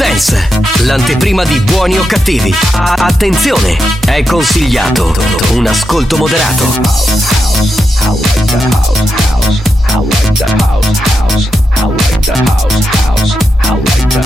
Dance, l'anteprima di buoni o cattivi. A- attenzione, è consigliato un ascolto moderato.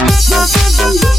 Mix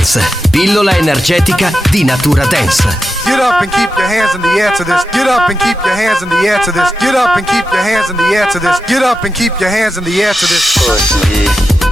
Dance, pillola energetica di Natura Dance. Get up and keep your hands in the air to this. Get up and keep your hands in the air to this. Get up and keep your hands in the air to this. Get up and keep your hands in the air to this. push me,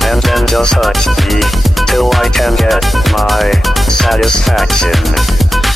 and then just touch me, till I can get my satisfaction.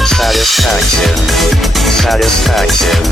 Satisfaction, satisfaction,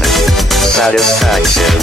satisfaction,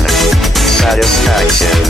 satisfaction.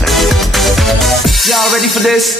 Y'all ready for this?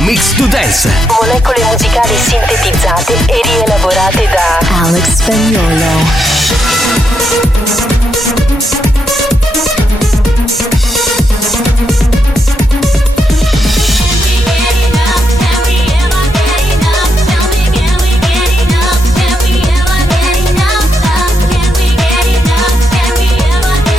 Mix to Dance, molecole musicali sintetizzate e rielaborate da Alex Spagnolo.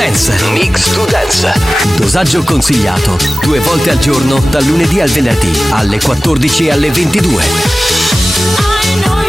Dance, Mix to Dance. Dosaggio consigliato due volte al giorno dal lunedì al venerdì alle 14 e alle 22.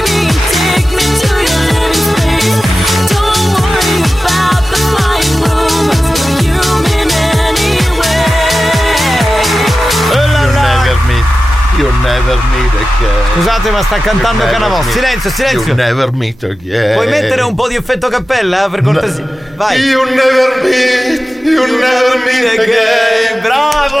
Scusate, ma sta cantando Canavò. Silenzio, silenzio. You never meet again. Puoi mettere un po' di effetto cappella, per cortesia? Vai. You never meet, you never meet again. Bravo,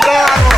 bravo.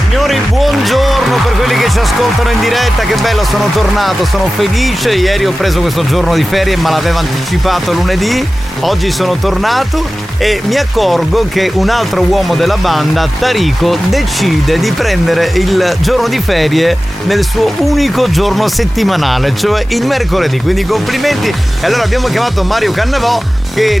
Signori, buongiorno per quelli che ci ascoltano in diretta. Che bello, sono tornato, sono felice. Ieri ho preso questo giorno di ferie, ma l'avevo anticipato lunedì. Oggi sono tornato e mi accorgo che un altro uomo della banda, Tarico, decide di prendere il giorno di ferie nel suo unico giorno settimanale, cioè il mercoledì. Quindi complimenti. E allora abbiamo chiamato Mario Cannavò che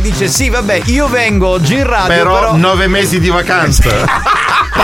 dice: Sì, vabbè, io vengo oggi in radio. Però, Però, nove mesi di vacanza.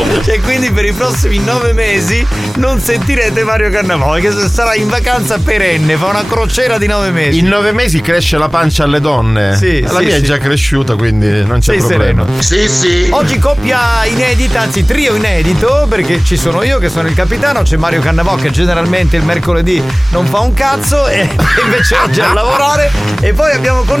Cioè, quindi per i prossimi nove mesi non sentirete Mario Cannavò, che sarà in vacanza perenne, fa una crociera di nove mesi. In nove mesi cresce la pancia alle donne. Sì, la sì, mia sì. è già cresciuta, quindi non c'è Sei problema. sereno. Sì, sì. Oggi coppia inedita, anzi trio inedito, perché ci sono io che sono il capitano, c'è Mario Cannavò che generalmente il mercoledì non fa un cazzo e invece oggi a lavorare. E poi abbiamo con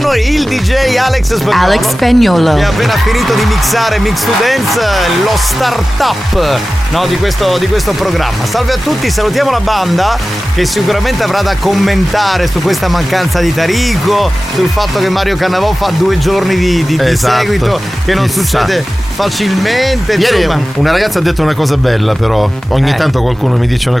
noi il DJ Alex Spagnolo. Alex Spagnolo. Che ha appena finito di mixare Mix to Dance, lo startup no, di, questo, di questo programma. Salve a tutti, salutiamo la banda che sicuramente avrà da commentare su questa mancanza di Tarico, sul fatto che Mario Cannavò fa due giorni di, di- di Esatto. seguito, che non Chissà. succede facilmente. Ieri insomma. una ragazza ha detto una cosa bella, però. Ogni Eh. tanto qualcuno mi dice una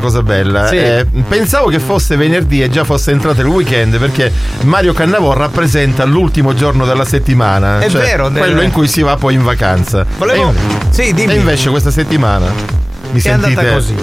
cosa bella. Sì. Eh, pensavo che fosse venerdì e già fosse entrato il weekend perché Mario Cannavò rappresenta l'ultimo giorno della settimana. È cioè vero, quello deve- in cui si va poi in vacanza. Volevo- Sì, dimmi. e invece questa settimana mi è andata così.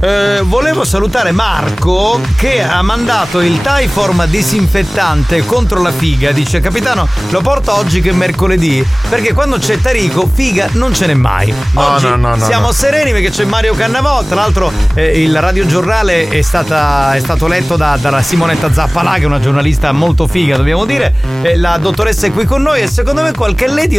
Eh, volevo salutare Marco che ha mandato il Tyform disinfettante contro la figa. Dice capitano, lo porto oggi che è mercoledì perché quando c'è Tarico figa non ce n'è mai. No, oggi no, no, no, siamo sereni perché c'è Mario Cannavò. Tra l'altro eh, il radiogiornale è, stata, è stato letto da, da Simonetta Zappalà che è una giornalista molto figa dobbiamo dire. Eh, la dottoressa è qui con noi e secondo me qualche lady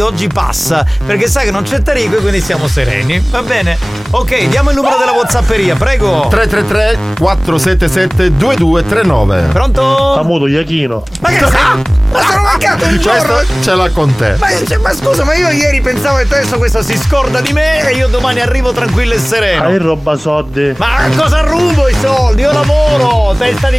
oggi passa perché sa che non c'è Tarico e quindi siamo sereni. Va bene? Ok, diamo il numero della Whatsapperia, prego. 333 477 2239. Pronto? Famoso Iachino. Ma che Ma sono mancato un giorno! Questo ce l'ha con te. Ma, cioè, ma scusa, ma io ieri pensavo che adesso questo si scorda di me e io domani arrivo tranquillo e sereno. Hai roba soldi. Ma cosa rubo i soldi? Io lavoro, testa di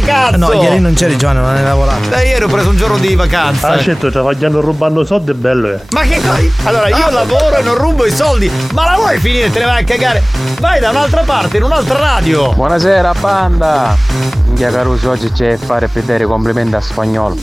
cazzo! No, ieri non c'eri Giovanni, non hai lavorato. Dai, ieri ho preso un giorno di vacanza. Ah, certo, travagliando rubando soldi è bello, eh. Ma che cosa? Allora, io lavoro e non rubo i soldi, ma la vuoi finire? Te ne vai a cagare? Vai da un'altra parte, in un'altra radio! Buonasera banda! Minchia Caruso oggi c'è fare pedere complimenti a spagnolo.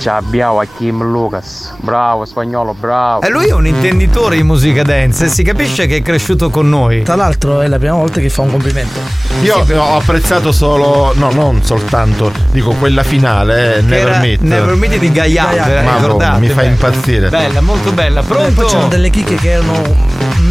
Ci abbiamo a Kim Lucas. Bravo spagnolo, bravo. E lui è un intenditore di musica dance e si capisce che è cresciuto con noi. Tra l'altro è la prima volta che fa un complimento. Io ho apprezzato solo, no, non soltanto, dico quella finale, eh, Never Meet. Never Meet di Ma ricordate? boh, mi fa impazzire. Bella, molto bella. Pronto? poi c'erano delle chicche che erano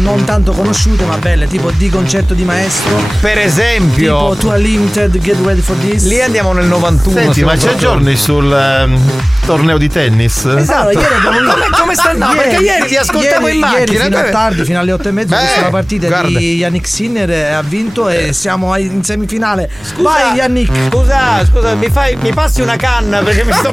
non tanto conosciute ma belle, tipo di concerto di maestro. Per esempio. Tipo Tour Limited, Get Ready for This. Lì andiamo nel 91. Senti, ma c'è giorni sul ehm, torneo di tennis? Esatto. Ieri abbiamo visto- Come- come sta- no, perché ieri li ascoltavo ieri- in macchina, Ieri fino a tardi, fino alle 8 e mezza, Beh, la partita guarda. di Yannick Sinner e ha vinto e siamo ai- in semifinale. Scusa, Vai Yannick! Scusa, scusa, mi, fai, mi passi una canna perché mi sto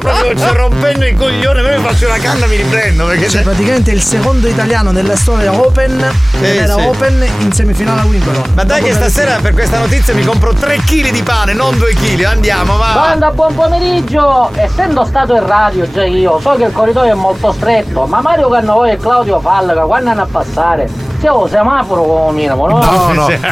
proprio cioè, rompendo i coglioni. Per me faccio una canna e mi riprendo. Perché Cioè, praticamente il secondo italiano nella storia Open, Eh, era sì. Open in semifinale a Wimbledon. Ma dai, che stasera per questa notizia mi compro 3 kg di pane, non 2 kg. Andiamo, va. Banda, buon pomeriggio! Essendo stato in radio già io, so che il corridoio è molto stretto, ma Mario Cannavò e Claudio Fallaca quando hanno a passare? Siamo semaforo come minimo, no? No, no,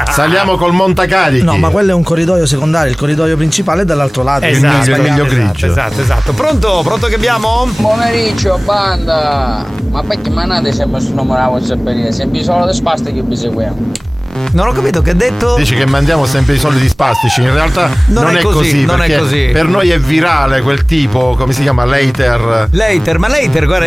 saliamo col montacarichi. No, ma quello è un corridoio secondario, il corridoio principale è dall'altro lato. Esatto, il miglio esatto, grigio. Esatto, esatto. Pronto? Pronto che abbiamo? Pomeriggio, banda! Ma perché mandate sempre su numero a WhatsApp? Sempre solo di spasta che vi seguiamo. Non ho capito che ha detto. Dici che mandiamo sempre i soldi di spastici, in realtà Non non, è così, così, non è perché così. per noi è virale quel tipo, come si chiama, later. Later, ma later, guarda,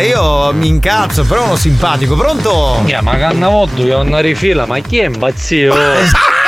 io mi incazzo, però uno simpatico. Pronto? ma cannavotto io una rifila, ma chi è impazzito?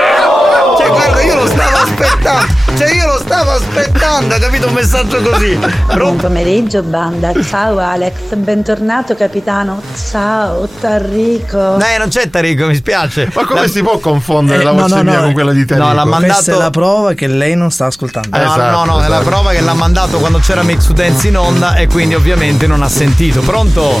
Cioè, guarda, io lo stavo aspettando. Cioè, io lo stavo aspettando, ha capito un messaggio così. Buon pomeriggio banda, ciao Alex, bentornato capitano, ciao Tarrico. Dai, non c'è Tarico, mi spiace. Ma come La- si può confondere Eh, la no, voce no, mia no. con quella di Tarico? No, l'ha mandato- Questa è la prova che lei non sta ascoltando. Eh, no, Esatto, no, no, è la esatto. prova che l'ha mandato quando c'era Mix Dance in onda e quindi ovviamente non ha sentito. Pronto?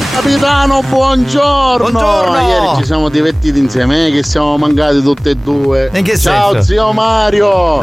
Capitano, buongiorno! Buongiorno! Ieri ci siamo divertiti insieme, eh, che siamo mancati tutti e due. In che Ciao senso? zio Mario!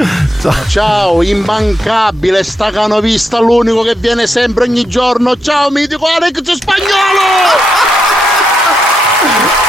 Ciao, immancabile, sta canovista, l'unico che viene sempre ogni giorno. Ciao, mitico Alex Spagnolo!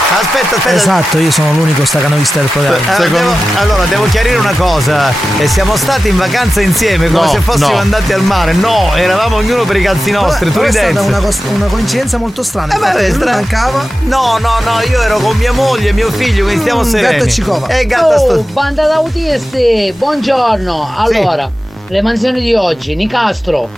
Aspetta, aspetta. Esatto, io sono l'unico stacanovista del programma. Eh, devo- allora, devo chiarire una cosa. E siamo stati in vacanza insieme, come No, se fossimo no. andati al mare. No, eravamo ognuno per i cazzi nostri. Però tu è stata una, cos- una coincidenza molto strana. Eh, ma Infatti, è lui stra- mancava. No, no, no, io ero con mia moglie e mio figlio, quindi stiamo Mm, sereni. gatto e cicova. Eh, gatta Oh, sto- banda d'autisti, buongiorno. Allora, le mansioni di oggi, Nicastro,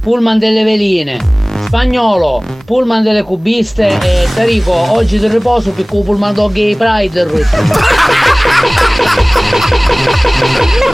Pullman delle veline, Spagnolo, Pullman delle cubiste e Tarico, oggi del riposo piccolo Pullman do gay pride.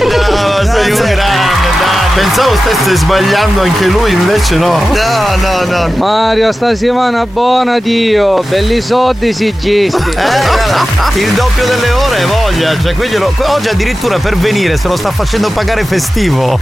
No, sei un grande, Pensavo stesse sbagliando anche lui, invece no. No, no, no. Mario, sta settimana buona Dio, belli soldi sigisti. Eh, guarda, il doppio delle ore voglia. Cioè, qui glielo- oggi addirittura per venire se lo sta facendo pagare festivo.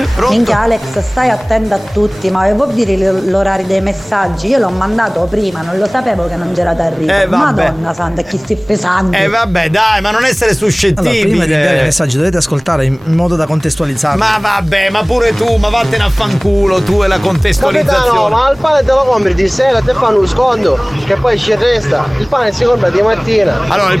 Pronto? Minchia Alex, stai attento a tutti, ma vuoi dire l'orario dei messaggi? Io l'ho mandato prima, non lo sapevo che non c'era d'arrivo. Eh, vabbè. Madonna santa, chi stai pesando? Eh vabbè, dai, ma non essere Allora, suscettibile. prima di inviare i messaggi dovete ascoltare in in modo da contestualizzarli. Ma vabbè, ma pure tu, ma vattene a fanculo tu e la Capitano, contestualizzazione. ma il pane te lo compri di sera, te fanno un sconto, che poi ci resta. Il pane si compra di mattina. Allora, il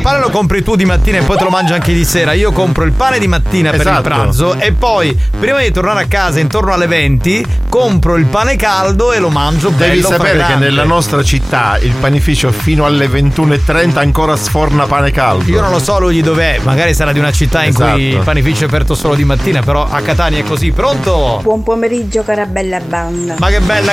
pane lo compri tu di mattina e poi te lo mangi anche di sera. Io compro il pane di mattina per il Esatto. pranzo e poi, prima di tornare a casa intorno alle 20, compro il pane caldo e lo mangio bello Devi sapere che fragrante. nella nostra città il panificio fino alle 21.30 ancora sforna pane caldo. Io non lo so lui dov'è, magari sarà di una città in cui Esatto. il panificio è aperto solo di mattina, però a Catania è così. Pronto? Buon pomeriggio cara bella banda. Ma che bella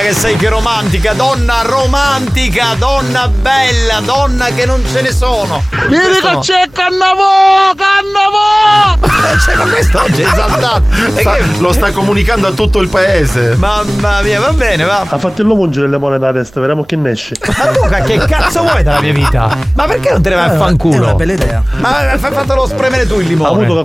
che sei, che romantica, donna romantica, donna bella, donna che non ce ne sono. Vieni Questo che no. c'è Cannavò! Cannavò! Cioè, ma questo oggi esaltato. Sta- lo sta comunicando a tutto il paese. Mamma mia, va bene, va. Ha fatto il lomo delle monete alla testa, vediamo che ne esce. Ma Luca, che cazzo vuoi dalla mia vita? Ma perché non te ne vai a Eh, fanculo? è una bella idea. Ma hai fatelo spremere tu il Ha limone. avuto che ha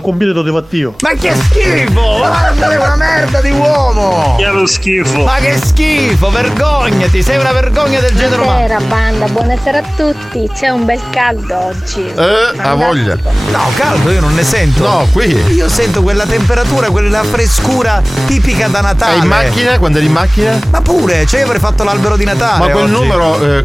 compito di fattio. Ma che schifo! Guarda, sei una merda di uomo! Che lo schifo! Ma che schifo, vergognati, sei una vergogna del genere umano. Buonasera banda, buonasera a tutti. C'è un bel caldo oggi. Eh, ha voglia. No, caldo io non ne sento. No, qui. Io sento quella temperatura, quella frescura tipica da Natale. E in macchina? Quando eri in macchina? Ma pure, cioè io avrei fatto l'albero di Natale. Ma quel oggi. numero eh,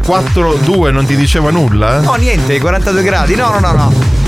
4-2 non ti diceva nulla? No, niente, 42 gradi. No, no, no, no.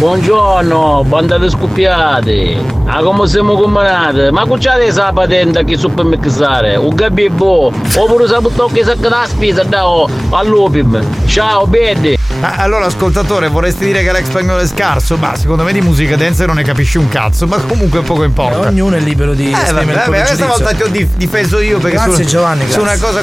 Buongiorno, banda di scoppiate. Ah, come siamo combinati? Ma cucciate sa patente che super mixare? Un gabibbo, oppure sa che sa che la spesa da all'opim. Ciao, bene. Ah, allora, ascoltatore, vorresti dire che l'ex spagnolo è scarso? Ma secondo me di musica dance non ne capisci un cazzo, ma comunque poco importa. Ognuno è libero di Eh, vabbè, vabbè, questa volta ti ho dif- difeso io perché Grazie, su, Giovanni, su una cosa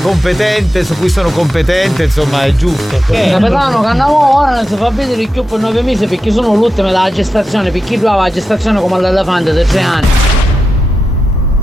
competente, su cui sono competente, insomma, è giusto. Capitano, che andiamo ora non si fa vedere più per nove mesi perché sono l'ultima della gestazione, perché tu aveva la gestazione come l'elefante da tre anni.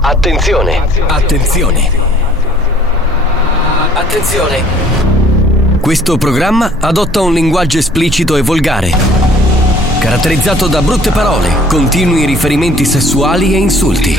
Attenzione, attenzione. Attenzione. Questo programma adotta un linguaggio esplicito e volgare, caratterizzato da brutte parole, continui riferimenti sessuali e insulti.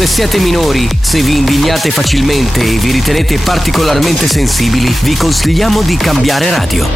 Se siete minori, se vi indignate facilmente e vi ritenete particolarmente sensibili, vi consigliamo di cambiare radio.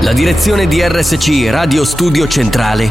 La direzione di RSC Radio Studio Centrale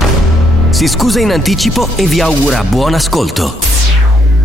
si scusa in anticipo e vi augura buon ascolto.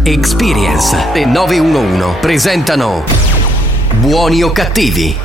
Experience e 911 presentano Buoni o cattivi?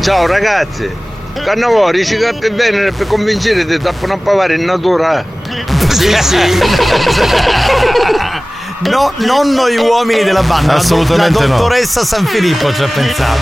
Ciao ragazzi, Cannavò, dici che per venire per convincere ti tappano a in natura. Sì, sì. No, non noi uomini della banda, Assolutamente la no. dottoressa San Filippo ci ha pensato.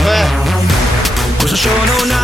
Questo ha una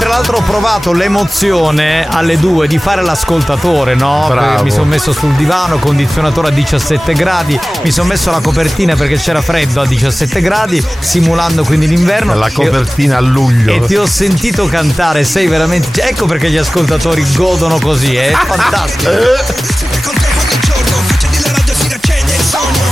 tra l'altro ho provato l'emozione alle due di fare l'ascoltatore, no? Mi sono messo sul divano, condizionatore a 17 gradi, mi sono messo la copertina perché c'era freddo a 17 gradi, simulando quindi l'inverno. La copertina a luglio. E ti ho sentito cantare, sei veramente. Ecco perché gli ascoltatori godono così, è fantastico.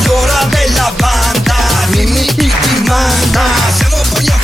L'ora della banda Dimmi chi ti manda Siamo buoni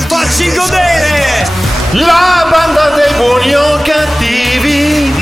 Facci godere! La banda dei buoni o cattivi.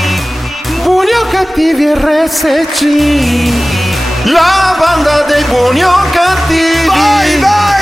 Buoni o cattivi RSC. La banda dei buoni o cattivi. Vai, vai!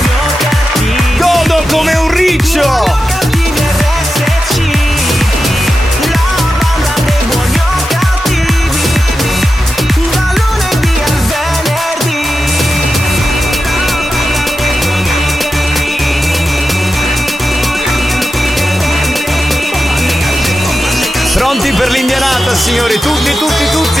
Signori, tutti, tutti, tutti.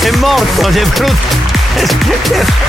È morto, gli è venuto.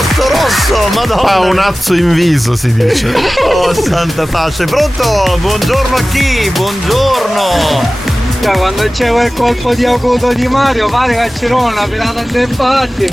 Rosso rosso, madonna. Ha un azzo in viso, si dice. Oh, santa pace. Pronto? Buongiorno a chi? Buongiorno. quando c'è quel colpo di acuto di Mario, pare che c'era una pirata dei batti.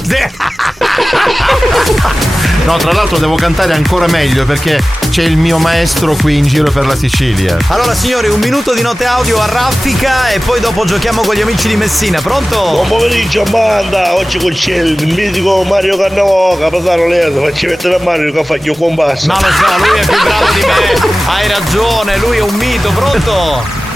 No, tra l'altro devo cantare ancora meglio perché c'è il mio maestro qui in giro per la Sicilia. Allora signori, un minuto di note audio a raffica e poi dopo giochiamo con gli amici di Messina. Pronto? Buon pomeriggio, banda! Oggi con c'è il mitico Mario Cannavo, capitano Leso, facci mettere a Mario che fa io comparsa. Ma lo so, lui è più bravo di me. Hai ragione, lui è un mito, pronto?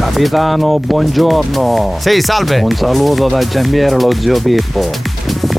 Capitano, buongiorno. Sì, salve. Un saluto da Giambiere lo zio Pippo.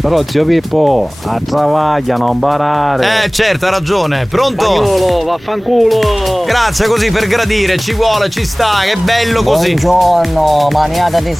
Però zio Pippo, a travaglia, non barare. Eh certo, ha ragione. Pronto? Spagnolo, vaffanculo. Grazie così per gradire, ci vuole, ci sta, che bello così. Buongiorno, maniata di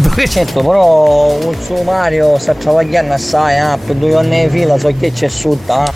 sessuologi. Certo, però un suo Mario sta travagliando assai, eh, per due anni di fila, so che c'è sutta.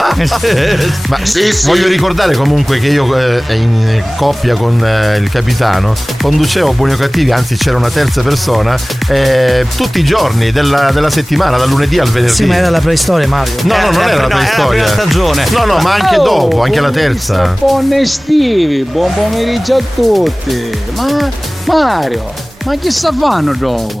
eh. Ma voglio ricordare comunque che io eh, in coppia con eh, il capitano conducevo Buoni o Cattivi, anzi c'era una terza persona, eh, tutti i giorni della, della settimana, dal lunedì al venerdì. Sì, ma era la preistoria, Mario. No, no, non era la preistoria. No, no, ma anche dopo, anche la terza. Buon estivi, buon pomeriggio a tutti. Ma Mario, ma che sta fanno dopo?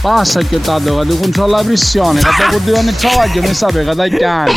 Passa che tanto che ti controlla la pressione, che dopo due anni di travaglio mi sa che tagliando.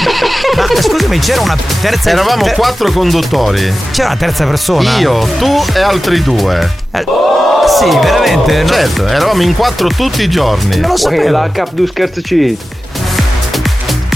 Ma scusami, c'era una terza Eravamo ter- quattro conduttori. C'era una terza persona? Io, tu e altri due. Sì, veramente. no? Certo, eravamo in quattro tutti i giorni. Non lo sapevo. la cap du scherzi.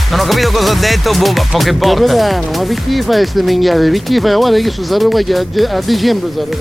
Non ho capito cosa ha detto, boh, ma poche porte. Capitano, ma perché fai queste minchiate? Perché fai? Guarda che sono sarò a dicembre sarò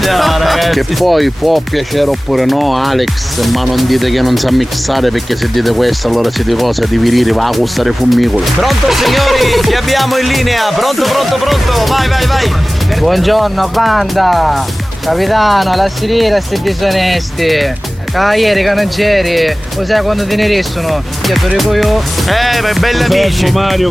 No, ragazzi. Che poi può piacere oppure no Alex, ma non dite che non sa mixare perché se dite questo allora siete cosa di virire, va a gustare fumicolo. Pronto signori, chi abbiamo in linea? Pronto, pronto, pronto, vai, vai, vai. Buongiorno, banda. Capitano, la sirena sti disonesti. Cavalieri, canaggieri, sai quando te ne restano? Io te lo dico io. Eh, beh, belli amici. Mario,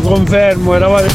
confermo, eravate.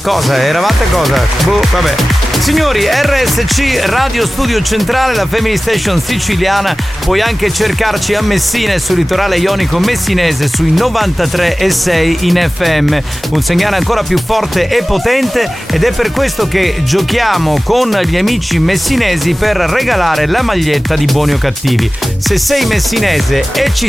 Cosa? Eravate cosa? Boh, vabbè. Signori, RSC Radio Studio Centrale, la Family Station siciliana, puoi anche cercarci a Messina e sul litorale ionico messinese sui 93 e 6 in FM. Un segnale ancora più forte e potente ed è per questo che giochiamo con gli amici messinesi per regalare la maglietta di Buoni o Cattivi. Se sei messinese e ci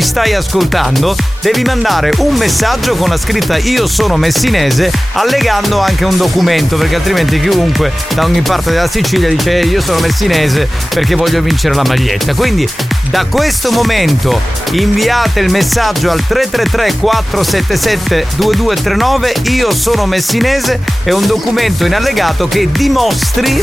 stai ascoltando, devi mandare un messaggio con la scritta Io sono messinese, allegando anche un documento, perché altrimenti chiunque da ogni parte della Sicilia dice "Eh, io sono messinese perché voglio vincere la maglietta. Quindi da questo momento inviate il messaggio al 333 477 2239 io sono messinese e un documento in allegato che dimostri,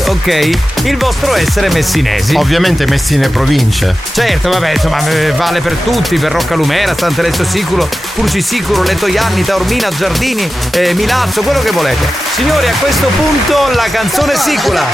ok, il vostro essere messinesi. Ovviamente Messina e province. Certo, vabbè, insomma, eh, vale per tutti, per Roccalumera, Sant'Alessio Sicuro, Purci Sicuro, Letoianni, Taormina, Giardini, eh, Milazzo, quello che volete. Signori, a questo punto la canzone sicula.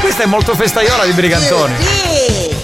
Questa è molto festaiola di Brigantoni. Sì!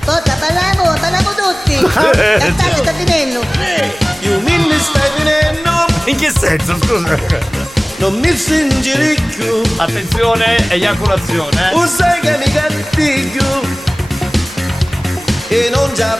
Forza, parliamo, parliamo tutti! Cantare sta finendo! You mi stai finendo In che senso, scusa? Non mi singiricchio Attenzione, eiaculazione. eh. Tu sai che mi cattiglio E non già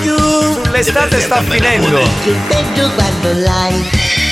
più Sull'estate sta finendo Peggio quando l'hai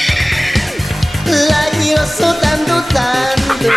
L'hai io soltanto tanto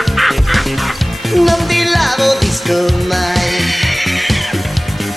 Non ti lavo disco mai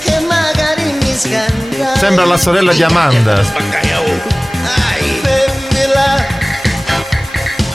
Che magari mi scandai Sembra la sorella di Amanda. Ai femmina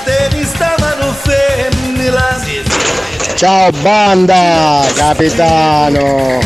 Te mi stavano femmina Ciao banda, capitano.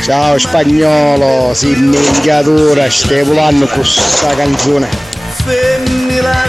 Ciao spagnolo, si minchiatura, stai volando con questa canzone. Femmina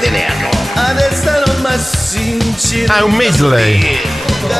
ne Adesso non mi sincero Ah, è un medley.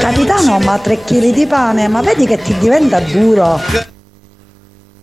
Capitano, ma 3 kg di pane, ma vedi che ti diventa duro.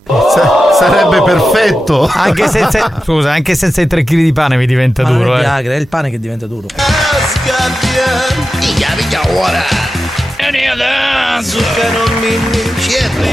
Sa- sarebbe perfetto. Anche senza, scusa, anche senza i 3 kg di pane mi diventa Ma duro. è Eh. Viagra, è il pane che diventa duro. Minchia, minchia, ora.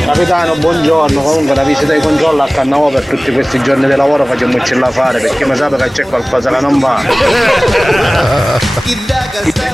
Capitano, buongiorno. Comunque la visita di controllo a Cannavo per tutti questi giorni di lavoro facciamoci la fare perché mi sa che c'è qualcosa che non va.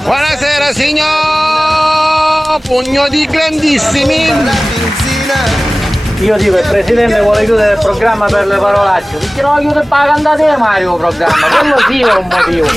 Buonasera signor! Pugno di grandissimi! Io dico il presidente vuole chiudere il programma per le parolacce. Perché non chiude per la cantata Mario il programma? Quello sì è un motivo.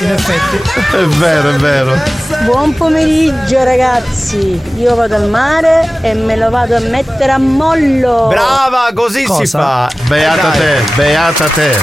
In effetti. È vero, è vero. Buon pomeriggio ragazzi, io vado al mare e me lo vado a mettere a mollo. Brava, così si fa. Beata Eh, te, beata te.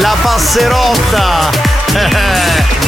La passerotta.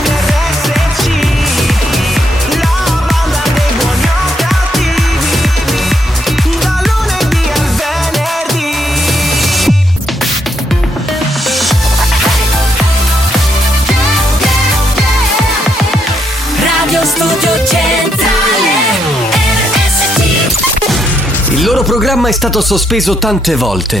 loro programma è stato sospeso tante volte.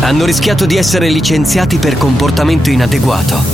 Hanno rischiato di essere licenziati per comportamento inadeguato.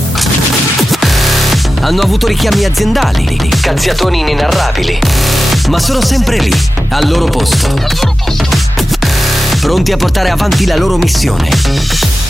Hanno avuto richiami aziendali, cazziatoni inenarrabili. Ma sono sempre lì, al loro posto. Pronti a portare avanti la loro missione.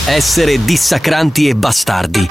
Essere dissacranti e bastardi.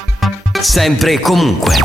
Sempre e comunque.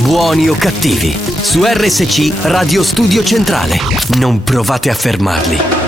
Buoni o cattivi. Su RSC Radio Studio Centrale. Non provate a fermarli.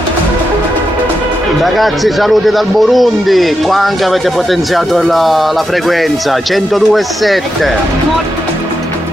Ragazzi, saluti dal Burundi. Qua anche avete potenziato la, la frequenza 102.7.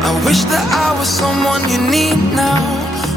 I wish that I was someone you need now.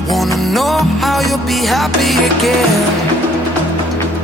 Wanna know how you'll be happy again.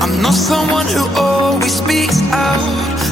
I'm not someone who always speaks out.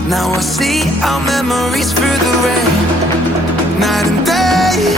Now I see our memories through the rain. Night and day.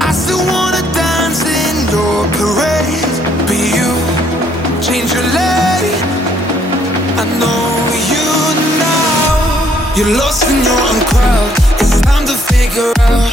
I still wanna dance in your parade. But you change your lane. I know you now. You're lost in your own crowd. It's time to figure out.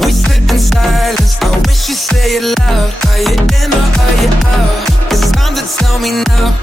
We sit in silence. I wish you say it loud. Are you in or are you out? It's time to tell me now.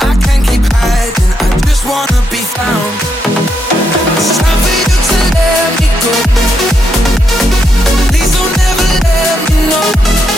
I can't keep hiding. I just wanna be found. It's time for you to let me go. Please don't ever let me know.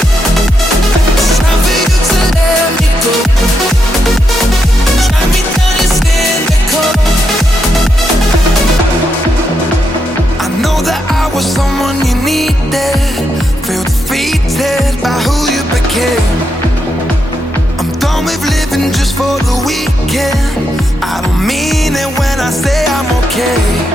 For the weekend. I don't mean it when I say I'm okay.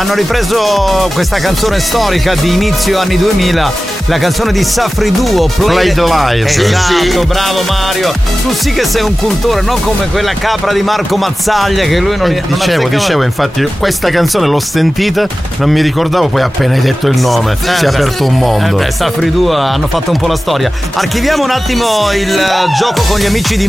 Hanno ripreso questa canzone storica di inizio anni 2000, la canzone di Safri Duo, Play the Live. Esatto, Sì, sì. bravo Mario. Tu sì che sei un cultore, non come quella capra di Marco Mazzaglia che lui non, Eh, non dicevo, dicevo, infatti, questa canzone l'ho sentita, non mi ricordavo, poi appena hai detto il nome, si è beh. aperto un mondo. Eh beh, Safri 2 hanno fatto un po' la storia. Archiviamo un attimo il eh, gioco con gli amici di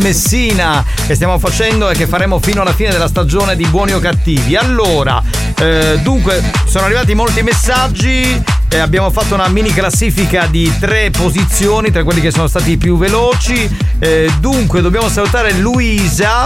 Messina che stiamo facendo e che faremo fino alla fine della stagione di Buoni o Cattivi. Allora, eh, dunque, sono arrivati molti messaggi. E abbiamo fatto una mini classifica di tre posizioni tra quelli che sono stati più veloci. Eh, dunque, dobbiamo salutare Luisa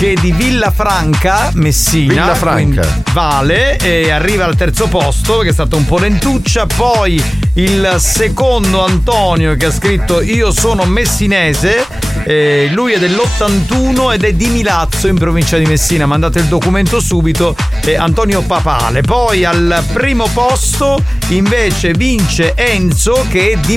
che è di Villafranca, Messina. Villafranca. Vale e arriva al terzo posto che è stato un po' lentuccia. Poi il secondo Antonio che ha scritto Io sono messinese Eh, lui è dell'81 ed è di Milazzo in provincia di Messina. Mandate il documento subito. Eh, Antonio Papale. Poi al primo posto invece vince Enzo che è di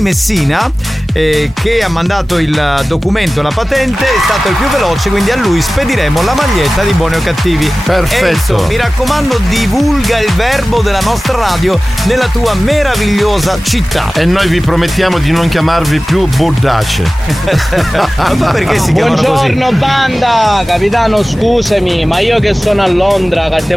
Messina. Eh, che ha mandato il documento, la patente, è stato il più veloce, quindi a lui spediremo la maglietta di buoni o cattivi. Perfetto. Enzo, mi raccomando, divulga il verbo della nostra radio nella tua meravigliosa città. E noi vi promettiamo di non chiamarvi più Burdace. Ma perché si chiamano Buongiorno banda, capitano scusami, ma io che sono a Londra, che stai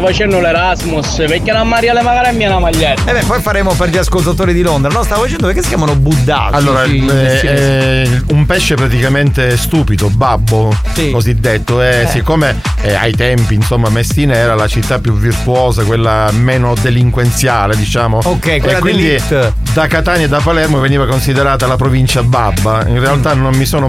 facendo l'Erasmus, perché non Mariale magari a mia una maglietta? E beh, poi faremo per gli ascoltatori di Londra. No, stavo dicendo perché si chiamano buddaci. Allora, i eh? Eh, un pesce praticamente stupido, babbo, cosiddetto. E Eh. siccome eh, ai tempi, insomma, Messina era la città più virtuosa, quella meno delinquenziale, diciamo. Ok, quella e quindi d'élite. da Catania e da Palermo veniva considerata la provincia babba. In realtà non mi sono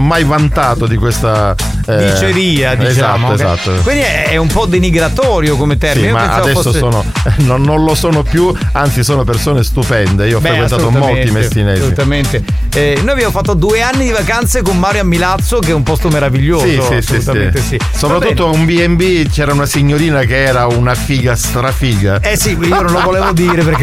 mai vantato di questa eh, Diceria, diciamo. Esatto, ok? esatto. Quindi è un po' denigratorio come termine. Sì, ma adesso fosse- sono, non, non lo sono più, anzi sono persone stupende. Io ho Beh, frequentato molti messinesi. Assolutamente. Eh, noi abbiamo fatto due anni di vacanze con Mario a Milazzo, che è un posto meraviglioso. Sì, sì, sì, assolutamente sì. sì. Soprattutto Va un B&B c'era una signorina che era una figa strafiga. Eh sì, io non lo volevo dire perché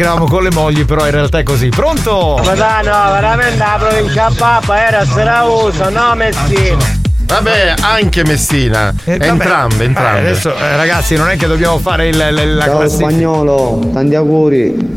eravamo con le mogli, però in realtà è così. Pronto? Ma no, veramente la provincia Papa era Serauso, no Messina. Vabbè, anche Messina. Eh, entrambe, entrambe. Eh, adesso, eh, ragazzi, non è che dobbiamo fare il, il- la Ciao classifica. spagnolo, tanti auguri.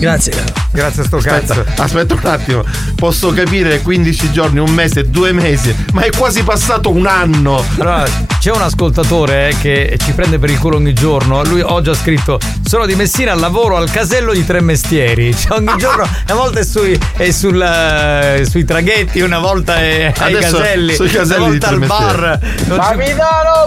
Grazie. Grazie a sto Aspetta, cazzo. aspetta un attimo, posso capire 15 giorni, un mese, due mesi, ma è quasi passato un anno. Allora, c'è un ascoltatore eh, che ci prende per il culo ogni giorno. Lui oggi ha scritto: Sono di Messina, lavoro al casello di tre mestieri. Cioè, ogni giorno, una volta è, sui, è sul, eh, sui traghetti, una volta è ai Adesso caselli, sui caselli una volta al bar. Capitano,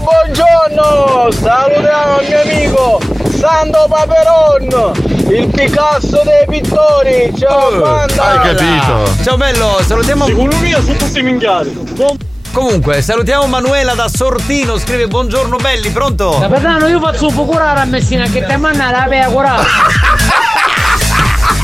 buongiorno! Salutiamo il mio amico Sando Paperon, il Picasso dei pittori! Ciao banda! Hai capito? Ciao bello, salutiamo. Secondo me sono tutti minchiati. Comunque, salutiamo Manuela da Sortino, scrive buongiorno belli, pronto? Capitano, io faccio un po' curare a Messina che te manna la pea curare.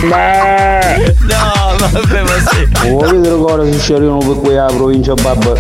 No, vabbè, ma sì. Vuoi vedere cosa succede per qui alla provincia Babba?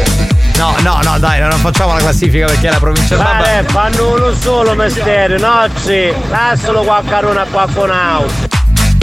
No, no, no, dai, non facciamo la classifica perché è la provincia di Babba. Vale, fanno uno solo mestiere, no? Sì, lascialo qua carona qua con auto.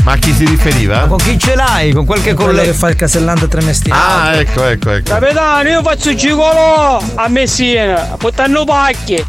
Ma a chi si riferiva? Con chi ce l'hai? Con qualche Quello collega? che fa il casellante mestieri. Ah, ecco, ecco, ecco. Capitano, io faccio il gigolo a Messina, portando pacchi.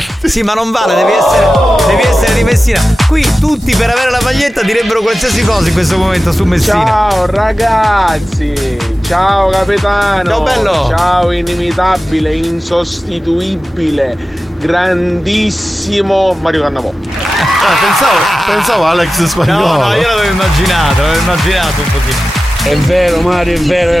sì, ma non vale, devi essere, devi essere di Messina. Qui tutti per avere la maglietta direbbero qualsiasi cosa in questo momento su Messina. Ciao ragazzi, ciao capitano, Ciao, bello. ciao inimitabile, insostituibile, grandissimo Mario Cannavò. Ah, pensavo, pensavo Alex Spagnolo. No, no, io l'avevo immaginato, l'avevo immaginato un pochino. È vero Mario, è vero, hai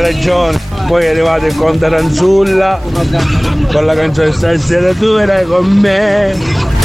ragione. Poi è arrivato il Conte Ranzulla con la canzone Stasera tu erai con me.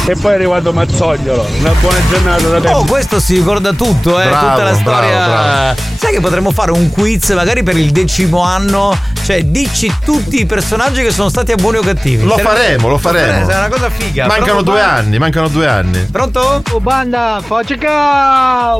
E poi è arrivato Mazzogliolo. Una buona giornata da te. Oh, questo si ricorda tutto, eh, Bravo, tutta la bravo, storia. bravo. Sai che potremmo fare un quiz magari per il decimo anno? Cioè, dici tutti i personaggi che sono stati a buoni o cattivi. Lo Sarebbe- faremo, lo faremo. È una cosa figa. Mancano Pronto, due Banda? anni, mancano due anni. Pronto? Oh banda, faccia ciao!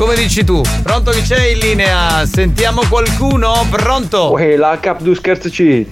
Come dici tu? Pronto chi c'è in linea? Sentiamo qualcuno? Pronto? Uè, la cap du scherzi.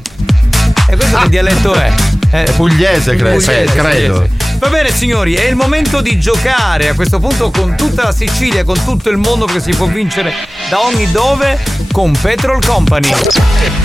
E questo che dialetto è? Eh, È pugliese, credo. Pugliese, sì, credo. pugliese. Va bene signori, è il momento di giocare a questo punto con tutta la Sicilia, con tutto il mondo che si può vincere da ogni dove con Petrol Company.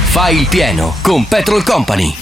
Fai il pieno con Petrol Company.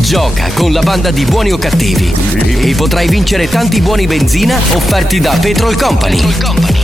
Gioca con la banda di buoni o cattivi e potrai vincere tanti buoni benzina offerti da Petrol Company.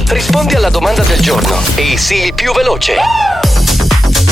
Rispondi alla domanda del giorno e sii il più veloce.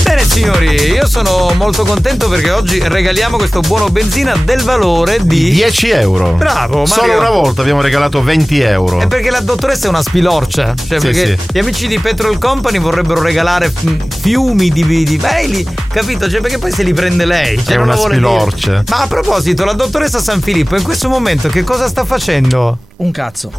Bene signori, io sono molto contento perché oggi regaliamo questo buono benzina del valore di 10 euro. Bravo, Mario. Solo una volta abbiamo regalato 20 euro. È perché la dottoressa è una spilorcia. Cioè, Sì, perché sì. gli amici di Petrol Company vorrebbero regalare fiumi di, di mail, capito? Cioè, perché poi se li prende lei. Cioè, È una spilorcia. dire. Ma a proposito, la dottoressa San Filippo in questo momento che cosa sta facendo? Un cazzo.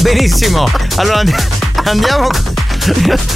Benissimo. Allora and- andiamo.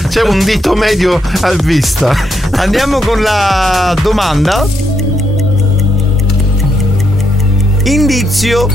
C'è un dito medio a vista. Andiamo con la domanda. Indizio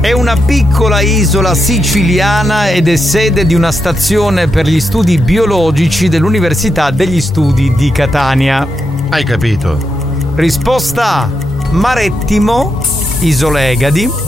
è una piccola isola siciliana ed è sede di una stazione per gli studi biologici dell'Università degli Studi di Catania. Hai capito? Risposta A. Marettimo, Isole Egadi.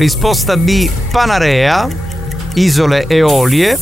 Risposta B. Panarea, Isole Eolie.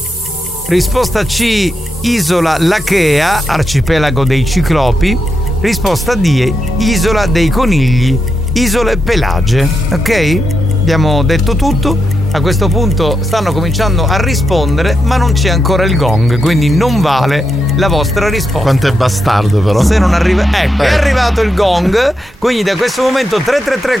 Risposta C. Isola Lachea, arcipelago dei Ciclopi. Risposta D. Isola dei Conigli, Isole Pelage. Ok? Abbiamo detto tutto. A questo punto stanno cominciando a rispondere, ma non c'è ancora il gong, quindi non vale la vostra risposta. Quanto è bastardo però. Se non arriva. Ecco, è Eh. arrivato il gong. Quindi da questo momento 333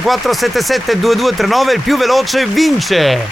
477 2239 il più veloce vince.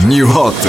New Hot.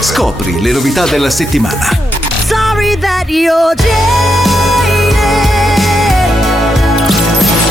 Scopri le novità della settimana. Sorry that you're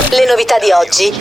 Le novità di oggi.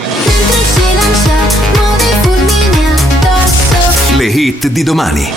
Le hit di domani.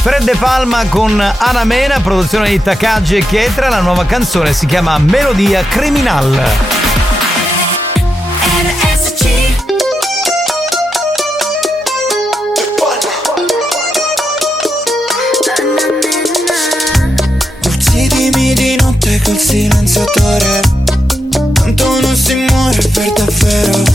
Fred De Palma con Ana Mena, produzione di Takagi e Chietra. La nuova canzone si chiama Melodia Criminal.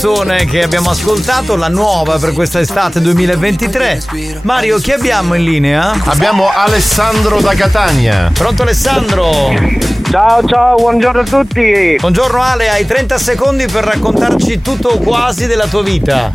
Canzone che abbiamo ascoltato, la nuova per questa estate 2023. Mario, chi abbiamo in linea? Abbiamo Alessandro da Catania. Pronto Alessandro? Ciao ciao, buongiorno a tutti. Buongiorno Ale, hai 30 secondi per raccontarci tutto o quasi della tua vita.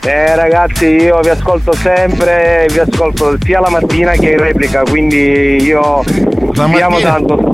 Eh ragazzi, io vi ascolto sempre, vi ascolto sia la mattina che in replica, quindi io vi amo mattina? tanto.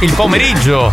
Il pomeriggio?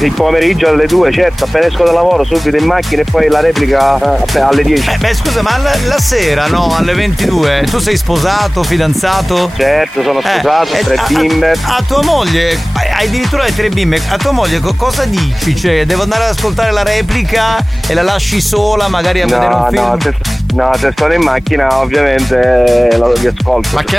Il pomeriggio alle 2, certo, appena esco da lavoro subito in macchina e poi la replica eh, alle 10. Eh, beh, scusa, ma la, la sera, no? Alle 22, tu sei sposato, fidanzato? Certo, sono sposato, Eh, tre a- a- bimbe. A, tua moglie, hai addirittura le tre bimbe, a tua moglie co- cosa dici? Cioè, devo andare ad ascoltare la replica e la lasci sola, magari a vedere un No, film? no, se, no, se sono in macchina ovviamente eh, lo- vi ascolto. Ma che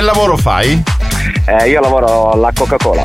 lavoro fai? Eh, io lavoro alla Coca-Cola.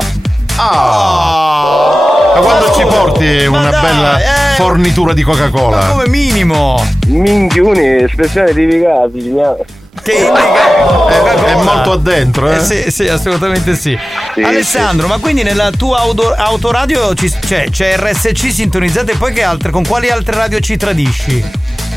Ah! Ma quando ci porti una dai, bella eh. fornitura di Coca-Cola? Come minimo! Minchiuni, espressione tipicata, si chiama. Che indica È, è molto addentro, eh? Eh sì, sì, assolutamente sì. Alessandro, ma quindi nella tua auto- autoradio ci- c'è, c'è RSC sintonizzata e poi che altre? Con quali altre radio ci tradisci?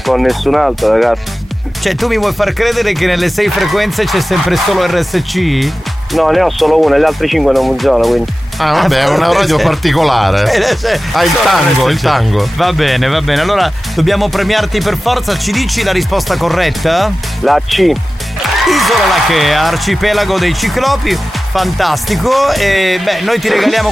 Con nessun altro, ragazzi. Cioè, tu mi vuoi far credere che nelle sei frequenze c'è sempre solo RSC? No, ne ho solo una, gli altri cinque non funzionano, quindi. Ah, vabbè, è una radio particolare. Eh, Ah, il tango, il tango. Va bene, va bene. Allora dobbiamo premiarti per forza. Ci dici la risposta corretta? La C. Isola Lachea, arcipelago dei ciclopi. Fantastico. E beh, noi ti regaliamo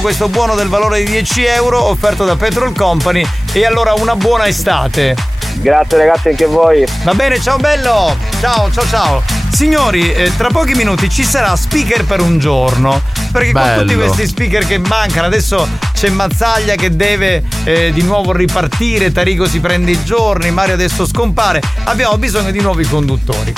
questo buono del valore di 10 euro offerto da Petrol Company. E allora una buona estate. Grazie ragazzi anche a voi. Va bene, ciao bello! Ciao, ciao, ciao! Signori, eh, tra pochi minuti ci sarà speaker per un giorno. Perché con Bello. tutti questi speaker che mancano, adesso c'è Mazzaglia che deve eh, di nuovo ripartire, Tarico si prende i giorni, Mario adesso scompare. Abbiamo bisogno di nuovi conduttori.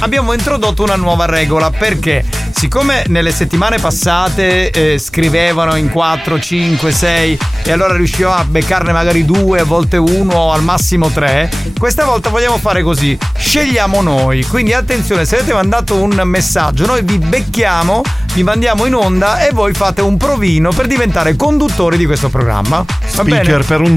Abbiamo introdotto una nuova regola perché, siccome nelle settimane passate eh, scrivevano in 4, 5, 6 e allora riuscivamo a beccarne magari due, a volte uno o al massimo tre, questa volta vogliamo fare così. Scegliamo noi. Quindi attenzione, se avete mandato un messaggio, noi vi becchiamo, vi mandiamo in onda e voi fate un provino per diventare conduttori di questo programma. Va Speaker bene? per un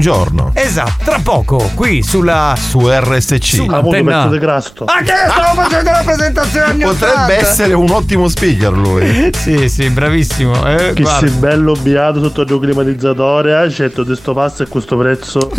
giorno. Esatto, tra poco, qui sulla. Su RSC. Sull'antenna. Grasto. Ah, che stavo facendo la presentazione Potrebbe 80. essere un ottimo speaker lui. Sì, sì, bravissimo. Eh, Che guarda. sei bello beato sotto il climatizzatore, hai scelto di sto passo a questo prezzo.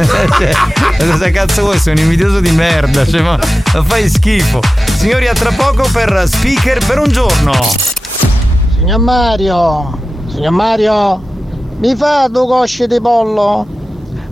Cosa cazzo vuoi? Sei un invidioso di merda, cioè, ma fai schifo. Signori, a tra poco per speaker per un giorno. Signor Mario, signor Mario, mi fa due cosce di pollo?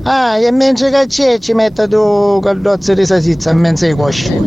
Ah, e mentre che c'è ci mette due caldozze di salsiccia in mezzo ai cosce.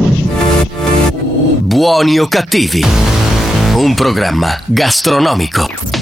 Buoni o cattivi? Un programma gastronomico.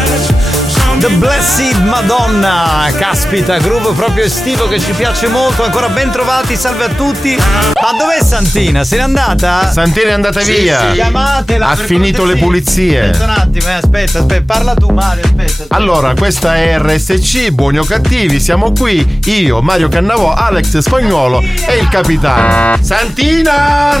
Caspita, groove proprio estivo che ci piace molto. Ancora ben trovati, salve a tutti. Ma dov'è Santina? Se n'è andata? Santina è andata Sì, via. sì, Chiamatela. Ha finito le cortesia. pulizie. Aspetta un attimo, eh, aspetta, aspetta, parla tu Mario, aspetta. aspetta. Allora, questa è RSC, buoni o cattivi, siamo qui, io, Mario Cannavò, Alex Spagnuolo e il capitano. Santina!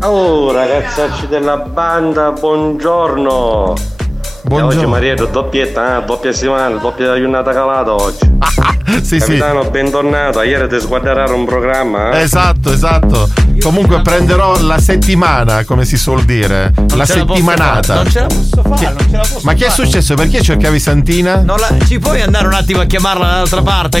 Oh ragazzacci della banda, buongiorno! Buongiorno. Oggi Marietto, doppietta, eh, doppia settimana, doppia giornata calata oggi. Sì, sì. Capitano, bentornato. Ieri ti sguarderai un programma. Eh? Esatto, esatto. Comunque prenderò la settimana, come si suol dire. la ce la settimanata. fare, Non ce la posso fare, non ce la posso Ma che è fare. successo? Perché cercavi Santina? Non la- ci puoi andare un attimo a chiamarla dall'altra parte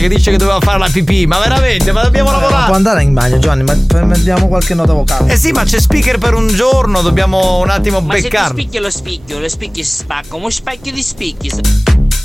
che dice che doveva fare la pipì, ma veramente, ma dobbiamo Ma può lavorare. andare in bagno, Giovanni, ma ma mettiamo qualche nota vocale. Eh sì, ma c'è speaker per un giorno, dobbiamo un attimo Ma beccarlo. spicchio lo spicchio, lo spicchio si spacca, uno specchio di spicchi.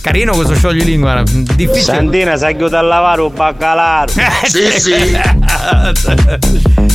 Carino questo scioglilingua, difficile. Santina sa chiudere a lavare un baccalaro. Sì, sì.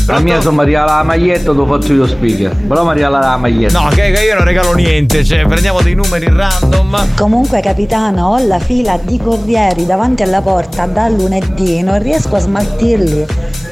La mia sono Maria la maglietta, lo faccio io speaker. Però Maria la maglietta. No, che, che io non regalo niente, cioè prendiamo dei numeri random. Comunque capitano, ho la fila di corrieri davanti alla porta da lunedì, non riesco a smaltirli.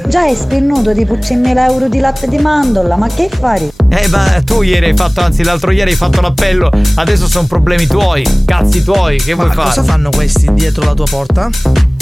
Già è spennuto tipo 100.000 euro di latte di mandorla, ma che fare? Eh, ma tu ieri hai fatto, anzi l'altro ieri hai fatto l'appello, adesso sono problemi tuoi, cazzi tuoi, che vuoi Ma fare? cosa fanno questi dietro la tua porta?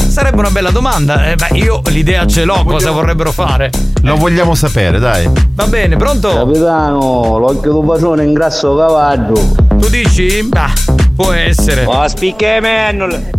Sarebbe una bella domanda. Eh, beh, io l'idea ce l'ho, cosa vorrebbero fare? Lo vogliamo sapere, dai. Va bene, pronto? Capitano, l'occhio d'un bacione in grasso cavallo. Tu dici? Bah, può essere. Ma spicche mennole.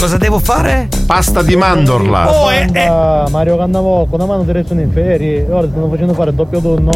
Cosa devo fare? Pasta di mandorla. Oh, eh, eh. Mario Cannavo con la mano ti restano in ferie ora stanno facendo fare il doppio turno.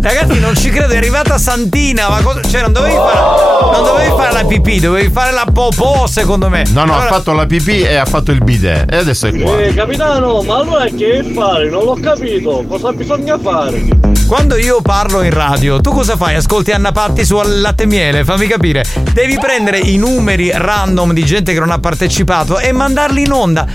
Ragazzi, non ci credo, è arrivata Santina, ma cosa. Cioè, non dovevi fare. Non dovevi fare la pipì, dovevi fare la popò, secondo me. No, no, Allora- ha fatto la pipì e ha fatto il bidet. E adesso è qua. Eh, capitano, ma allora che fare? Non l'ho capito. Cosa bisogna fare? Quando io parlo in radio, tu cosa fai? Ascolti Anna Patti su latte e miele? Fammi capire. Devi prendere i numeri random di gente che non ha partecipato e mandarli in onda.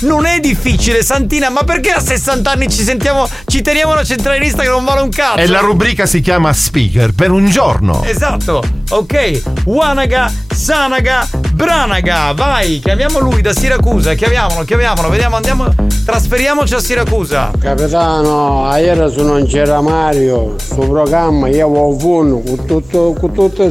Non è difficile, Santina, ma perché a 60 anni ci sentiamo, ci teniamo una centralista che non vale un cazzo? E la rubrica si chiama Speaker per un giorno. Esatto, ok. Wanaga, Sanaga, Branaga. Vai, chiamiamo lui da Siracusa. Chiamiamolo, chiamiamolo. Vediamo, andiamo. Trasferiamoci a Siracusa. Capitano, ieri se non c'era Mario, sul programma io avevo un con tutto, con tutto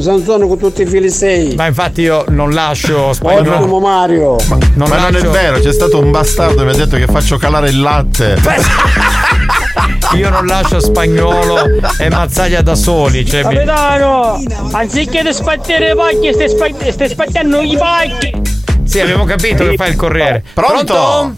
Sansone, con tutti i filistei. Ma infatti io non lascio spagnolo. Ottimo Mario. Ma non è lascio- vero, c'è stato un bastardo che mi ha detto che faccio calare il latte. Io non lascio spagnolo e mazzaglia da soli. Cioè, mi- Capitano, anziché di sbattere i pacchi, stai, spa- stai sbattendo i pacchi. Sì, abbiamo capito che fai il corriere. Pronto? Pronto?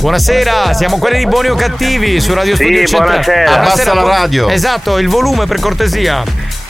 Buonasera, siamo quelli di Buoni o Cattivi su Radio Sì, Studio Centrale. buonasera. Abbassa la bu- radio. Esatto, il volume per cortesia.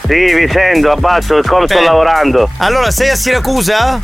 Sì, vi sento, abbasso, come sto lavorando? Allora, sei a Siracusa?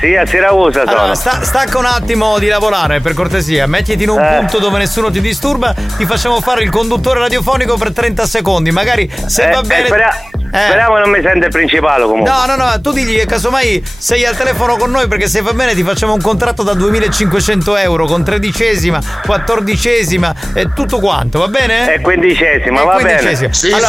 Sì, a Siracusa sono. Allora, sta- stacca un attimo di lavorare, per cortesia. Mettiti in un Eh. punto dove nessuno ti disturba. Ti facciamo fare il conduttore radiofonico per 30 secondi. Magari se Eh, va eh, bene. spera- Eh. Speriamo che non mi sente il principale comunque. No, no, no, tu digli che casomai sei al telefono con noi perché se va bene ti facciamo un contratto da 2500 euro con tredicesima, quattordicesima e tutto quanto, va bene? E quindicesima, E va bene. quindicesima. Sì, allora,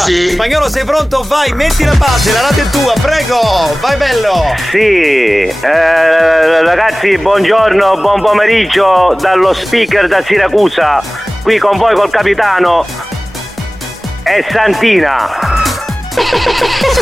sì. Spagnolo sei pronto? Vai, metti la base, la radio è tua, prego, vai bello. Sì, eh, ragazzi, buongiorno, buon pomeriggio dallo speaker da Siracusa. Qui con voi col capitano e Santina.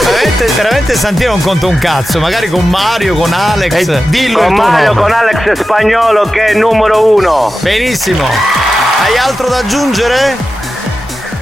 Veramente, veramente Santino non conta un cazzo, magari con Mario, con Alex. Eh, con Mario, con Alex Spagnolo che è numero uno. Benissimo. Hai altro da aggiungere?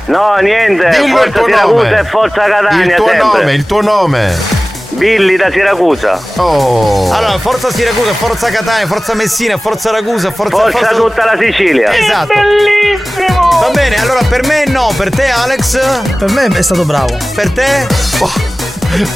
No, niente, Dillo il forza tuo Siracusa nome. e forza Catania Il tuo sempre. nome, il tuo nome. Billy da Siracusa. Oh. Allora, forza Siracusa, forza Catania, forza Messina, forza Ragusa, forza Forza tutta la Sicilia. Esatto. Bellissimo! Va bene, allora per me no, per te Alex? Per me è stato bravo. Per te?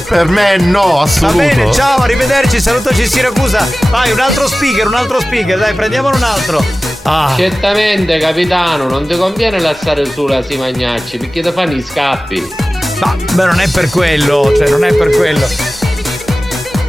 Per me no, Va assoluto. bene, ciao, arrivederci, salutaci Siracusa. Vai, un altro speaker, un altro speaker, dai, prendiamone un altro. Ah. Certamente, capitano, non ti conviene lasciare su la Simagnacci perché ti fanno i scappi. No, beh, non è per quello, cioè, non è per quello.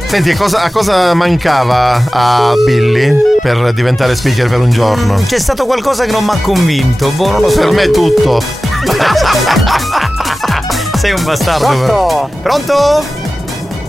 Senti, a cosa, a cosa mancava a Billy per diventare speaker per un giorno? C'è stato qualcosa che non mi ha convinto, boh, non lo so. Per me tutto. Sei un bastardo. Pronto? però. Pronto?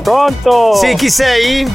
Pronto? Sì, chi sei?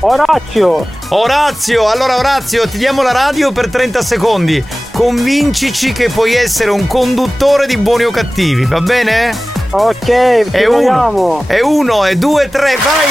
Orazio. Orazio, allora Orazio, ti diamo la radio per 30 secondi. Convincici che puoi essere un conduttore di buoni o cattivi, va bene? Ok, ci uno, è uno, è due, tre, vai!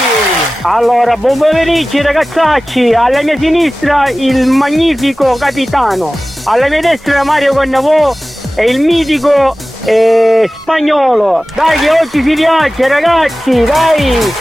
Allora, buon pomeriggio ragazzacci, alla mia sinistra il magnifico capitano, alla mia destra Mario Connavo e il mitico e spagnolo. Dai che oggi si piace ragazzi, dai!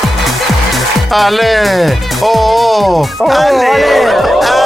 Ale! Oh! Oh, Ale! oh.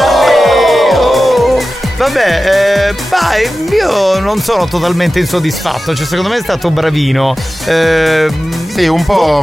Vabbè, eh, vai, io non sono totalmente insoddisfatto, cioè secondo me è stato bravino. Eh, Sì, un po'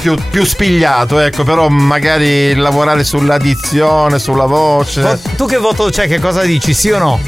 più, più spigliato, ecco, però magari lavorare sull'addizione, sulla voce. vo- tu che voto c'è? Che cosa dici? Sì o no?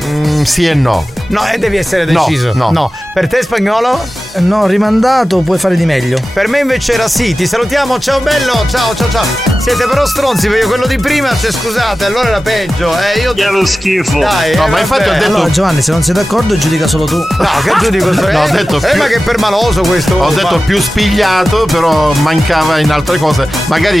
Mm, sì e no. No, e devi essere No, deciso. no. Per te spagnolo? No, rimandato, puoi fare di meglio. Per me invece era sì, ti salutiamo, ciao bello, ciao ciao ciao. Siete però stronzi perché quello di prima, cioè scusate, allora era peggio. Eh, io. Lo schifo. Dai, No, eh, ma infatti ho detto- Allora, Giovanni, se non sei d'accordo, giudica solo tu. No, che giudico sto- No, ho eh, detto eh, più- ma che permaloso questo. Ho detto più spigliato, però mancava in altre cose. Magari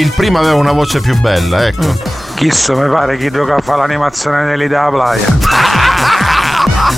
il primo aveva una voce più bella, ecco. Chissà, mi pare chi gioca a fare l'animazione dell'idea playa.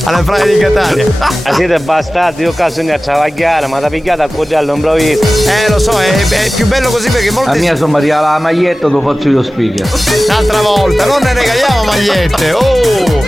alla praia di Catania. Ma siete bastardi, io caso ne a travagliare, ma da pigliata a cordiale non improvviso. Eh, lo so, è, è più bello così perché molti. mia sono Maria la maglietta, lo faccio io speaker. Un'altra volta, non ne regaliamo magliette. Oh!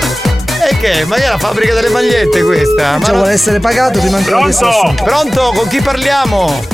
E che? Ma è la fabbrica delle magliette questa? Ma Cioè, non- vuole essere pagato prima ancora assunto. Pronto? Con chi parliamo?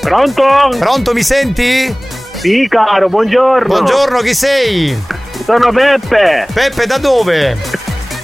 Pronto? Pronto, mi senti? Sì caro, buongiorno. Buongiorno, chi sei? Sono Peppe, Peppe, da dove?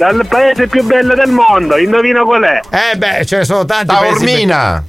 Dal paese più bello del mondo, indovina qual è? Eh beh, ce ne sono tanti Da paesi Ormina!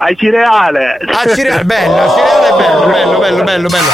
Ai Cireale. Ah, Cireale, bello, Cireale è bello, bello, bello, bello, bello.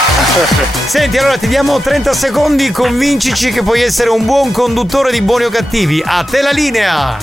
Senti, allora ti diamo 30 secondi, convincici che puoi essere un buon conduttore di buoni o cattivi. A te la linea!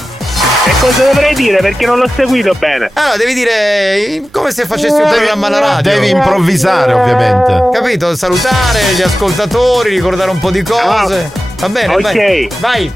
E cosa dovrei dire? Perché non l'ho seguito bene. Allora, devi dire come se facessi un programma alla radio. Devi improvvisare, ovviamente. Capito? Salutare gli ascoltatori, ricordare un po' di cose. Va bene, Ok. vai. Vai.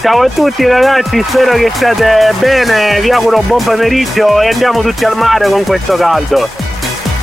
Ciao a tutti ragazzi, spero che stiate bene, vi auguro buon pomeriggio e andiamo tutti al mare con questo caldo.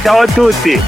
Ciao a tutti.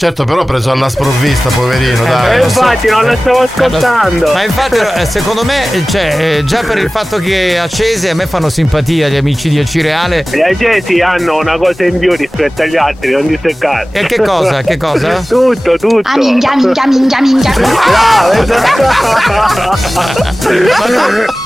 Certo, però ho preso alla sprovvista, poverino, E dai. infatti non lo stavo ascoltando. Ma infatti, eh, secondo me, eh, cioè, eh, già per il fatto che a Cese a me fanno simpatia gli amici di Acireale. Gli agesi hanno una cosa in più rispetto agli altri, non diseccare. E che cosa? Che cosa? tutto, tutto. Ah, minchia, minchia, minchia, minchia.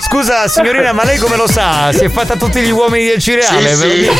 Scusa, signorina, ma lei come lo sa? Si è fatta tutti gli uomini di Acireale? Sì, sì.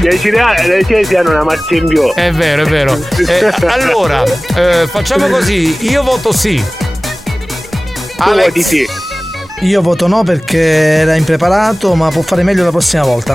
Gli agesi- gli agesi hanno una marcia in più. È vero, è vero. Eh, allora, eh, facciamo così, io voto sì. Alex. Di sì. Io voto no perché era impreparato, ma può fare meglio la prossima volta.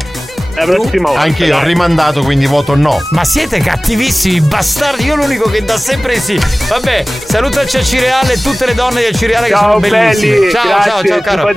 La prossima volta. Anche io ho rimandato, quindi voto no. Ma siete cattivissimi, bastardi. Io l'unico che dà sempre sì. Vabbè, salutaci a Cireale e tutte le donne di Acireale che sono bellissime. belli, ciao, grazie, ciao, ciao, caro.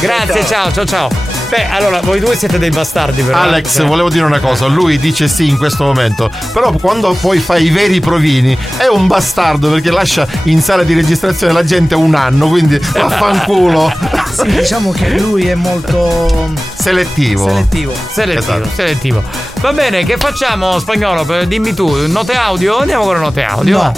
Grazie, ciao, ciao, ciao. Beh, allora, voi due siete dei bastardi, però. Alex, Cioè, volevo dire una cosa, lui dice sì in questo momento, però quando poi fa i veri provini è un bastardo perché lascia in sala di registrazione la gente un anno, quindi vaffanculo. Sì, diciamo che lui è molto Selettivo. selettivo. Selettivo, Esatto. selettivo. Va bene, che facciamo, spagnolo? Per- Dimmi tu, note audio? Andiamo con le note audio? No.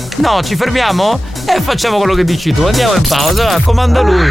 No, ci fermiamo? E facciamo quello che dici tu. Andiamo in pausa, comanda lui.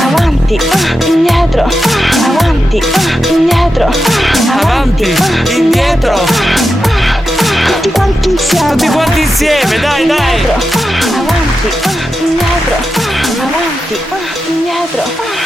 Avanti, indietro, avanti, indietro, Avanti, indietro. tutti quanti insieme. Tutti quanti insieme, dai, dai. Avanti, indietro, avanti, indietro.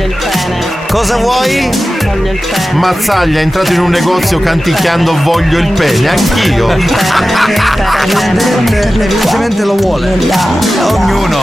Voglio il pene. Cosa vuoi? Voglio il pene. Mazzaglia è entrato in un negozio canticchiando voglio il pene, anch'io. Evidentemente, evidentemente lo vuole. Ognuno.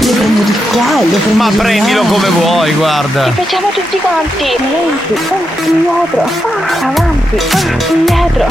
Lo prendo di qua e lo prendo Ma di prendilo là. come vuoi, guarda. Facciamo tutti quanti. Avanti, ah, indietro, ah, avanti, ah, indietro,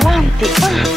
avanti,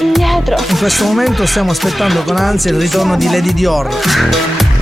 indietro. In questo momento stiamo aspettando con ansia il ritorno di Lady Dior.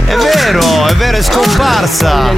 È vero, è vero, è scomparsa.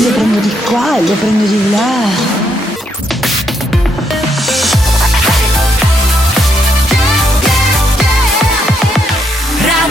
Lo prendo di qua e lo prendo di là.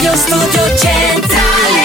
Radio Studio Centrale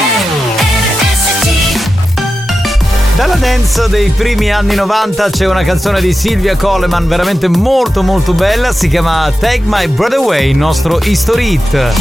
Dalla dance dei primi anni 90 c'è una canzone di Silvia Coleman veramente molto molto bella, si chiama Take My Breath Away, il nostro History Hit.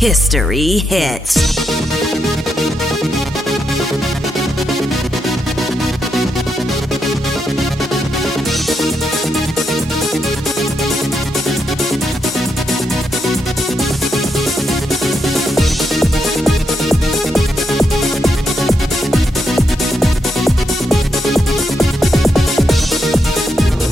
History Hits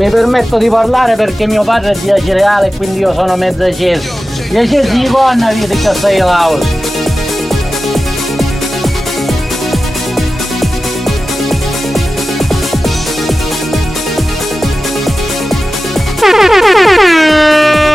mi permetto di parlare perché mio padre è di Acireale e quindi io sono mezzo acceso. Gli accesi di gonna vita che stai laurea.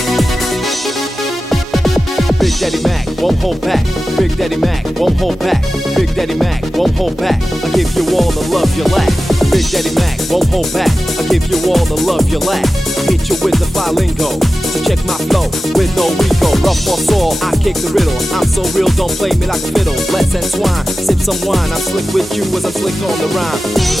hold back. I give you all the love you lack. Big Daddy Mac won't hold back. I give you all the love you lack. Hit you with the fly lingo. So check my flow with no ego. Rough or sore, I kick the riddle. I'm so real, don't play me like a fiddle. Let's entwine, sip some wine. I'm slick with you as I'm slick on the rhyme.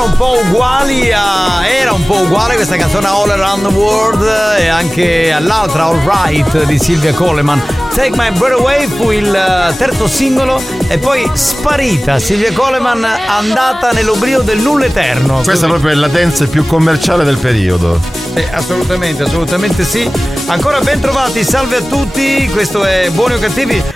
Erano un po' uguali a. Era un po' uguale questa canzone a All Around the World e anche all'altra All Right di Silvia Coleman. Take My Breath Away fu il eh, terzo singolo e poi sparita Silvia Coleman andata nell'oblio del nulla eterno. Questa Così. proprio è la dance più commerciale del periodo. Eh, assolutamente, assolutamente sì. Ancora ben trovati, salve a tutti. Questo è Buoni o Cattivi,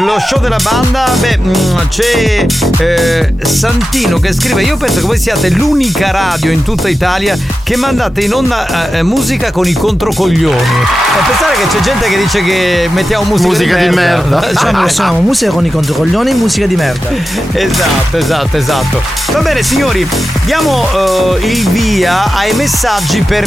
lo show della banda. Beh, mm, c'è eh, Santino che scrive: Io penso che voi siate l'unica radio in tutta Italia che mandate in onda eh, musica con i controcoglioni. E pensare che c'è gente che dice che mettiamo musica, Musica di merda. Diciamo che siamo musica con i controcoglioni e musica di merda. Esatto, esatto, esatto. Va bene, signori, diamo eh, il via ai messaggi per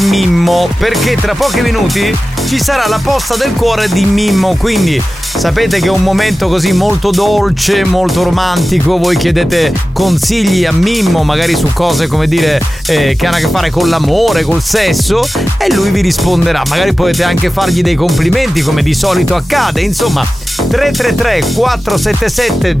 Mimmo, perché tra pochi minuti ci sarà la posta del cuore di Mimmo, quindi sapete che è un momento così molto dolce, molto romantico, voi chiedete consigli a Mimmo, magari su cose come dire eh, che hanno a che fare con l'amore, col sesso, e lui vi risponderà. Magari potete anche fargli dei complimenti come di solito accade, insomma 333 477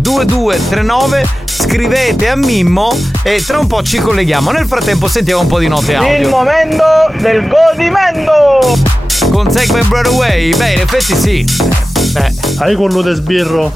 2239 scrivete a Mimmo e tra un po' ci colleghiamo. Nel frattempo sentiamo un po' di note Il audio. momento del godimento! Con Segment Broadway, beh, in effetti sì. Eh. Hai quello di sbirro?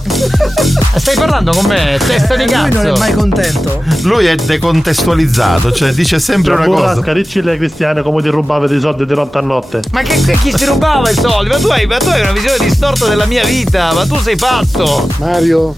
Stai parlando con me, testa di cazzo. Lui non è mai contento. Lui è decontestualizzato, cioè dice sempre una cosa. Ricci le cristiane come ti rubavate i soldi di notte a notte. Ma che, che- chi si rubava i soldi? Ma tu, hai, ma tu hai una visione distorta della mia vita, ma tu sei pazzo. Mario.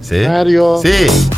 Sì. Mario. Sì.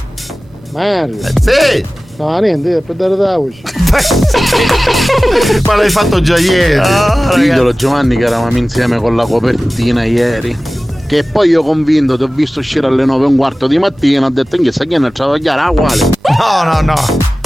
Mario. Sì. No, niente, per dare da voce. Ma l'hai fatto già ieri. Ah, Diglielo Giovanni che eravamo insieme con la copertina ieri. Che poi io convinto ti ho visto uscire alle 9 e un quarto di mattina, ho detto che sa che ne travagliare ah, uguale. No, no, no.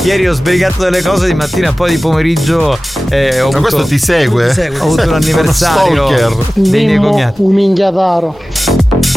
Ieri ho sbrigato delle cose di mattina, poi di pomeriggio eh, ho Ma avuto, questo ti segue? Ho avuto un anniversario Uno stalker. dei miei Mimmo, cognati. un minchiataro.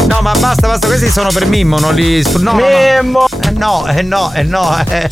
No, ma basta, basta, questi sono per Mimmo, non li. No, no, no. Eh, no, eh, no, eh, no. Eh.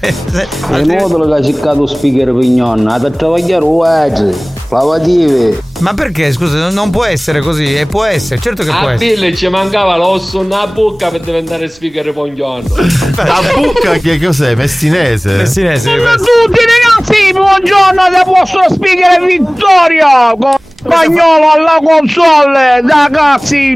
È inutile che ha cercato speaker pignonna, ha da travagliare oggi, lavative. Ma perché, scusa, non- può essere così, e può essere, certo che può A essere. Bill ci mancava l'osso nella bocca per diventare speaker pogliano. La bucca che cos'è? Messinese? Messinese. Ciao a tutti ragazzi, buongiorno da vostro speaker Vittorio con Spagnolo alla console, ragazzi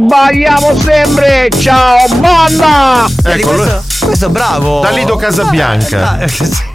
sbagliamo sempre, ciao banda! Vedi, questo, questo bravo. Da Lido Casabianca. Eh, sì.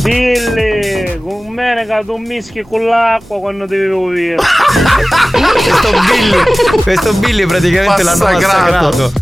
Billy, con me che tu mischi con l'acqua quando ti bevo via. questo Billy, questo Billy praticamente l'hanno Massacrato.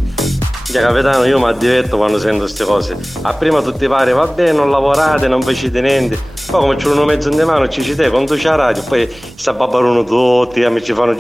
Ya capitano, io mi addiretto quando sento queste cose. A prima tutti pare, vabbè, non lavorate, non facete niente. Poi come c'è uno mezzo in mano, ci ci te, conduce la radio, poi sta babbarono tutti, a me ci fanno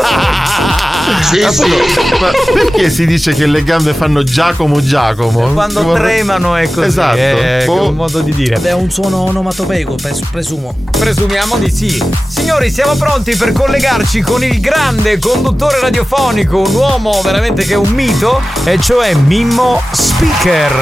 già come già. Appunto, Ma perché si dice che le gambe fanno Giacomo Giacomo? Quando Come- tremano è così. Esatto. È Boh. un modo di dire. È un suono onomatopeico, pres- presumo. Presumiamo di sì. Signori, siamo pronti per collegarci con il grande conduttore radiofonico, un uomo veramente che è un mito, e cioè Mimmo Speaker.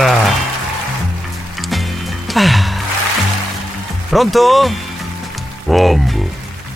Ah. Pronto? Pronto?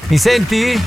Mi senti?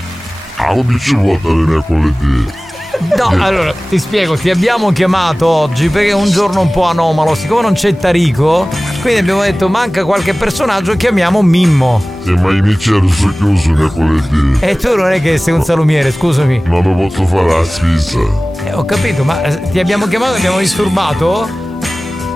Ah, come ci mercoledì? No, allora ti spiego, ti abbiamo chiamato oggi perché è un giorno un po' anomalo, siccome non c'è Tarico, quindi abbiamo detto manca qualche personaggio, chiamiamo Mimmo. Se mai i micieri sono chiusi mercoledì. E tu non è che sei un salumiere, scusami. Non mi posso fare la spesa. Eh, ho capito, ma eh, ti abbiamo chiamato, abbiamo disturbato?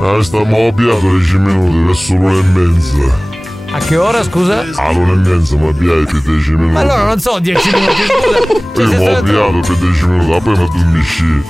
Ah, stiamo abbiato 10 minuti, verso l'una e mezza. A che ora, scusa? All'una e mezza mi abbiai per 10 minuti. Ma allora non so, 10 minuti, scusa. Io Cioè, mi sei ho abbiato per 10 minuti, appena tu mi sci.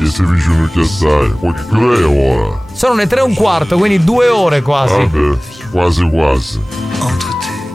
E sei vicino che sai. Poi che ora è? Sono le 3 e un quarto, quindi due ore quasi. Vabbè, quasi quasi.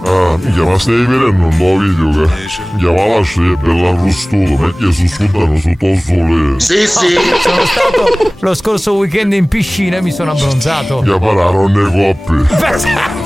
Ah, minchia, ma stai vedendo un tuo video che minchia, ma lascia è bello arrostuto, perché su scudano sotto il sole. Sono stato lo scorso weekend in piscina e mi sono abbronzato. Minchia, pararono le coppie.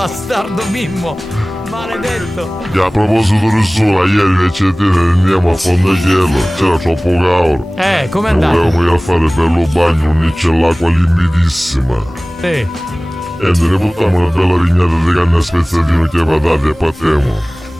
Bastardo Mimmo, maledetto. Minchia, a proposito del sole, ieri le cetine andiamo a Fondachello, c'era troppo caldo. Eh, com'è E andato? volevamo ir a fare bello bagno, non c'è l'acqua limpidissima. Sì. E ne buttiamo una bella vignata di canne a spezzatino che patate e partiamo.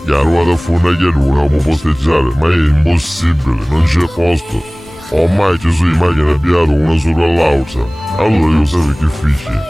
Che a ruota a Fondachello volevamo posteggiare, ma è impossibile, non c'è posto. Ormai ci sono i macchine abbiate una sopra l'altra. Allora io sapevo che feci.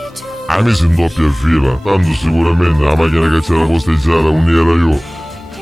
A me si in doppia fila, tanto sicuramente la macchina che c'era posteggiata non era io.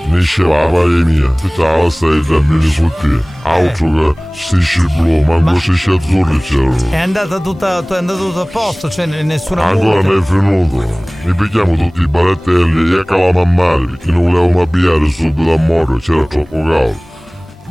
Ne sceva la paglia mia, tutta la me su te. Altro che strisce blu, manco strisce azzurre c'erano. È andata tutta, è andato tutto a posto, cioè nessuna Ancora non è finito. Mi picchiamo tutti i barattelli e calavamo a mare perché non volevamo abbiare subito a morte, c'era troppo caldo.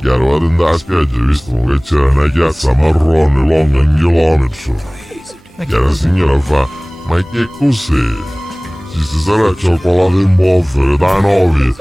Chiaro, vado andare spiaggia, visto che c'era una chiazza marrone lunga un chilometro. E la signora fa, ma che cos'è? Ci si sarà cioccolato in boffere da nove.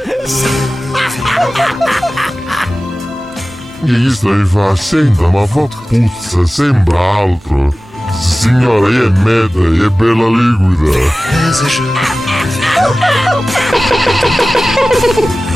E gli stai fa, senta, ma fa puzza, sembra altro. Signora, è meta, è bella liquida.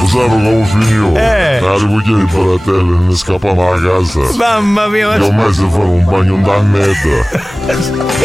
Sanno come finì? Eh. La ripugliare i baratelli e ne scappano a casa. Mamma mia, ma- E ormai si fanno un bagno da meta.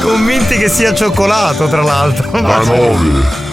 Convinti che sia cioccolato, tra l'altro. Da nove.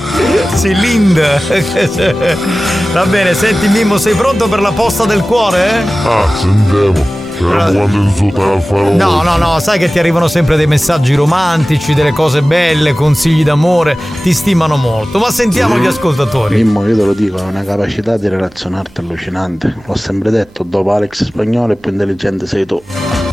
Sì, Linda. Va bene, senti Mimmo, sei pronto per la posta del cuore? eh? Ah, sentiamo. Farò. No, no, no, sai che ti arrivano sempre dei messaggi romantici, delle cose belle, consigli d'amore, ti stimano molto. Ma sentiamo gli ascoltatori. Mimmo, io te lo dico, è una capacità di relazionarti allucinante. L'ho sempre detto, dopo Alex spagnolo il più intelligente sei tu.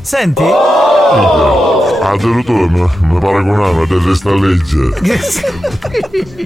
Senti? Addirittura mi, mi paragonava del resta legge.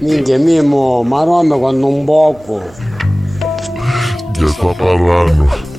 Minchia Mimmo, madonna quando un poco. Che sta parlando.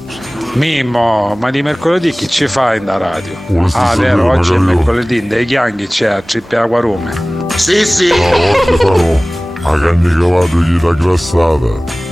Mimmo, ma di mercoledì chi ci fa in da radio? Come si Ah, vero, oggi è mercoledì, dei chianghi c'è a Cippia Aquarume. Sì, sì. No, oggi farò a canne cavato gli da grassata.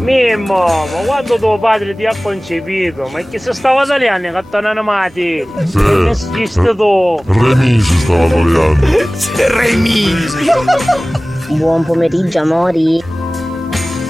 Mimmo, ma quando tuo padre ti ha concepito? Ma che se stava italiano che t'hanno animati? Sì. Non esiste tu. Remi ci stava togliendo. Remi! Buon pomeriggio, amori.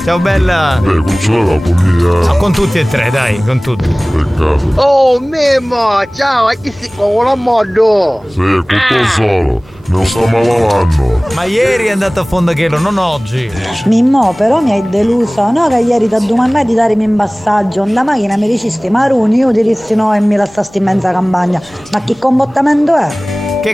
Ciao bella! Beh, con con mia. No, con tutti e tre, dai, con tutti. Peccato. Oh Mimmo, ciao, e chi si con la modo? Sì, tutto solo. Me lo stiamo lavando. Ma ieri è andato a Fondachello, non oggi. Mimmo, però mi hai deluso. No, che ieri ti domandai di darmi in passaggio. La macchina mi dicesti maroni, io ti dissi no e mi lasciasti in mezza campagna. Ma che comportamento è? Che,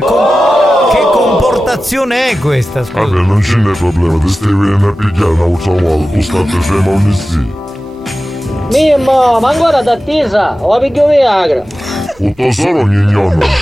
com- che comportazione è questa? Scusa. Vabbè, non ce n'è problema, ti stai venendo a pigliare una volta volta, tu stai fermo ogni sì. Mimmo, ma ancora t'attesa, o piglio Viagra. Tutto solo ogni giorno.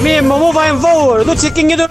Mimmo, mu fai un favore, tu sei che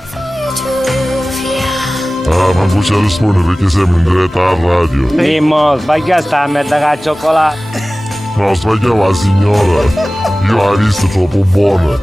Ah, ma non ci risponde perché siamo in diretta a radio. Mimmo, sbaglia sta a merda che ha cioccolato. No, sbagliava la signora. Io la visto troppo buona.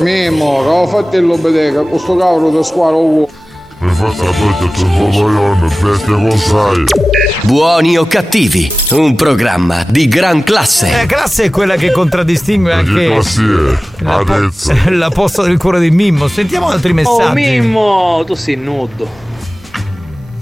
Mimmo, che ho fatto il lobedeca, questo cavolo da squadra uovo. Mi fa sapere che c'è bestia con sai. Buoni o cattivi, un programma di gran classe. Eh, classe è quella che contraddistingue anche la, po- la posta del cuore di Mimmo. Sentiamo altri Oh messaggi. Mimmo, tu sei nudo.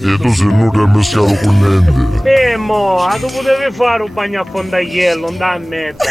E tu sei nudo e meschiato con niente. Mimmo, ah, tu potevi fare un bagno a fondagliello, non da mettere.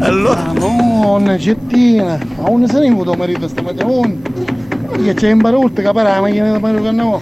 Allora. Madonna, cettina. Ma non se ne venuto marito stamattina. Che c'è in che parla la macchina da marito che no.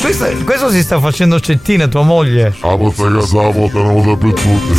Questo, questo si sta facendo cettina, tua moglie. La porta casa la portano dappertutto.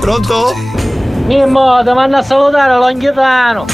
Pronto? Mimmo, ti mando a salutare Longhitano.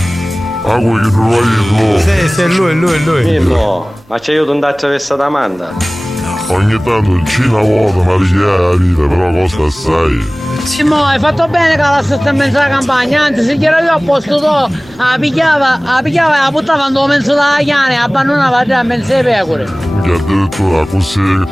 Ah, quello che non vai Sì, sì, è lui, è lui, è lui. Mimmo, ma c'è io andare attraverso la manda? Ogni tanto cina vuota, ma richiede la vita, però costa assai. Simo, hai fatto bene che la stessa in mezzo alla campagna, anzi se chiaro io a posto tu, la pigliava, la pigliava e la buttava in mezzo alla chiana e abbandonava già in mezzo alle pecore. Che addirittura così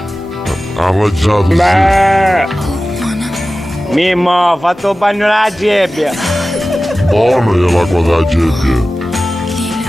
arraggiato sì. Beh. Mimmo, ho fatto un bagno alla gebbia. Buono è l'acqua da gebbia.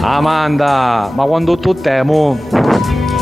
Amanda, ma quando tu temo.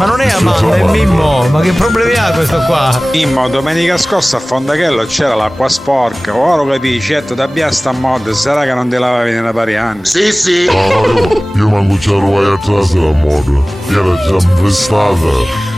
Ma non è Amanda, è Mimmo. Ma che problemi ha questo qua? Mimmo, domenica scorsa a Fondachello c'era l'acqua sporca. Ora capisci, certo, da via sta mod, sarà che non te lavavi nella pari anni. Sì, sì. No, io, io manco c'ero vai atrás la moda. Era già vestata.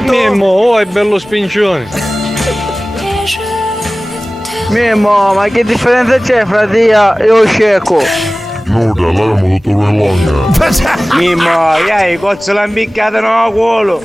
Mimmo, oh è bello spincione. Mimmo, ma che differenza c'è fra Dia e lo scecco? Nuda, l'avevamo tutto lui longa. Mimmo, iai, cozzo l'ha impiccata no culo.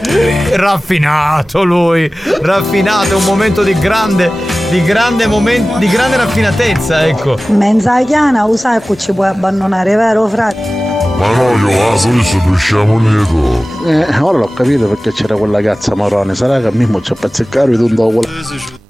Raffinato lui, raffinato, è un momento di grande, di grande momento, di grande raffinatezza, ecco. Mezza chiana, usa che ci puoi abbandonare, vero frate? Ma no, io la solito usciamo lieto. Eh, ora l'ho capito perché c'era quella cazza marrone, sarà che a Mimmo c'è pezzeccare e tu quella.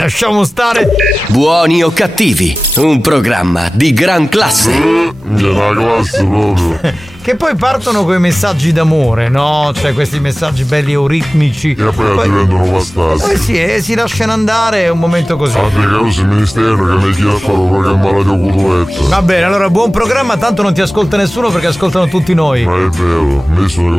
Lasciamo stare. Buoni o cattivi, un programma di gran classe. Una classe proprio. Che poi partono con i messaggi d'amore, no? Cioè questi messaggi belli euritmici. E poi, diventano bastardi. Eh sì, e si lasciano andare, è un momento così. Che io sono il ministero che mi chiede a fare un programma radio Cutuetta. Va bene, allora buon programma, tanto non ti ascolta nessuno perché ascoltano tutti noi. Ma è vero, me sono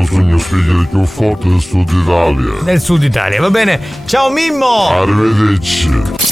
il sogno speaker più forte del sud Italia. Nel sud Italia, va bene? Ciao Mimmo! Arrivederci.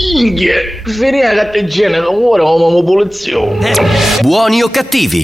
Inghie, finire la catteggina ora come popolazione. Buoni o cattivi,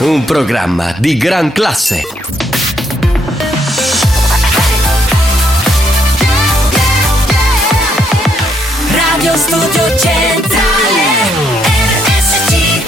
un programma di gran classe. Radio Studio Centrale RSC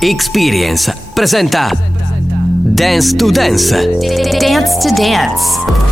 Experience presenta Dance to Dance. Dance to Dance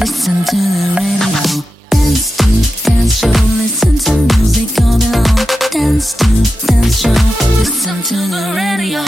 Listen to the radio. Dance to Dance Show. Listen to music all day long. Dance to Dance Show. Listen to the radio.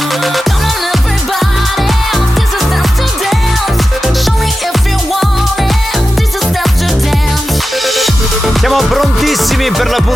Come on everybody. This is Dance to Dance. Show me if you want it. This is Dance to Dance. Siamo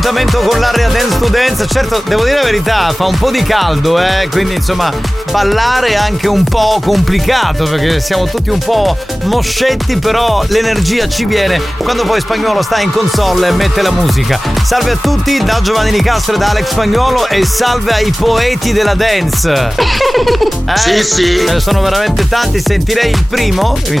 l'appuntamento con l'area Dance to Dance. Certo, devo dire la verità, fa un po' di caldo, eh, quindi insomma, ballare è anche un po' complicato perché siamo tutti un po' moscetti, però l'energia ci viene quando poi Spagnolo sta in console e mette la musica. Salve a tutti da Giovanni Nicastro e da Alex Spagnolo e salve ai poeti della dance. Eh, Sì, sì. Ce ne sono veramente tanti, sentirei il primo, che mi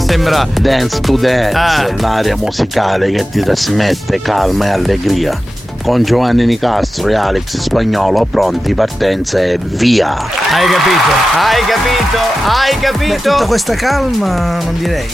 sembra Dance to Dance, Ah. l'area musicale che ti trasmette calma e allegria. Con Giovanni Nicastro e Alex Spagnolo pronti, partenza e via. Hai capito? Hai capito? Hai Beh, capito? tutta questa calma non direi.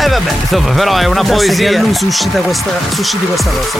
Eh vabbè, insomma, però è una darsi poesia. che a lui suscita questa, susciti questa cosa.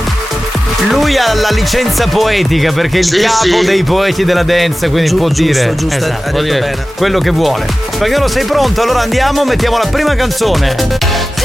Lui ha la licenza poetica perché è il Sì, capo sì. dei poeti della dance, quindi può giusto, dire, giusto, Esatto, ha può detto dire bene. quello che vuole. Spagnolo sei pronto? Allora andiamo, mettiamo la prima canzone.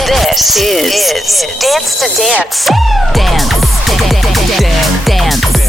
This is Dance to Dance. Dance. Dance. Dance.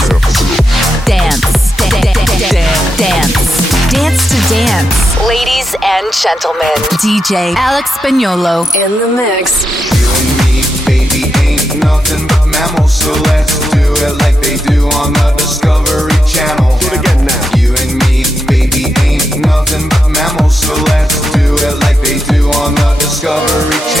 Dance. Dance to Dance. Ladies and gentlemen, DJ Alex Spagnolo in the mix. You and me, baby ain't nothing but mammals, so let's do it like they do on the Discovery Channel. Do it again now. You and me, baby, ain't nothing but mammals, so let's do it like they do on the Discovery Channel.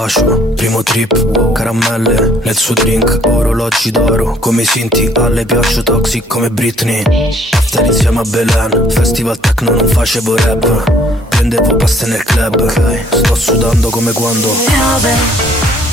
Bacio, primo trip, caramelle nel suo drink, orologi d'oro, come Sinti, alle piaccio toxic come Britney. After insieme a Belen, festival techno non facevo rap, prendevo paste nel club, sto sudando come quando. Piove,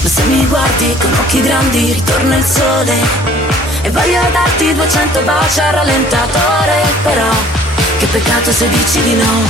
ma se mi guardi con occhi grandi ritorna il sole E voglio darti 200 baci al rallentatore Però che peccato se dici di no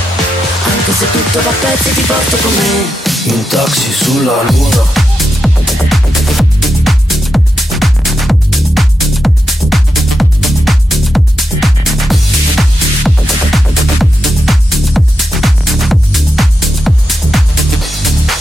Anche se tutto va a pezzi ti porto con me In taxi sulla luna.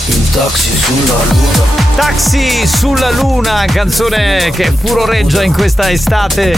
In taxi sulla luna. Taxi sulla luna, canzone che furoreggia in questa estate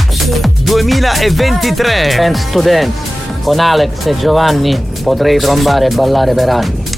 2023. Dance to Dance. Con Alex e Giovanni potrei trombare e ballare per anni.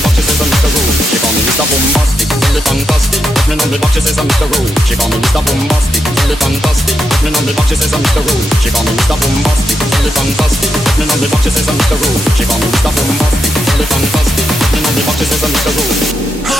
boxes Mr. She call me Mr. Bombastic, really fantastic. On the boxes Mr. She call me Mr. Bombastic, really fantastic. On the boxes Mr. She call me Mr. Bombastic, really fantastic. On the boxes Mr. She call me Mr. Bombastic, really fantastic. On the boxes Mr.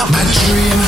My dream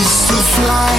is to fly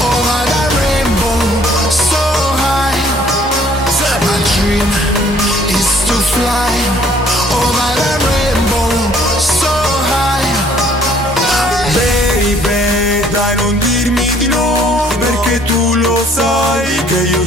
over the rainbow so high. My dream is to fly over the rainbow.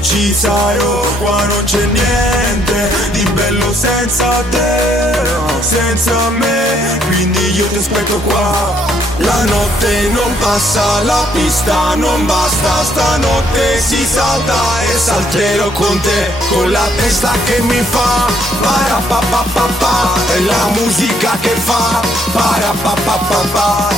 G. sarò. Qua non c'è niente di bello senza te, senza me, quindi io ti aspetto qua. La notte non passa, la pista non basta, stanotte si salta e salterò con te, con la testa che mi fa, para pa pa pa pa, è la musica che fa, para pa pa pa pa,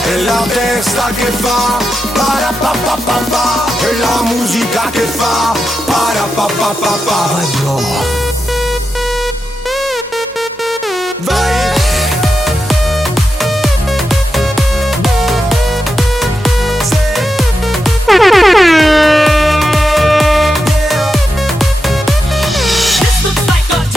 è la testa che fa, para pa pa pa pa, è la musica che fa, para pa pa pa pa. Bro.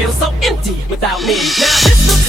Feels so empty without me. Now this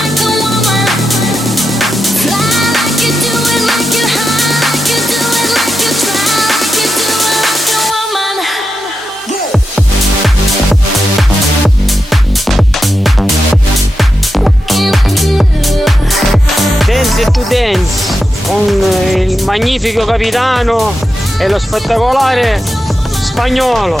Dance con eh, il magnifico capitano e lo spettacolare spagnolo.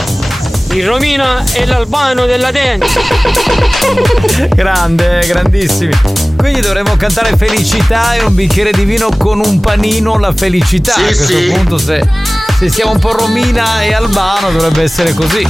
il Romina e l'Albano della dance. Grande, grandissimi. Quindi dovremmo cantare felicità e un bicchiere di vino con un panino la felicità. Sì, A questo sì. punto se, se siamo un po' Romina e Albano dovrebbe essere così.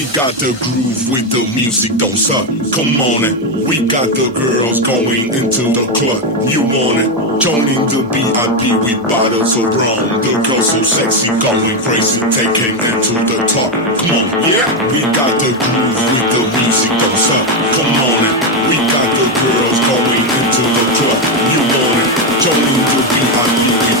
Got the groove with the music don't suck. Come on it. We got the girls going into the club. You want it? Joining the VIP with bottles of rum. The girls so sexy, going crazy, taking it to the top. Come on, yeah. We got the groove with the music don't suck. Come on it. We got the girls going into the club. You want it? Joining the VIP with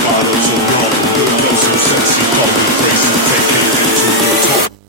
bottles of rum. The girls so sexy, going crazy, taking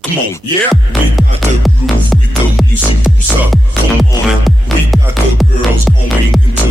Come on, yeah. We got the groove with the music suck. Come on. We got the girls going into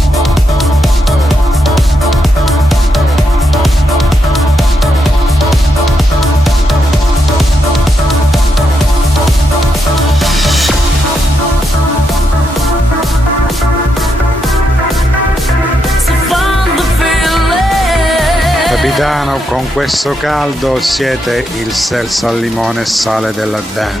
questo caldo siete il selso al limone e sale della dance.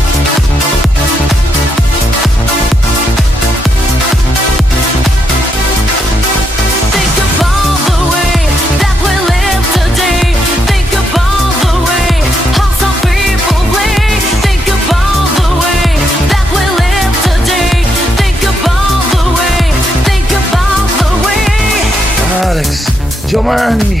Giovanni,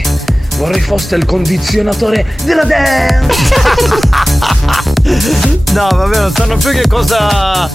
vorrei foste il condizionatore della dance. No, vabbè, non sanno più che cosa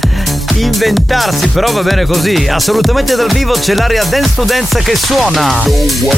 inventarsi, però va bene così. Assolutamente dal vivo c'è l'area dance to dance che suona. What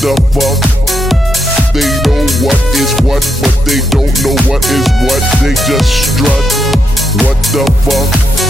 the fuck? They know what is what, but they don't know what is what. They just strut. What the fuck?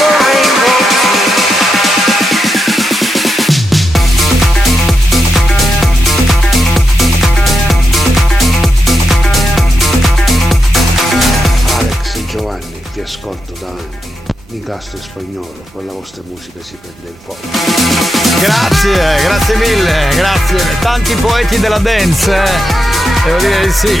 Sì.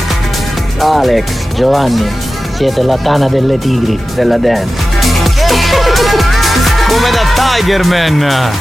Alex, Giovanni, siete la tana delle tigri della dance. Come da Tigerman.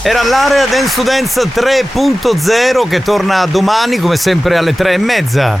Era l'area Dance to Dance 3.0 che torna domani come sempre alle 3 e mezza.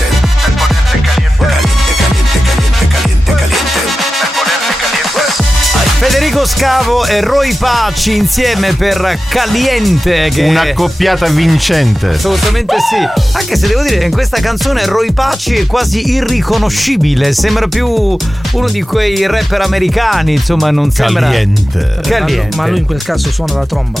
Paci insieme per Caliente. Che Un'accoppiata vincente. Assolutamente sì. Anche se devo dire che in questa canzone Roy Paci è quasi irriconoscibile. Sembra più uno di quei rapper americani. Insomma, non sembra. Caliente. Caliente. Ma lui in quel caso suona la tromba.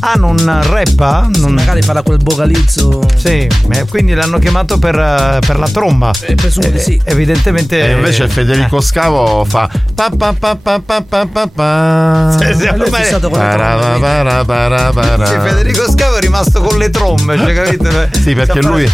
Ah, non rappa? Non... magari farà quel vocalizzo. Sì, eh, quindi l'hanno chiamato per, eh, per la tromba. presumo di sì. Evidentemente. E invece Federico Scavo fa pa pa pa pa pa pa pa pa. Sì, sì, lui è fissato con le Para, trombe, para, para, para. Sì, Federico Scavo è rimasto con le trombe, cioè, capite? Sì, perché lui,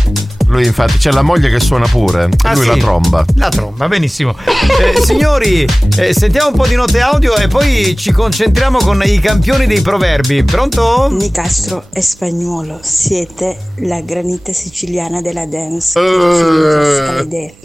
lui infatti c'è la moglie che suona pure. Ah, lui sì? la tromba. La tromba, benissimo. Eh, signori, eh, sentiamo un po' di note audio e poi ci concentriamo con i campioni dei proverbi. Pronto? Nicastro e Spagnuolo, siete la granita siciliana della dance. Eh.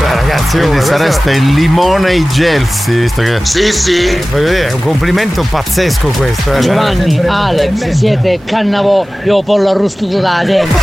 Beh, ragazzi, Quindi oh, questo- sareste il limone i gelsi, visto che. Sì, sì. Voglio dire, è un complimento pazzesco questo. eh. Giovanni, Alex, siete cannavo io pollo arrostuto da dentro.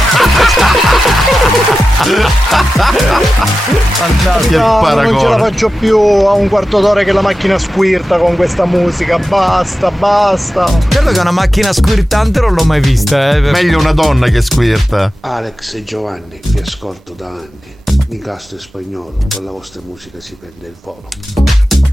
No, non ce la faccio più a un quarto d'ora che la macchina squirta con questa musica. Basta, basta. Certo che una macchina squirtante non l'ho mai vista, eh. Meglio una donna che squirta. Alex e Giovanni, vi ascolto da anni. Nicastro e spagnolo, con la vostra musica si prende il volo.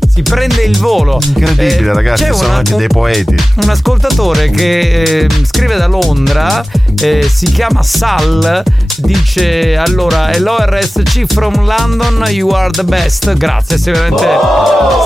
Si prende il volo. Incredibile, Eh, ragazzi, sono una- anche dei poeti. un ascoltatore che eh, scrive da Londra, eh, si chiama Sal, dice allora hello RSC from London, you are the best, grazie, sei veramente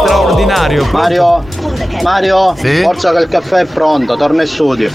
straordinario. Mario, Mario, forza che il caffè è pronto, torna in studio.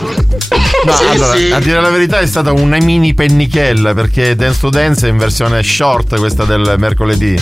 No, allora, a dire la verità è stata una mini pennichella perché Dance to Dance è in versione short questa del mercoledì.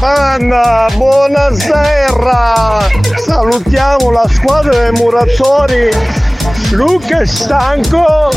Anna, buonasera! Salutiamo la squadra dei muratori. Luca è stanco.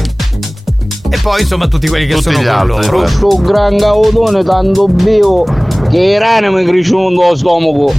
E poi insomma tutti quelli che Tutti sono gli con altri, loro. poi. Sto gran caudone tanto bevo che i rane mi crescono dallo stomaco.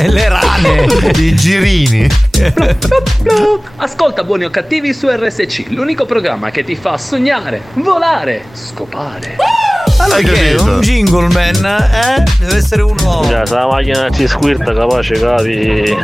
E le rane! I girini. Ascolta buoni o cattivi su RSC, l'unico programma che ti fa sognare, volare, scopare. Allora Hai che un jingle man, eh? Deve essere uno. Già, se la macchina ci squirta capace capi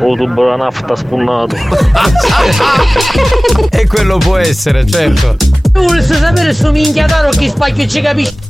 o tubo la nafta spunnato. e quello può essere, certo. Tu volessi sapere su minchiataro che spacchio ci capisci?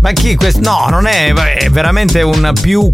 Ma chi questo? No, non è, è veramente un più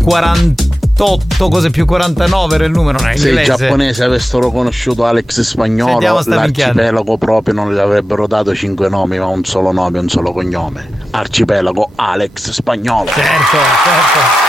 48, cos'è più 49 era il numero, non è Se i giapponesi avessero conosciuto Alex spagnolo, l'arcipelago proprio non gli avrebbero dato cinque nomi, ma un solo nome, un solo cognome. Arcipelago Alex spagnolo. Certo, certo.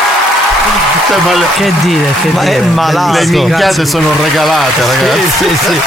Che dire, che Ma dire. è malato. Le minchiate sono regalate, ragazzi. Sì, sì, sì.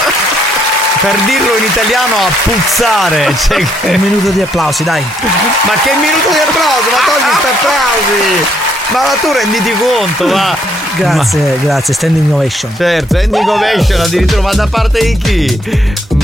Per dirlo in italiano a puzzare. Cioè, Un minuto di applausi, dai. ma che minuto di applauso, ma togli sti applausi! Ma ma tu renditi conto, va! Grazie, grazie. Standing ovation. Certo, Ending Ovation addirittura, ma da parte di chi?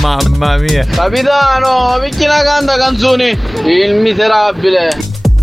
Mamma mia. Capitano, perché la canta canzoni? Il miserabile.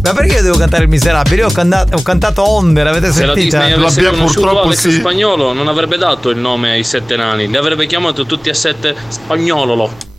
Ma perché io devo cantare il miserabile? Io ho cantato, ho cantato Onde, l'avete Se la sentita? Disney conosciuto Alex Spagnolo non avrebbe dato il nome ai sette nani, li avrebbe chiamato tutti e sette Spagnololo.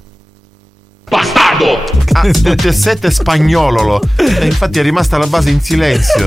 Bastardo! Ah, tutti e sette spagnololo. E infatti è rimasta la base in silenzio.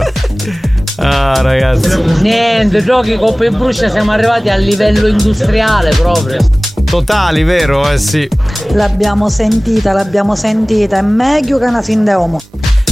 Ah, ragazzi. Niente, giochi coppa e brucia siamo arrivati a livello industriale proprio. Totali, vero? Eh sì. L'abbiamo sentita, l'abbiamo sentita, è meglio che una fin de uomo.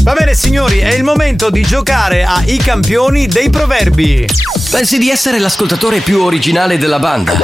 Va bene signori, è il momento di giocare a I campioni dei proverbi. Pensi di essere l'ascoltatore più originale della banda?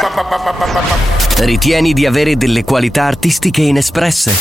Ritieni di avere delle qualità artistiche inespresse?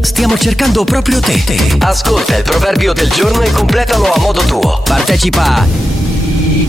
Stiamo cercando proprio te. Ascolta il proverbio del giorno e completalo a modo tuo. Partecipa a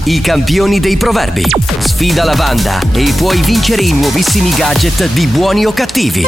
I campioni dei proverbi. Sfida la banda e puoi vincere i nuovissimi gadget di buoni o cattivi.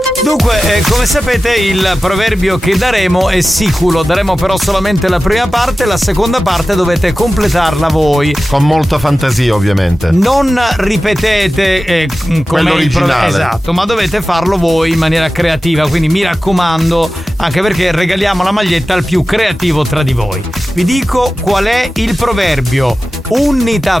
Dunque, eh, come sapete, il proverbio che daremo è siculo. Daremo però solamente la prima parte, la seconda parte dovete completarla voi. Con molta fantasia, ovviamente. Non ripetete eh, come Quello il pro- originale. esatto, ma dovete farlo voi in maniera creativa. Quindi mi raccomando, anche perché regaliamo la maglietta al più creativo tra di voi. Vi dico qual è il proverbio. Unita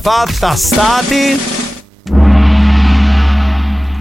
fatta stati.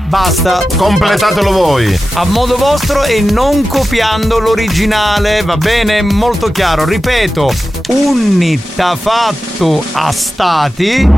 Basta. Completatelo voi. A modo vostro e non copiando l'originale, va bene? Molto chiaro. Ripeto, unita fatto a stati.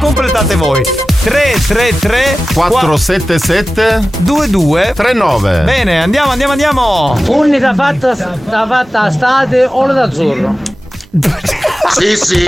Completate voi. 333 477 22 39. Bene, andiamo, andiamo, andiamo. Unita fatta, fatta a state olio d'azzurro. Sì, sì.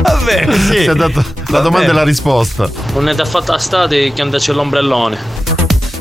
Vabbè, sì. Si è dato la domanda e la risposta. Non è da fatta a state che andaci l'ombrellone.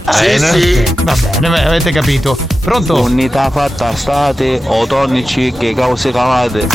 Bene. Ok, Va bene, avete capito. Pronto? Unità fatta state o tonici che cause cavate.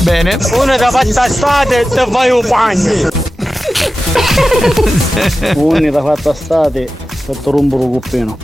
Bene. Unita fatta a state te fai un bagno. Unita fatta state, fatto rompo un cuppino.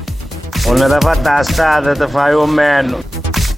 Unita fatta state, ti fai un meno.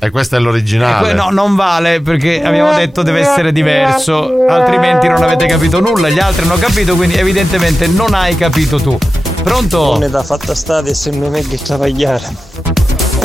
E questo è l'originale. que- no, non vale perché abbiamo detto deve essere diverso, altrimenti non avete capito nulla, gli altri hanno capito, quindi evidentemente non hai capito tu. Pronto? Unita fatta state e se mi metti a travagliare.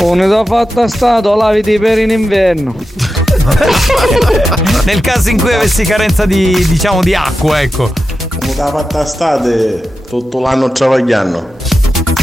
Unità fatta stato, laviti per in inverno. Nel caso in cui avessi carenza di, diciamo, di acqua, ecco. Come da fatta state tutto l'anno travagliando.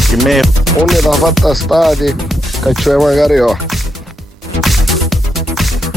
Che me Unità fatta state, che cioè magari io.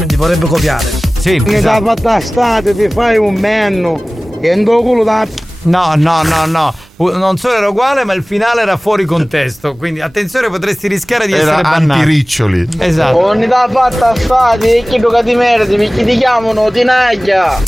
Quindi vorrebbe copiare. Sì, Unità fatta state, ti fai un menno. E in tuo culo da... No, no, no, no. Non solo era uguale, ma il finale era fuori contesto. Quindi attenzione, potresti rischiare di Era essere bannato. antiriccioli. Esatto. Unità fatta state, chi che ti meriti, perché ti chiamano Tinaglia.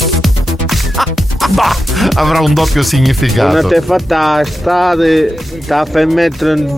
Avrà un doppio significato. Una te fatta state, ti fai mettere in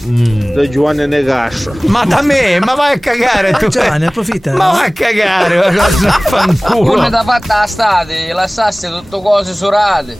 do da Giovanni Negassa. Ma da me, ma vai a cagare tu. Giovanni, approfitta. Ma vai a cagare, ma cosa fanculo. Una da fatta state, lasciaste tutte cose surate.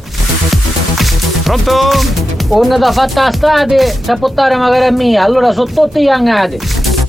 Pronto? Una da fatta a state, sa portare magari a mia, allora sono tutti iangati.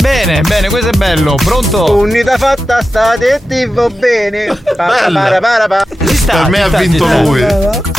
Bene, bene, questo è bello. Pronto? Unità fatta state e ti va bene. Para, para, para, para. Sta, Per me ha sta, ci vinto sta.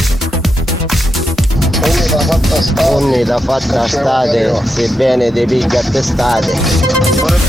Lui. Unità fatta state, sebbene dei pigli a testate.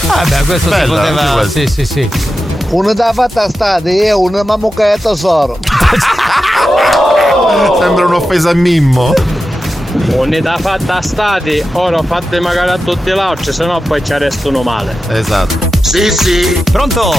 Ah, beh, questo si Bella, anche poteva. questo. Sì, sì, sì. Unità fatta state e una mamucca tesoro. Sembra un'offesa a Mimmo. Unità fatta state, ora fate magari a tutti gli altri, sennò poi ci restano male. Esatto. Sì, sì. Pronto?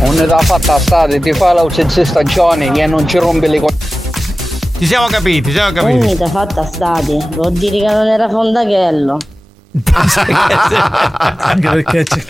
Unità fatta state, ti fa la uccelli stagione e non ci rompe le cose. Ci siamo capiti, ci siamo capiti. Unita fatta stati, vuol dire che non era fondachello. Anche perché c'è.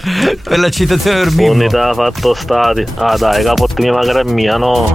Per la citazione del bimbo. Unità fatto stati. Ah dai, capotti mia magari è mia, no.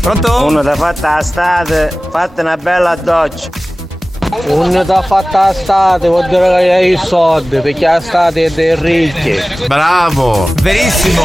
Pronto? Unità fatta state, fatta una bella doccia. Unità fatta state, vuol dire che hai i soldi, perché la state è dei ricchi. Bravo. Verissimo.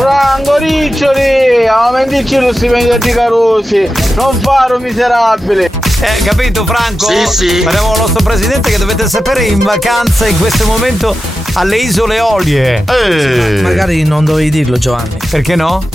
Franco Riccioli, aumentici lo stipendio di Carusi, non faro miserabile. Eh, capito Franco? Sì, sì. Abbiamo il nostro presidente che dovete sapere è in vacanza in questo momento alle isole Olie. Eh. Magari non dovevi dirlo, Giovanni. Perché no?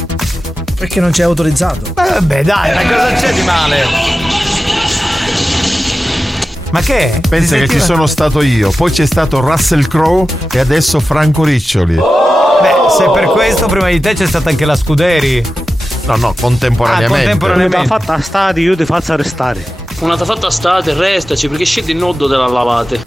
Perché non ci hai autorizzato. Eh, vabbè, dai, ma cosa c'è di male? Ma che? Pensa Ti che ci sono stato io, poi c'è stato Russell Crowe e adesso Franco Riccioli. Beh, se per questo prima di te c'è stata anche la Scuderi. No, no, contemporaneamente. Ah, contemporaneamente. fatta stati, io ti faccio arrestare. Una fatta state, restaci perché scende il nodo della lavate.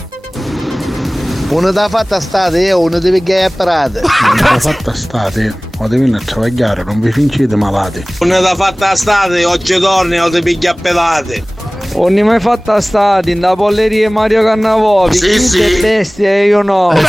Unità fatta state e una deve che è parate. Unità fatta state, o devi a travagliare, non vi fingete malati. Unità fatta state, oggi torni o ti piglia a pedate. Ogni mai fatta stati, in da polleria Mario Cannavò, Sì, sì. e bestia e io no.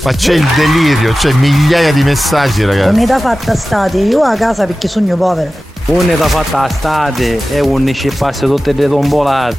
Ma c'è il delirio, c'è migliaia di messaggi, ragazzi. Unità fatta stati, io a casa perché sogno povero. Unità fatta state e un ci passa tutte le tombolate.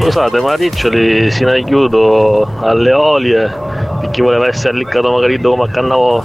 Scusate, ma Riccioli si ne aiuto alle olie perché voleva essere alliccato magari come a Cannavò.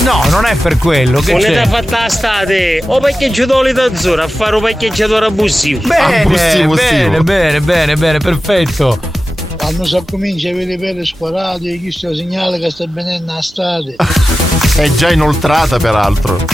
No, non è per quello. Che Unità c'è? fatta state, o parcheggiatore d'azzurro, a fare un parcheggiatore abusivo. Bene, Abusivo, bene, bene, bene, bene, perfetto. Quando si comincia a avere pelle squadrate, questo segnale che sta venendo a state. È già inoltrata, peraltro.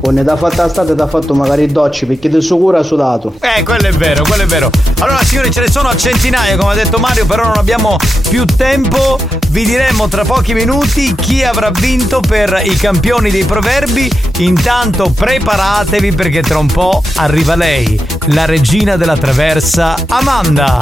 Unità fatta state ti ha fatto magari docci perché del suo cuore ha sudato. Eh, quello è vero, quello è vero. Allora, signori, ce ne sono a centinaia, come ha detto Mario, però non abbiamo più tempo. Vi diremo tra pochi minuti chi avrà vinto per i campioni dei proverbi. Intanto preparatevi perché tra un po' arriva lei, la regina della traversa, Amanda.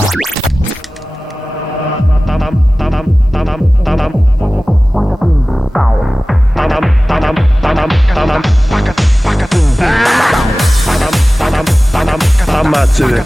Ammazzate.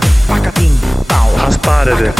Asparate.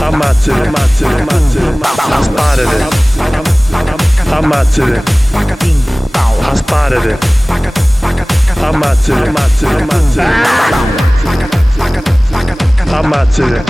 Ammazzate. Ammazzate. Ammazzate. Asparate. Ammazzate. Asparate. Ammazzate. Ammazzate. Ammazzate. Ammazzate.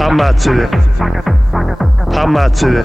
Ammazzate. Ammazzate.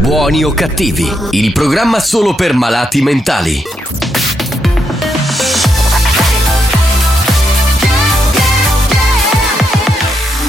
Buoni o cattivi, il programma solo per malati mentali.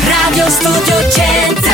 Radio Studio Centrale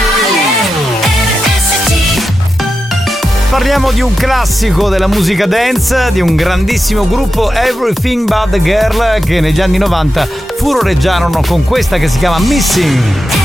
Parliamo Parliamo di un classico della musica dance, di un grandissimo gruppo Everything But the Girl che negli anni 90 furoreggiarono con questa che si chiama Missing.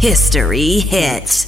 History hits.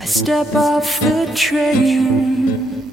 I step off the train.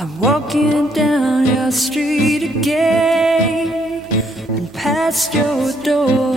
I'm walking down your street again and past your door.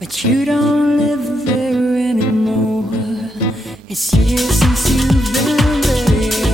But you don't live there anymore. It's years since you've been there.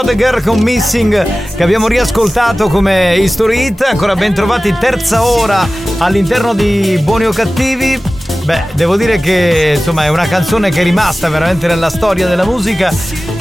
About the Girl con Missing che abbiamo riascoltato come History Hit. Ancora ben trovati, terza ora all'interno di Buoni o Cattivi. Beh, devo dire che insomma è una canzone che è rimasta veramente nella storia della musica.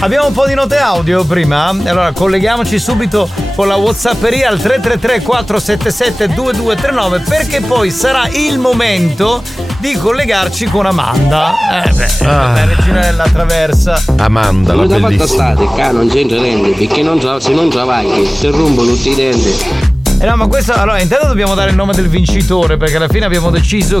Abbiamo un po' di note audio prima, allora colleghiamoci subito con la Whatsapperia al 333 477 2239 perché poi sarà il momento di collegarci con Amanda. Eh beh, Ah. la regina della traversa. Amanda, la bellissima. state, ca non c'entra niente, perché non tra- se non travagli, si rompono tutti i denti. Eh no, ma questo allora intanto dobbiamo dare il nome del vincitore perché alla fine abbiamo deciso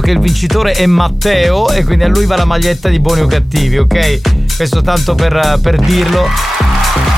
che il vincitore è Matteo e quindi a lui va la maglietta di buoni o cattivi, ok? Questo tanto per, per dirlo.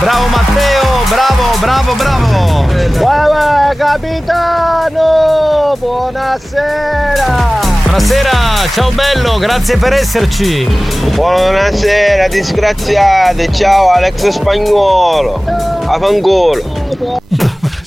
Bravo Matteo, bravo, bravo, bravo. Uè, capitano! Buonasera! Buonasera, ciao bello, grazie per esserci. Buonasera, disgraziate! Ciao Alex Spagnuolo! A fangolo!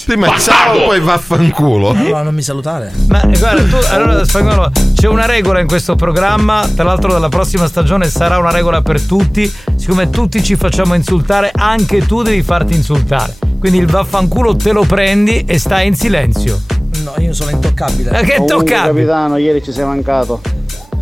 Prima ciao, poi vaffanculo. Allora non mi salutare. Ma guarda, tu allora spagnolo, c'è una regola in questo programma, tra l'altro dalla prossima stagione sarà una regola per tutti, siccome tutti ci facciamo insultare, anche tu devi farti insultare. Quindi il vaffanculo te lo prendi e stai in silenzio. No, io sono intoccabile. Eh, che toccabile? capitano, ieri ci sei mancato.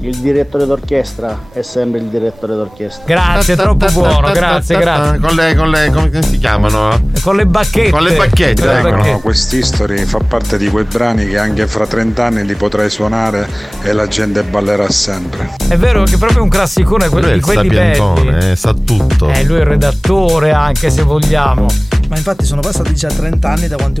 Il direttore d'orchestra è sempre il direttore d'orchestra. Grazie, troppo buono, grazie, grazie. Con le, con le, come si chiamano? Con le bacchette. Con le bacchette, Con le ecco. bacchette. Quest'history fa parte di quei brani che anche fra 30 anni li potrai suonare e la gente ballerà sempre. È vero che è proprio un classicone que- Lui è di il quelli belli. sapientone, eh, sa tutto. Eh, lui è il redattore anche se vogliamo. Ma infatti sono passati già 30 anni da quando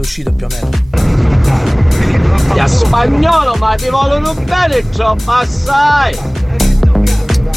è uscito più o meno. Ya spagnolo, ma ti vogliono bene troppo assai!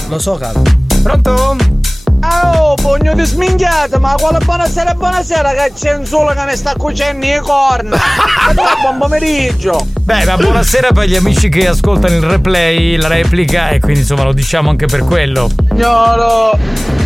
Lo so, caro. Pronto? Oh, pugno di sminchiata, ma quale buonasera buonasera che c'è un solo che mi sta cucendo le corna! Buon pomeriggio! Beh, ma buonasera per gli amici che ascoltano il replay, la replica e quindi insomma lo diciamo anche per quello. Spagnolo,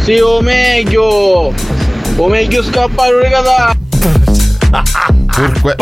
sì o meglio! O meglio scappare un! Pur que-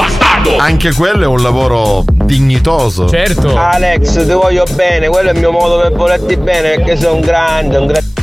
Anche quello è un lavoro dignitoso. Certo. Alex, ti voglio bene, quello è il mio modo per volerti bene perché sei un grande, un grande.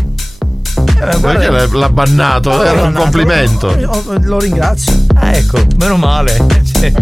Perché l'ha- l'ha bannato? Era un complimento. Oh, lo ringrazio. Ah, ecco, meno male.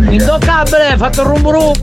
Intoccabile, fatto rum rum.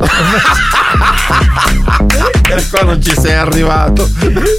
Per qua non ci sei arrivato.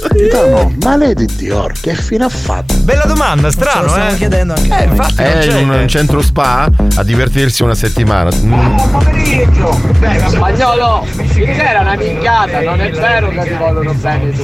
Capitano, ma di Dior che fine ha fatto? Bella domanda, strano, lo eh. chiedendo anche Eh, infatti È in un centro spa a divertirsi una settimana. Mm. Buon pomeriggio! Beh, spagnolo, era una minchiata, non è vero che ti vogliono bene tu.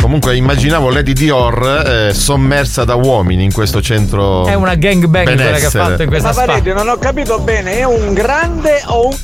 Comunque immaginavo Lady Dior eh, sommersa da uomini in questo centro. È una gangbang quella che ha fatto in questa Ma spa. Paretti, non ho capito bene, è un grande o un...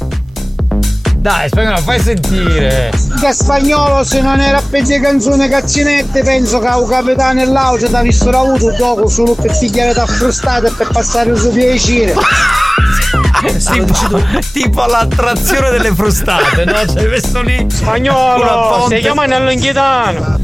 Dai, spagnolo, fai sentire. Che spagnolo se non era peggio di canzone cazzinette penso che un capitano e l'auto ti ha visto avuto dopo solo per pigliare da frustate e per passare suo piacere tipo, tipo l'attrazione delle frustate, no? C'hai messo lì. Spagnolo, stai chiamando all'inghitano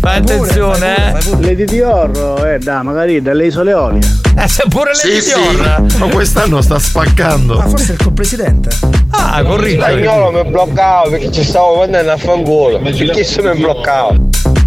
Fai attenzione, eh. Lady Dior, eh, da, magari dalle isole Olie. Eh, se pure le Dior. Ma quest'anno sta spaccando. Ma forse è il co-presidente. Ah, con Riccio. Spagnolo mi bloccavo perché ci stavo guardando a fanculo. Perché se mi bloccavo?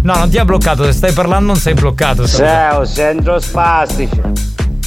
No, non ti ha bloccato, se stai parlando non sei bloccato. Un centro spastico.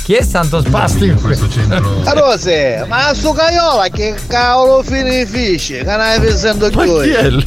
Chi è Santo Spastico? questo centro. Rose, ma su Caiola che cavolo finisce? Che? Chi è? l-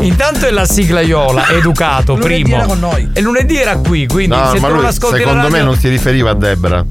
Intanto è la sigla Iola, educato, Lunedì primo. era con noi. E lunedì era qui, quindi No, se ma tu non lui ascolti secondo me radio- non si riferiva a Debra.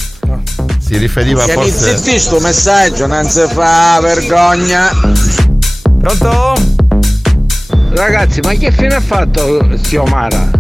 Si riferiva Che mi forse. zitti sto messaggio, non si fa vergogna. Pronto? Ragazzi, ma che fine ha fatto zio Mara?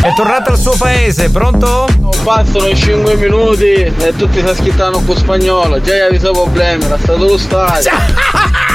È tornato al suo paese, pronto? Bastano 5 minuti e tutti si schittano con spagnolo Già gli avviso problemi, era stato lo stadio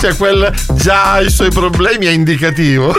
Cioè, quel già ha i suoi problemi è indicativo.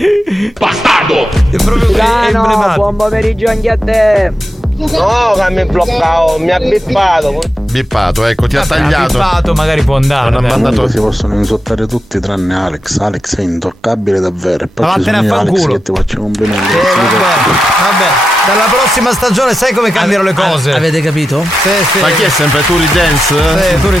Bastardo! È proprio è emblematico. buon pomeriggio anche a te. No, che mi bloccavo, mi ha bippato. Bippato, ecco, ti ha tagliato. bippato, magari può andare. Non ha mandato- si possono insultare tutti tranne Alex. Alex è intoccabile davvero. E poi Ma vattene a fanculo. che ti faccio complimenti. Eh, vabbè, vabbè. Dalla prossima stagione sai come cambiano le cose. Avete capito? Sì, sì. Ma chi è sempre Turi Dance? Sì, Turi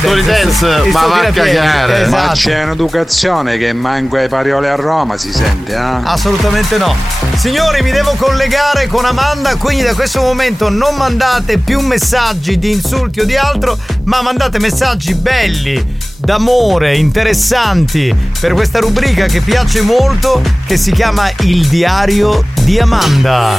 Dance, Dance, il ma va a cagare. esatto. Ma c'è un'educazione che manco ai parioli a Roma si sente, eh? Assolutamente no. Signori, mi devo collegare con Amanda, quindi da questo momento non mandate più messaggi di insulti o di altro, ma mandate messaggi belli, d'amore, interessanti per questa rubrica che piace molto, che si chiama Il diario di Amanda.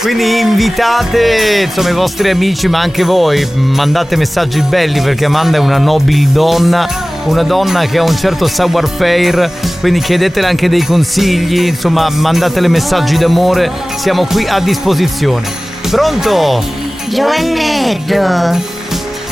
Quindi invitate insomma i vostri amici, ma anche voi, mandate messaggi belli perché Amanda è una nobile donna, una donna che ha un certo savoir-faire, quindi chiedetele anche dei consigli, insomma mandatele messaggi d'amore, siamo qui a disposizione. Pronto? Giovannetto,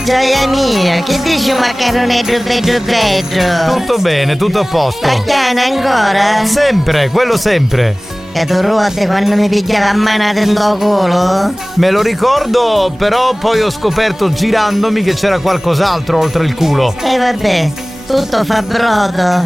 gioia mia, che dici un maccaronetto bello bello? Tutto bene, tutto a posto. Pagana ancora? Sempre, quello sempre. E tu ruote quando mi pigliava a manate in tuo culo? Me lo ricordo, però poi ho scoperto girandomi che c'era qualcos'altro oltre il culo. E vabbè, tutto fa brodo.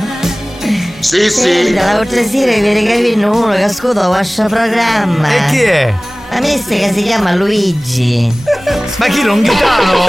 Sì, Senti, l'altra sera mi ricavino uno che scudo questo programma. E chi è? Ma mister che si chiama Luigi. Ma chi Longhitano?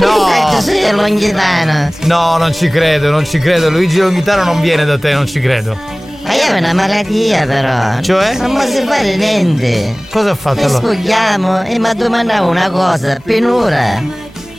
No. Certo, sì, è Longhitano. No, non ci credo, non ci credo. Luigi Longhitano non viene da te, non ci credo. Ma io ho una malattia però. Cioè? Non posso fare niente. Cosa ha fatto Mi allora? sfogliamo e mi domandavo una cosa, penura.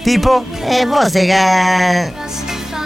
Tipo? E forse che.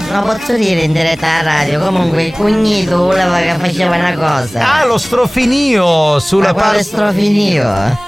Non posso dire in diretta alla radio, comunque il cognito voleva che faceva una cosa. Ah, lo strofinio sulla Ma quale parte. strofinio?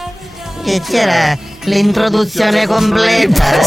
Che c'era l'introduzione completa. Lui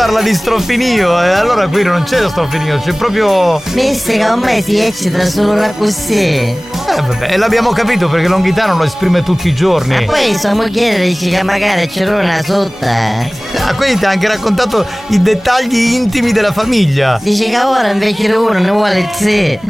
parla di strofinio? E allora qui non c'è lo strofinio, c'è proprio. Mister che ormai si eccita solo da così. Eh vabbè, e l'abbiamo capito perché Longhitano lo esprime tutti i giorni. Ma poi sua moglie dice che magari c'era una sotto. eh. Ah, quindi ti ha anche raccontato i dettagli intimi della famiglia. Dice che ora invece di uno ne vuole tre.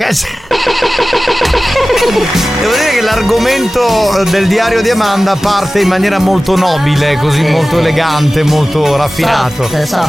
Devo dire che l'argomento del diario di Amanda parte in maniera molto nobile, così molto elegante, molto raffinato. Soft, soft.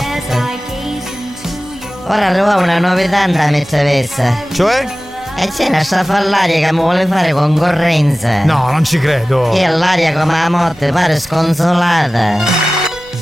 Ora arriva una novità da me travessa. Cioè? E c'è una strafallaria che mi vuole fare concorrenza. No, non ci credo. E l'aria come la morte pare sconsolata.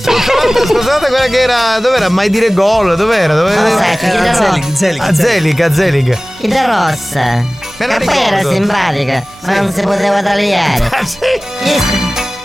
Scusate, scusate quella che era. Dov'era? Mai dire gol? Dov'era? Dov'era? Non sai, Era Zelig, Zelig, Ah, Zelig, Zelig. Chi da rossa. Me la poi era simpatica, ma non si poteva tagliare.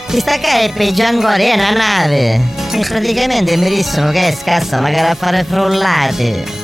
Questa qua è peggio ancora, è una nave. E praticamente mi dicono che è scarsa magari a fare frullate.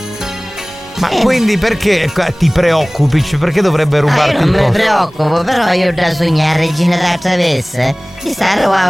Ma quindi perché ti preoccupi? Cioè, Perché dovrebbe Ah, rubarti io non mi preoccupo, però io da sognare regina da travessa. Chissà,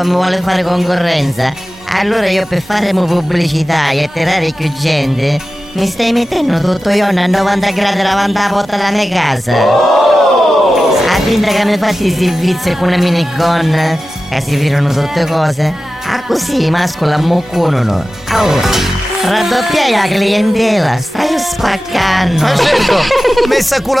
mi vuole fare concorrenza. Allora io per fare pubblicità e attirare più gente, mi stai mettendo tutto io a 90 gradi davanti alla porta della mia casa. A finta che mi fatti i servizi con una minigun, che si virano tutte cose. Ah così, mascola moccunono. Oh, raddoppiai la clientela, stai spaccando. Ma certo, messa culo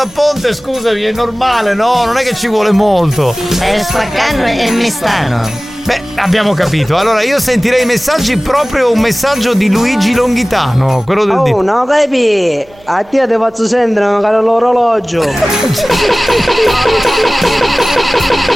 a ponte, scusami, è normale, no? Non è che ci vuole molto. Stai spaccando e mi stanno. Beh, abbiamo capito. Allora, io sentirei i messaggi proprio un messaggio di Luigi Longhitano, quello del Oh, no capi! A te ti faccio sentire magari l'orologio.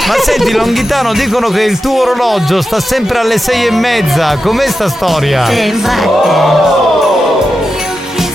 Ma senti, Longhitano, dicono che il tuo orologio sta sempre alle sei e mezza. Com'è sta storia?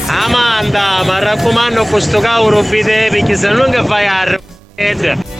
Amanda, ma raccomando questo cavolo bidet perché se non che fai a r***etta.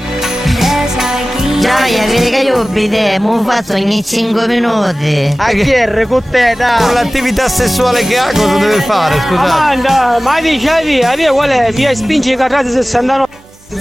Gioia, vedi che io bidet, mo faccio ogni 5 minuti. A chi è con te, dai? Con l'attività sessuale che ha, cosa deve fare? Scusate. Amanda, ma dicevi, a via qual è? Via spingi i carrati 69. Sì.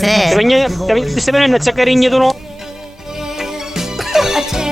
Ti stai venendo a zaccarigni tu no?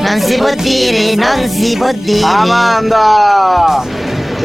Non si può dire, non si può dire. Amanda!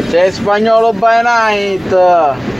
C'è spagnolo by night!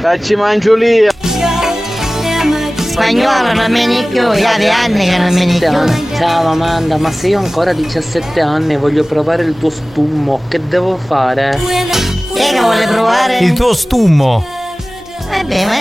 Che ci mangio lì! Spagnolo non me ne più, io avevo anni che non me ne più. Ciao Amanda, ma se io ho ancora 17 anni e voglio provare il tuo spummo, che devo fare? Chi è che vuole provare? Il tuo stummo. Vabbè, ma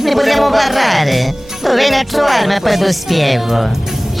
ne possiamo parlare. Tu vieni a trovarmi e poi ti spiego.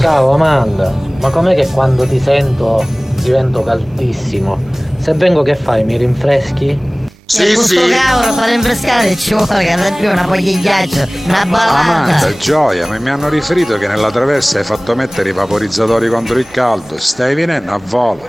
Ciao Amanda, ma com'è che quando ti sento divento caldissimo? Se vengo che fai, mi rinfreschi? Sì, questo cavolo per rinfrescare ci vuole che non più una foglia di ghiaccio, una ballata. Amanda, gioia, ma mi hanno riferito che nella traversa hai fatto mettere i vaporizzatori contro il caldo. Stai venendo a volo.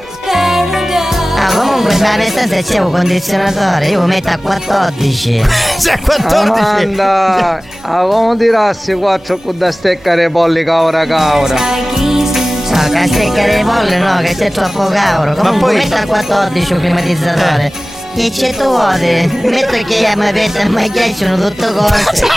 Ah, comunque nella stanza c'è un condizionatore, io lo metto a 14. C'è 14? Amanda, a come tirassi quattro con da steccare polli caura caura. No, che a steccare le molle no, che c'è troppo cavolo. Comunque poi- metto a 14 un climatizzatore. Che c'è tu vuole? Metto che mi avete ma ghiacciano tutte cose.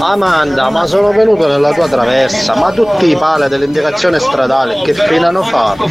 Amanda, ma sono venuto nella tua traversa, ma tutti i pale dell'indicazione stradale che fine hanno fatto?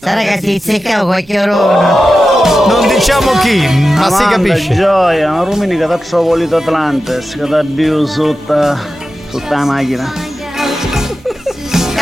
Sarà che si seccava qualche oro. Non diciamo chi, ma si capisce. Gioia, ma rumini che ti trovo volito Atlantis, che ti sotto, sotto la macchina.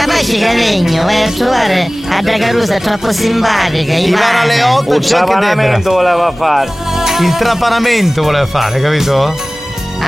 Capace che legno, vai a trovare a Dragarusa è troppo simpatica. Ivana Leotto Un anche trapanamento Debra. voleva fare. Il trapanamento voleva fare, capito?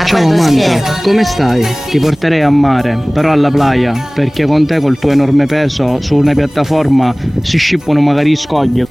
Ciao Amanda, come stai? Ti porterei a mare, però alla playa, perché con te col tuo enorme peso su una piattaforma si scippano magari scogli.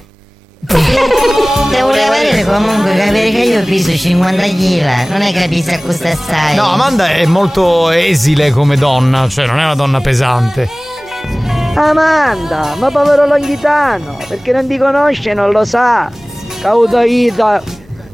Te volevo vedere comunque capire che io peso 50 kg, non è che pesa a questa stai. No, Amanda è molto esile come donna, cioè non è una donna pesante. Amanda, ma povero Longhitano, perché non ti conosce non lo sa. Cauto Ida,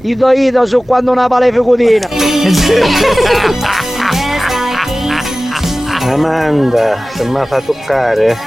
Ito Ida su quando una pale ficutina. Amanda, se mi fa toccare,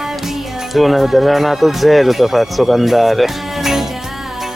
tu da Leonardo Zero ti faccio cantare.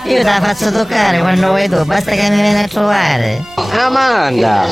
Io te la faccio toccare quando vuoi tu, basta che mi vieni a trovare. Amanda,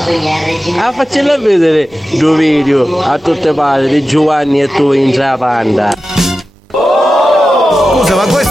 ah, faccela vedere due video a tutte parti di Giovanni e tu in Trapanda.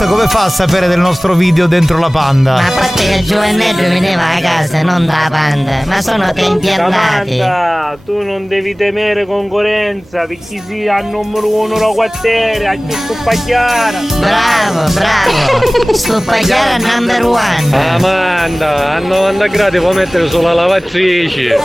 Questo come fa a sapere del nostro video dentro la panda? Ma a parte che Giovannello veniva a casa, non da panda, ma sono tempi andati. Samantha, tu non devi temere concorrenza perché si al numero uno lo quartiere, a chi sto pagliara. Bravo, bravo. Sto pagliare number one. Amanda, a 90 gradi può mettere solo la lavatrice.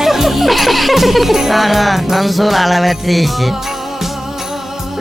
No, no, non solo la lavatrice.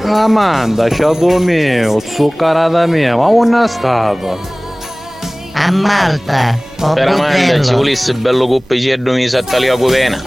Amanda, ciao mio, zuccherata mia, ma non stava. A Malta. O Per Amanda ci volesse bello coppicetto mi sa talia covena.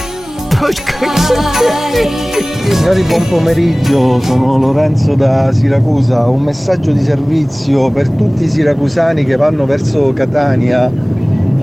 Signori, buon pomeriggio, sono Lorenzo da Siracusa. Un messaggio di servizio per tutti i siracusani che vanno verso Catania.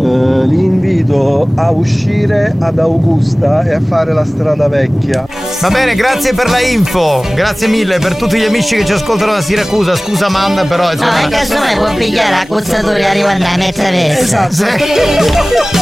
Eh, li invito a uscire ad Augusta e a fare la strada vecchia. Va bene, grazie per la info. Grazie mille per tutti gli amici che ci ascoltano da Siracusa. Scusa Amanda, però No, insomma. in caso mai può pigliare accusatori arrivando a mezza vesta.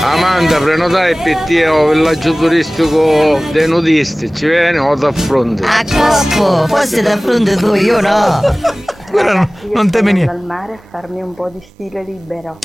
Amanda, prenotai PTO villaggio turistico dei nudisti, ci vieni o da fronte? A coppo, forse da fronte tu, io no. Guarda, non teme niente. al mare a farmi un po' di stile libero.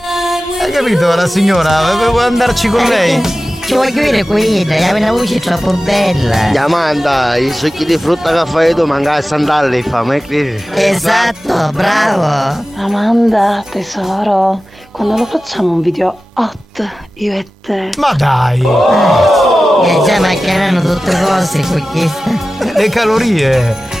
Hai capito la signora? Vuoi andarci con lei? Ci voglio dire qui, hai una voce troppo bella. Amanda, i succhi di frutta che fai tu manca a sandali, fa mai crisi. Esatto, bravo. Amanda, tesoro, quando lo facciamo un video hot, io e te. Ma dai! E già mancheranno tutte cose con questa. Le calorie.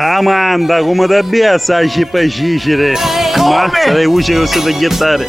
Amanda, come da bia sai ci facicere. Mazza le voci che si tagliare.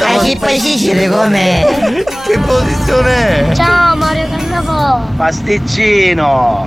A chi poi Sicile come? Che posizione è? Ciao Mario Cannavò! Pasticcino!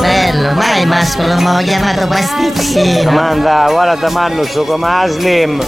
Bello, mai mascolo mi ho chiamato pasticcino. Amanda, guarda Manno, so come Slim.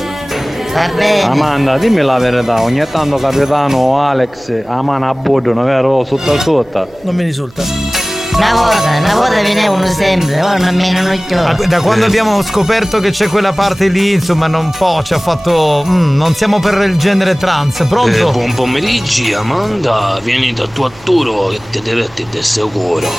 Va bene. Amanda, dimmi la verità, ogni tanto capitano Alex a mano a bordo, non è vero? Sotto sotto. Non mi risulta. Una volta, una volta viene uno sempre, ora non me ne Ah, Da quando abbiamo scoperto che c'è quella parte lì, insomma, un po' ci ha fatto. mm, non siamo per il genere trans. Pronto? Eh, buon pomeriggio Amanda, vieni da tuo Arturo che ti deve te sicuro.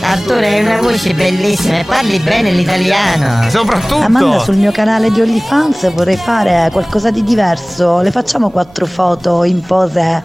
Arturo hai una voce bellissima e parli bene l'italiano. Soprattutto. Amanda, sul mio canale di OnlyFans vorrei fare qualcosa di diverso. Le facciamo quattro foto in pose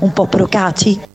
un po' procaci?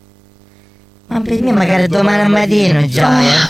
Ma per me magari domani mattino, Gioia.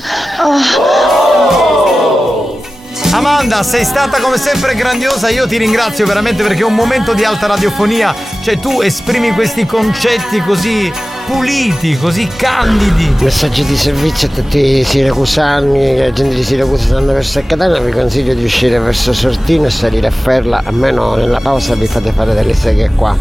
Amanda, sei stata come sempre grandiosa, io ti ringrazio veramente perché è un momento di alta radiofonia, cioè tu esprimi questi concetti così puliti, così candidi. Messaggi di servizio a tutti i siracusani, la gente di Siracusa stanno verso Catania, vi consiglio di uscire verso Sortino e salire a Ferla, almeno nella pausa vi fate fare delle seghe qua.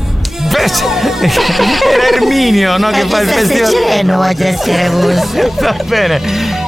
Era Erminio, no? Che fa il festival. sereno oggi a Siracusa. Va bene.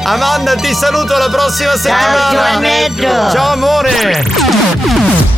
Amanda, ti saluto alla prossima settimana. Giovannetto. Ciao amore.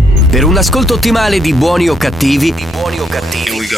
Per un ascolto ottimale di buoni o cattivi,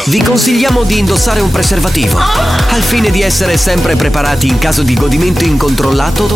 vi consigliamo di indossare un preservativo, al fine di essere sempre preparati in caso di godimento incontrollato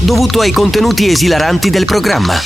dovuto ai contenuti esilaranti del programma.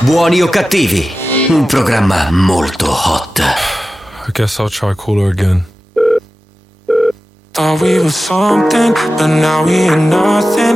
Buoni o cattivi, un programma molto hot. I guess I'll try cooler again. Thought we were something, but now we are nothing.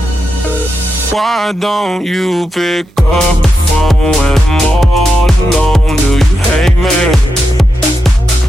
Why don't you pick up the phone when I'm all alone? Do you hate me?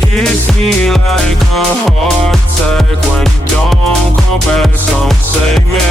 Hits me like a heart attack when you don't come back. Someone save me.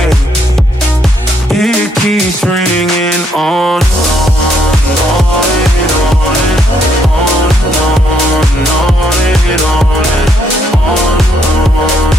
It keeps ringing on and on and on and on and on and on. and on and on and on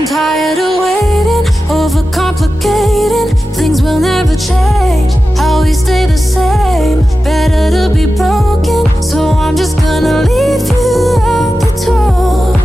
I'm tired of waiting, overcomplicating. Things will never change. How we stay the same. Better to be broken, so I'm just gonna leave you at the door.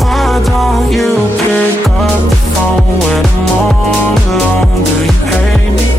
Why don't you pick up the phone when I'm all alone? Do you hate me?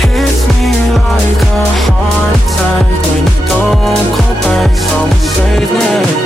Hits me like a heart attack when you don't call back. Someone save me.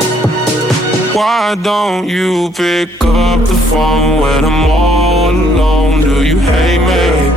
Why don't you pick up the phone when I'm all alone? Do you hate me?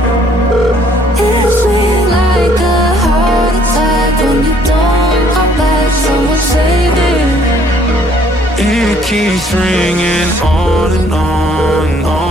Hits me like a heart attack when you don't come back. Someone save me. It keeps ringing on and on, and on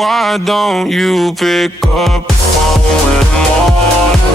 Why don't you pick up the phone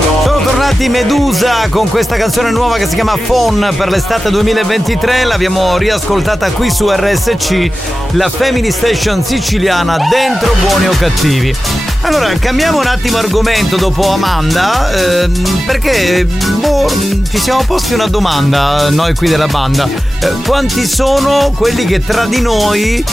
Sono tornati Medusa con questa canzone nuova che si chiama Phone per l'estate 2023. L'abbiamo riascoltata qui su RSC, la Family Station siciliana, dentro buoni o cattivi. Allora, cambiamo un attimo argomento dopo Amanda, ehm, perché boh, ci siamo posti una domanda noi qui della banda. Eh, quanti sono quelli che tra di noi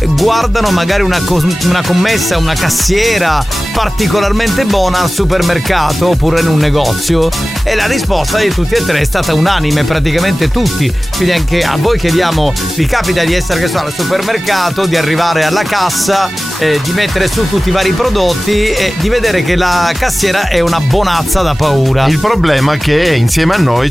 guardano magari una, cos- una commessa, una cassiera particolarmente buona al supermercato oppure in un negozio? E la risposta di tutti e tre è stata unanime, praticamente tutti. Quindi anche a voi chiediamo, vi capita di essere che so, al supermercato, di arrivare alla cassa, eh, di mettere su tutti i vari prodotti e di vedere che la cassiera è una bonazza da paura. Il problema è che insieme a noi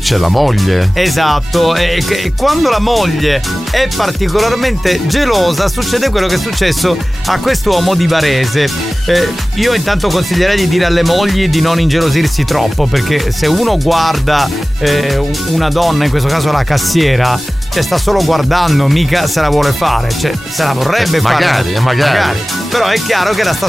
c'è la moglie. Esatto, e e quando la moglie è particolarmente gelosa succede quello che è successo a quest'uomo di Varese. Eh, io intanto consiglierei di dire alle mogli di non ingelosirsi troppo perché se uno guarda eh, un- una donna, in questo caso la cassiera, cioè sta solo guardando, mica se la vuole fare, cioè se la vorrebbe Eh, fare. magari, eh, magari. Però è chiaro che la sta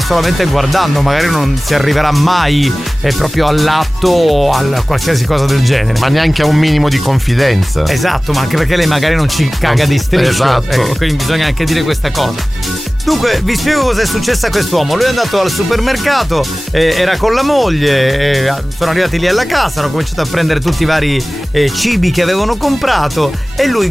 solamente guardando, magari non si arriverà mai eh, proprio all'atto o a qualsiasi cosa del genere. Ma neanche a un minimo di confidenza. Esatto, ma anche perché lei magari non ci caga di striscio. Esatto. Ecco, quindi bisogna anche dire questa cosa. Dunque, vi spiego cosa è successo a quest'uomo. Lui è andato al supermercato, eh, era con la moglie, eh, sono arrivati lì alla casa, hanno cominciato a prendere tutti i vari eh, cibi che avevano comprato e lui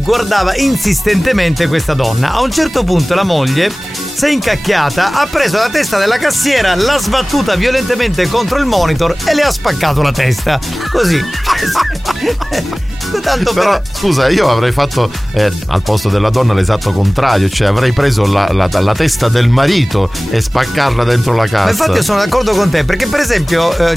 guardava insistentemente questa donna. A un certo punto la moglie si è incacchiata, ha preso la testa della cassiera, l'ha sbattuta violentemente contro il monitor e le ha spaccato la testa. Così. Tanto per- Però scusa, io avrei fatto eh, al posto della donna l'esatto contrario, cioè avrei preso la, la- la testa del marito e spaccarla dentro la Ma cassa. infatti io sono d'accordo con te, perché per esempio eh,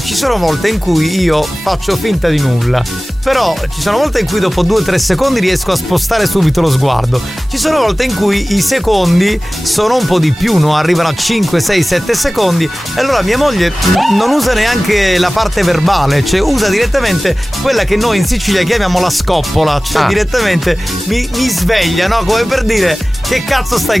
ci sono volte in cui io faccio finta di nulla, però ci sono volte in cui dopo 2-3 secondi riesco a spostare subito lo sguardo. Ci sono volte in cui i secondi sono un po' di più, no? arrivano a 5, 6, 7 secondi. E allora mia moglie non usa neanche la parte verbale, cioè usa direttamente quella che noi in Sicilia chiamiamo la scoppola, cioè Ah. direttamente mi, mi sveglia, no? Come per dire che cazzo stai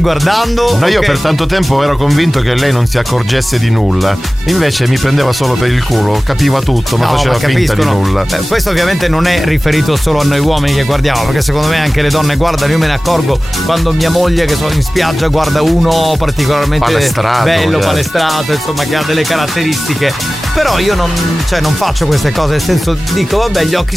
guardando? No, io Ok. per tanto tempo ero convinto che lei non si accorgesse di nulla. Invece mi prendeva solo per il culo, capiva tutto, ma No, faceva ma finta di no. nulla. Beh, questo ovviamente non è riferito solo a noi uomini che guardiamo, perché secondo me anche le donne guardano, io me ne accorgo quando mia moglie che sono in spiaggia guarda uno particolarmente Palestrato, bello, eh. palestrato, insomma che ha delle caratteristiche. Però io non, cioè, non faccio queste cose, nel senso dico vabbè gli occhi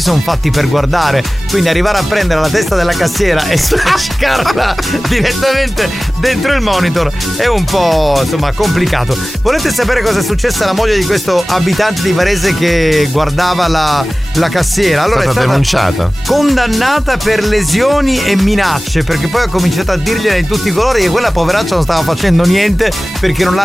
sono fatti per guardare, quindi arrivare a prendere la testa della cassiera e spaccarla direttamente dentro il monitor è un po' insomma complicato. Volete sapere cosa è successo alla moglie di questo abitante di Varese che guardava la, la cassiera? Allora È stata denunciata. condannata per lesioni e minacce perché poi ha cominciato a dirgliene di tutti i colori che quella poveraccia non stava facendo niente perché non l'ha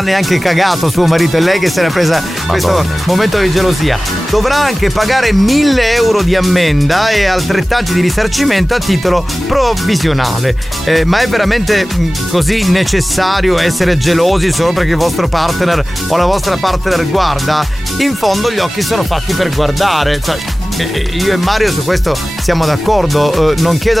neanche cagato suo marito. E lei che si era presa questo momento di gelosia. Dovrà anche pagare 1000 euro di ammenda e altrettanti di risarcimento a titolo provvisionale. Eh, ma è veramente mh, così necessario essere gelosi solo perché il vostro partner o la vostra partner guarda? In fondo gli occhi sono fatti per guardare cioè io e Mario su questo siamo d'accordo. Eh, non chiedo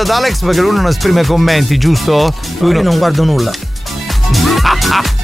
ad Alex perché lui non esprime commenti, giusto? Lui Io non guardo nulla.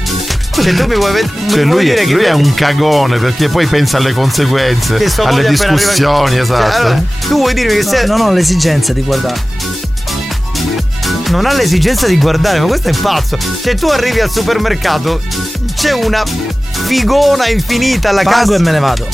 Cioè, tu mi vuoi, mi Cioè, vuoi lui, dire è, che lui è un cagone perché poi pensa alle conseguenze, alle appena arriva- discussioni, Cioè, esatto. allora, tu vuoi dirmi che No, se non ho l'esigenza di guardare. non ha l'esigenza di guardare, ma questo è pazzo. Cioè, tu arrivi al supermercato, c'è una figona infinita alla Pago cassa. e me ne vado.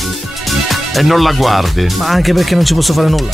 E non la guardi. Ma anche perché non ci posso fare nulla.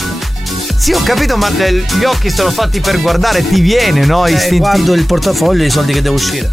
Sì, ho capito, ma eh, gli occhi sono fatti per guardare, ti viene, no? Eh, Istinti- guardo il portafoglio e i soldi che devo uscire.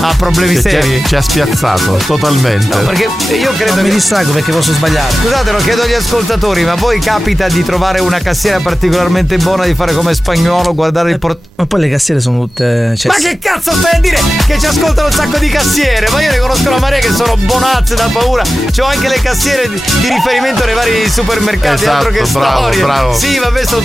Ha problemi Cioè, ci, seri? ci ha spiazzato totalmente. No, perché io credo Non mi che- distrago perché posso sbagliare. Scusate, lo chiedo agli ascoltatori, ma voi capita di trovare una cassiera particolarmente buona di fare come spagnolo, guardare il portafoglio? Ma poi le cassiere sono tutte. Cioè, Ma che cazzo stai a dire che ci ascoltano un sacco di cassiere? Ma io ne conosco la marea che sono bonazze da paura. C'ho anche le cassiere di di riferimento nei vari supermercati, Esatto, altro che bravo, storie. bravo. Sì, vabbè, sono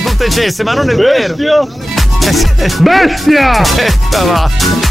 tutte cesse, ma non è vero. Bestia! Eh,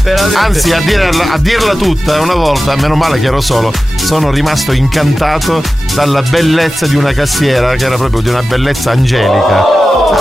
veramente. Anzi, a dirla, a dirla tutta, una volta, meno male che ero solo, sono rimasto incantato dalla bellezza di una cassiera, che era proprio di una bellezza angelica.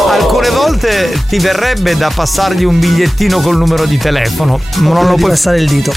Alcune volte ti verrebbe da passargli un bigliettino col numero di telefono. ma Non lo puoi passare il dito.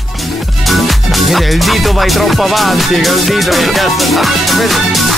Il dito vai troppo avanti, col dito che cazzo.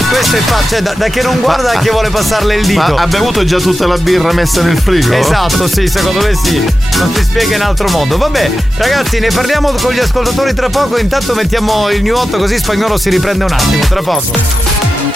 Questo, è fa- cioè da, da che non guarda a che vuole passarle il dito. Ma ha bevuto già tutta la birra messa nel frigo? Esatto, sì, secondo me sì. Non si spiega in altro modo. Vabbè, ragazzi, ne parliamo con gli ascoltatori tra poco. Intanto mettiamo il new 8 così spagnolo si riprende un attimo. Tra poco.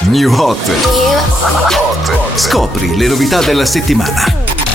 New Hot. Scopri le novità della settimana.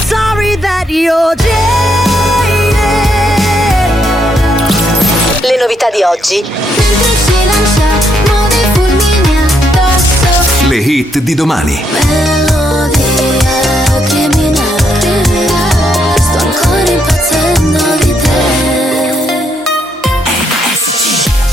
Sorry that you're Le novità di oggi. Le hit di domani.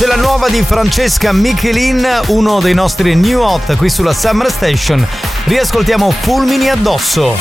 C'è la nuova di Francesca Michelin, uno dei nostri new hot qui sulla Summer Station. Riascoltiamo Fulmini addosso.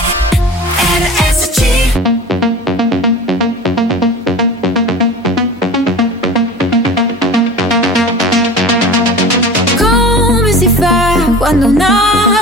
Come si fa quando una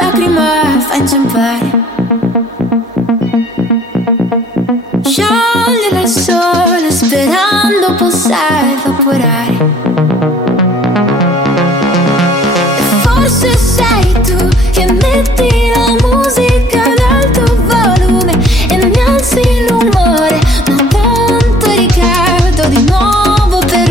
lacrima fa inciampare?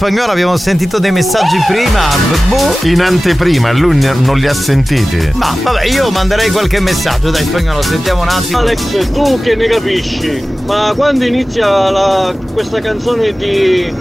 Spagnolo, abbiamo sentito dei messaggi prima. Boh. In anteprima, lui non li ha sentiti. Ma vabbè, io manderei qualche messaggio, dai Spagnolo, sentiamo un attimo. Alex, tu che ne capisci, ma quando inizia la- questa canzone di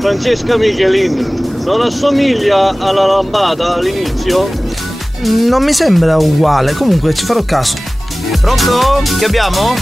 Francesca Michelin? Non assomiglia alla lambada all'inizio? Non mi sembra uguale, comunque ci farò caso. Pronto? Che abbiamo?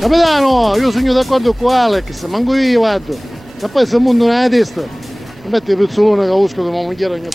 Capitano, io sono d'accordo con Alex, manco io vado. E poi se il mondo non è la testa, mi metti il pizzolone che usco come un chiaro ogni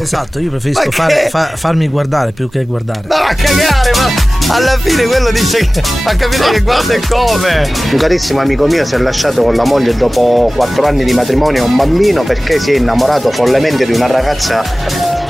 Esatto, io preferisco far- fa- farmi guardare più che guardare. Ma va a cagare, ma alla fine quello dice che fa capire che guarda e come. Un carissimo amico mio si è lasciato con la moglie dopo 4 anni di matrimonio e un bambino perché si è innamorato follemente di una ragazza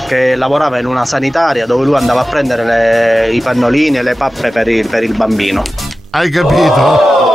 che lavorava in una sanitaria dove lui andava a prendere le- i pannolini e le pappe per il, per il bambino. Hai capito?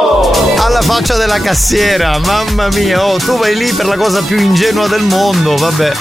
Alla faccia della cassiera, mamma mia, oh, tu vai lì per la cosa più ingenua del mondo, vabbè.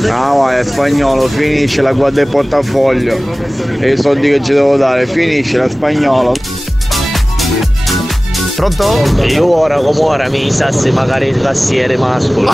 No, è spagnolo, finisce la guarda del portafoglio e i soldi che ci devo dare, finisce la spagnolo. Pronto? Io ora come ora mi sassi magari il cassiere mascolo.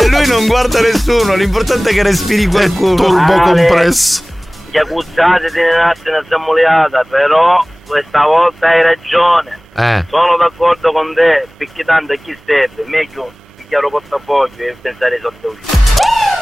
E lui non guarda nessuno, l'importante è che respiri qualcuno. Turbo compresso. Gli accuzzati di una zammuliata, però questa volta hai ragione. Eh. Sono d'accordo con te, perché tanto chi serve? Meglio picchiare portafoglio e pensare ai soldi usciti.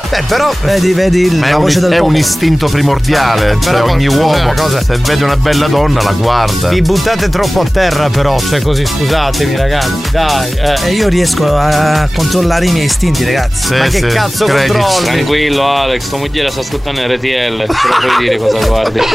Beh, però. Vedi, vedi il- è, un, è un istinto primordiale. Però cioè, ogni uomo, cosa- se vede una bella donna, la guarda. Vi buttate troppo a terra però, cioè così scusatemi ragazzi, dai. Eh. E io riesco a controllare i miei istinti, ragazzi. Ma che cazzo controlli? Tranquillo Alex, tua moglie sta ascoltando RTL, te lo puoi dire cosa guardi.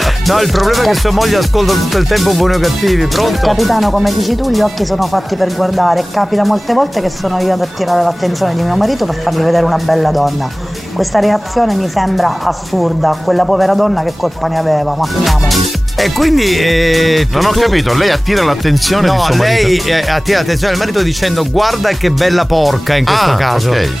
No, il problema è che sua moglie ascolta tutto il tempo buoni o cattivi, pronto? Capitano, come dici tu, gli occhi sono fatti per guardare. Capita molte volte che sono io ad attirare l'attenzione di mio marito per fargli vedere una bella donna. Questa reazione mi sembra assurda. Quella povera donna che colpa ne aveva, ma finiamo. E quindi. eh, Non ho tu- capito, lei attira l'attenzione di No, suo lei marito. eh, attira l'attenzione del marito dicendo guarda che bella porca in questo Ah, caso. ok. Quindi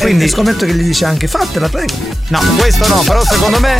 Quindi scommetto che gli dice anche fatela, prego. No, questo no, però secondo me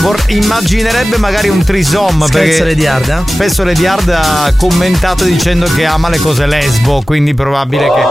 vor- immaginerebbe magari un trisom. Perché Lady Hard? Spesso Lady Hard ha commentato dicendo che ama le cose lesbo, quindi probabile che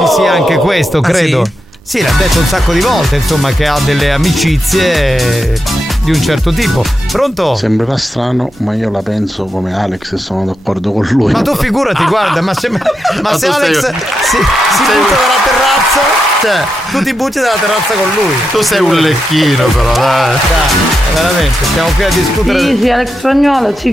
ci sia anche questo, Ah, credo. sì? Sì, l'ha detto un sacco di volte, insomma, che ha delle amicizie di un certo tipo. Pronto? Sembrerà strano, ma io la penso come Alex e sono d'accordo con lui. Ma tu figurati, guarda, ma se, ma Ma se Alex sei- si, si sei- butta dalla terrazza, cioè, tu ti butti dalla terrazza con lui. Tu sei un lecchino, però, dai. Dai, veramente, stiamo qui a discutere. Sì, sì, Alex Spagnolo, ci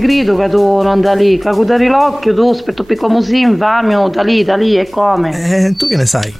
credo che tu non da lì. Cudari l'occhio, tu aspetto piccolo così, infamio, da lì, da lì, e come? Eh, tu che ne sai?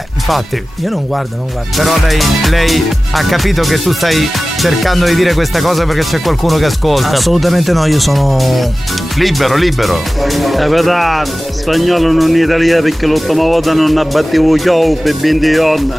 Eh, infatti, Io non guardo, non guardo. Però lei, lei ha capito che tu stai cercando di dire questa cosa perché c'è qualcuno che ascolta. Assolutamente no, io sono. Libero, libero. Capitano, spagnolo non italiano perché l'ultima volta non abbattevo chiavo per 20 onna.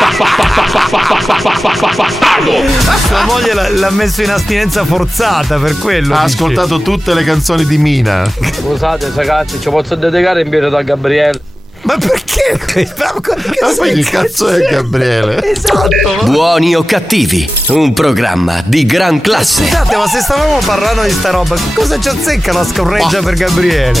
Sua moglie l'ha, l'ha messo in astinenza forzata per quello. Ha dici. ascoltato tutte le canzoni di Mina. Scusate ragazzi, ci posso dedicare in birra da Gabriele? Ma perché? Ma Ma poi che cazzo è Gabriele? Esatto. Buoni o cattivi, un programma di gran classe. Scusate, ma se stavamo parlando di sta roba, che cosa ci azzecca la scorreggia per Gabriele?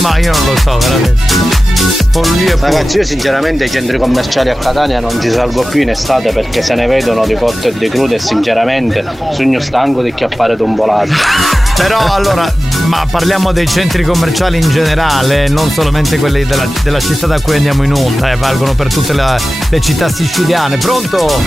Ma io non lo so, veramente. Follia. Ragazzi, io sinceramente i centri commerciali a Catania non ci salgo più in estate perché se ne vedono di cotto e di crudo e sinceramente sogno stanco di chiappare tombolate. Però allora, ma parliamo dei centri commerciali in generale, non solamente quelli della, della città da cui andiamo in onda, eh, valgono per tutte la- le città siciliane. Pronto?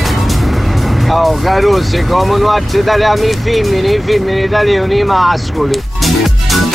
Oh, Carusi, come non altri italiani i femmini, i femmini italiani i mascoli.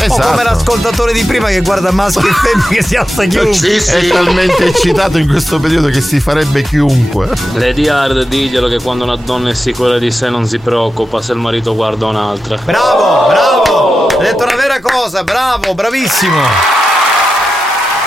O Esatto. come l'ascoltatore di prima che guarda maschi e femmine che si alza chiunque. È talmente eccitato in questo periodo che si farebbe chiunque. Lady Hard diglielo che quando una donna è sicura di sé non si preoccupa se il marito guarda un'altra. Bravo, bravo! Hai detto una vera cosa, bravo, bravissimo!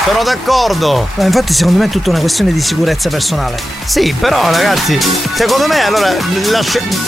Sono d'accordo! Ma infatti, secondo me è tutta una questione di sicurezza personale. Sì, però ragazzi, secondo me allora la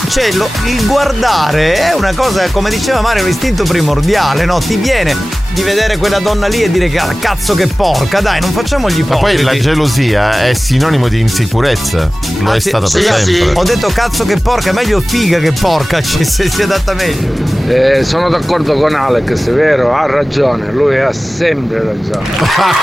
cioè, lo- il guardare è una cosa, come diceva Mario, un istinto primordiale, no? Ti viene di vedere quella donna lì e dire che ah, cazzo che porca, dai, non facciamogli Ma poi la gelosia è sinonimo di insicurezza. Lo è Anzi, stata per sì, sempre. Ho detto cazzo che porca, meglio figa che porca, cioè, se si adatta meglio. Eh, sono d'accordo con Alex, vero? Ha ragione, lui ha sempre ragione.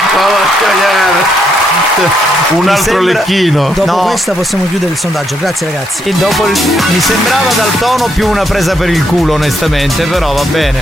Un Mi altro sembra- lecchino. Dopo No. questa possiamo chiudere il sondaggio. Grazie, ragazzi. E dopo il- mi sembrava dal tono più una presa per il culo, onestamente, però va bene.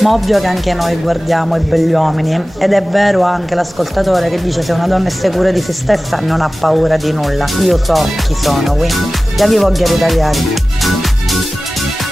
Ma ovvio che anche noi guardiamo i begli uomini ed è vero anche l'ascoltatore che dice se una donna è sicura di se stessa non ha paura di nulla. Io so chi sono, quindi già vi voglio italiani.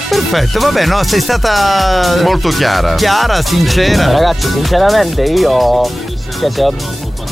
Perfetto, vabbè, no, sei stata Molto chiara. chiara, sincera. Ragazzi, sinceramente io, cioè, se ho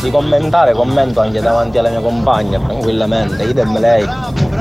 di commentare, commento anche davanti alla mia compagna, tranquillamente, idem lei,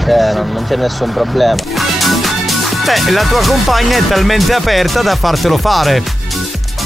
cioè, non, non c'è nessun problema. Beh, la tua compagna è talmente aperta da fartelo fare.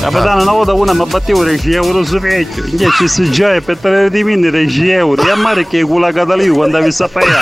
Capitano, una volta una mi battevo 10 euro su vecchio, invece si già per tenere di mini 10 euro, e a mare che quella catalina quando avevi sapere.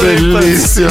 Bellissimo.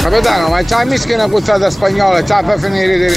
Capitano, ma c'ha mischia una cuzzata spagnola, c'ha per finire di...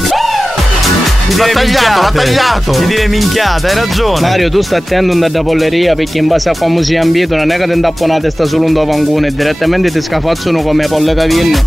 L'ha tagliato, l'ha tagliato. Ti dire minchiata, hai ragione. Mario, tu stai attento da polleria perché in base a come si ambito non è che ti indappo una testa sull'undo vangone, direttamente ti scafazzano come polle cavine.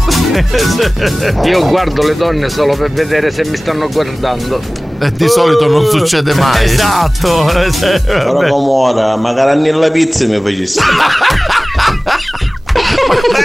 Io guardo le donne solo per vedere se mi stanno guardando. E di solito non succede mai. Esatto. Però come ora, magari nella pizza mi facessi.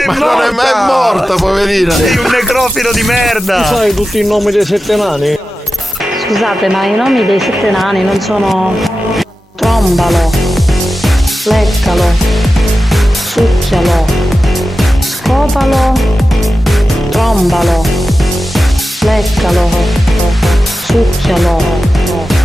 Ma non è mai morta, poverina. Sei un necrofilo di merda. sai tutti i nomi dei sette nani? Scusate, ma i nomi dei sette nani non sono trombalo, leccalo, succhialo, scopalo, trombalo, leccalo, succhialo,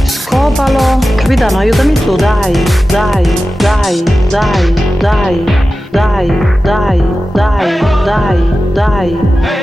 scopalo. Capitano, aiutami tu, dai, dai, dai, dai, dai, dai, dai, dai, dai, dai.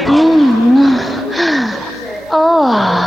Mm. Oh.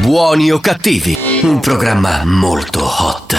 Buoni o cattivi, un programma molto hot.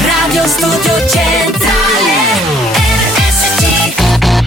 Radio Studio Centrale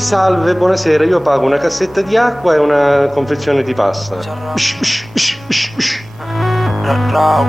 Salve, buonasera. Io pago una cassetta di acqua e una confezione di pasta.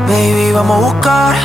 Baby, vamos a buscar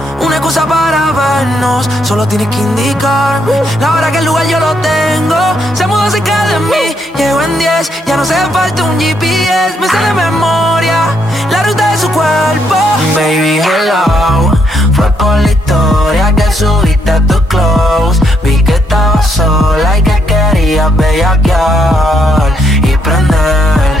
una excusa para vernos. Solo tienes que indicarme la hora que el lugar yo lo tengo. Se mudó cerca de mí, llego en 10. Ya no se falta un GPS, me sale memoria la ruta de su cuerpo. Baby, hello. Fue por la historia que subiste a tu close. Vi que estabas sola y que querías bellaquear y prender.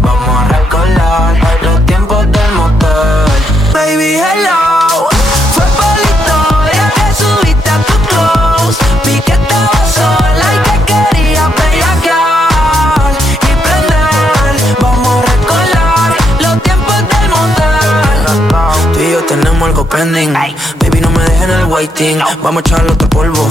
Vamos a recordar los tiempos del motel. Baby, hello. Fue por la historia que subiste a tu close. Vi que estabas sola y que querías bellaquear y prender. Vamos a recordar los tiempos del motel. Tú y yo tenemos algo pending. Baby, no me en el waiting. Vamos a echarle otro polvo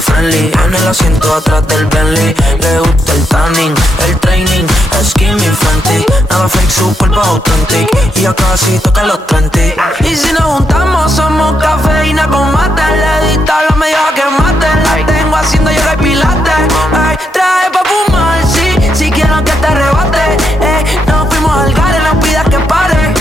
friendly. En el asiento atrás del Bentley. Le gusta el tanning, el training. Skinny Fenty. Nada fake, su cuerpo authentic. Y ya casi toca los 20. Y si nos juntamos, somos cafeína con mate. Le dista la media que mate. La tengo haciendo yoga y pilates. Ay, traje pa' fumar, sí. Si quiero que te arrebate. Eh, nos fuimos al gare, no pidas que pare.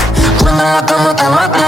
La cama te mata.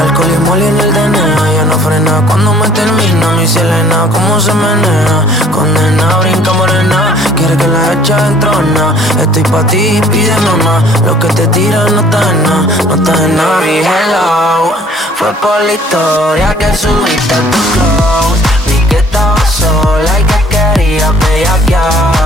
Alcohol y moli en el DNA Ya no frena. Cuando me termina Mi Selena, cómo se menea Condena, brinca morena. Quiere que la echa en trona. Estoy pa' ti, pídeme más Lo que te tiran no está en nada No está en nada. Mi hello Fue por la historia que subiste a tu close. Vi que estabas sola y que querías bellaquear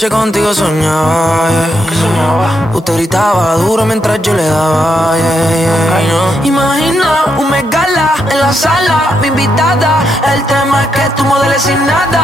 anoche contigo soñaba, yeah. Usted gritaba duro mientras yo le daba, yeah, yeah. Imagina un megala en la sala, mi invitada El tema es que tú modeles sin nada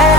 eh.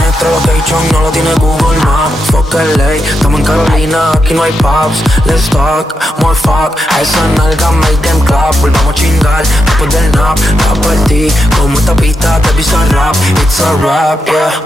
Nuestro location no lo tiene Google Maps Fuck LA, estamos en Carolina Aquí no hay pubs, let's talk More fuck, a esa nalga make them clap Volvamos a chingar después del nap La partí, como esta pista te pisa rap It's a rap, yeah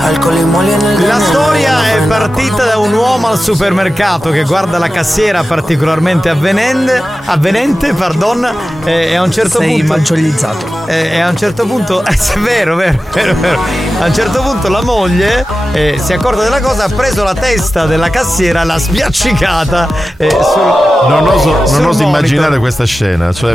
Alcol y moli en el La storia è partita da un uomo al supermercato che guarda la cassiera particolarmente avvenente, avvenente pardon, e a un certo Sei punto. maggiolizzato. E e a un certo punto. Eh, è vero, vero, vero, vero. A un certo punto la moglie eh, si è accorta della cosa, ha preso la testa della cassiera, l'ha spiaccicata eh, sul. Non oso, non oso immaginare questa scena, cioè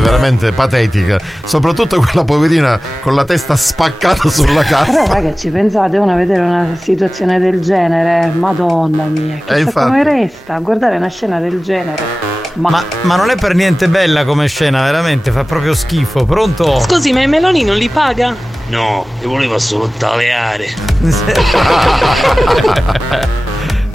veramente patetica. Soprattutto quella poverina con la testa spaccata sulla Però cassa. ragazzi, pensate uno a vedere una situazione del genere, madonna mia, Eh, chissà infatti. come resta a guardare una scena del genere. Ma, ma non è per niente bella come scena, veramente, fa proprio schifo. Pronto? Scusi, ma i meloni non li paga? No, ti voleva solo taleare.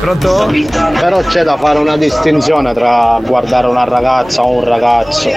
Pronto? Però c'è da fare una distinzione tra guardare una ragazza o un ragazzo.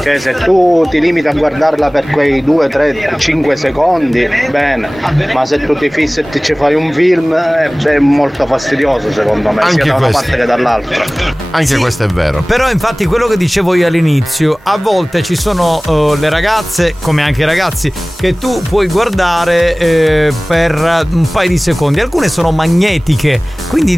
Che se tu ti limiti a guardarla per quei 2, 3, 5 secondi, bene. Ma se tu ti fissi e ti ci fai un film, eh, è molto fastidioso secondo me, Anche sia da una questo. parte che dall'altra. Anche questo è vero. Però infatti quello che dicevo io all'inizio, a volte ci sono eh, le ragazze, come anche i ragazzi, che tu puoi guardare eh, per un paio di secondi. Alcune sono magnetiche, quindi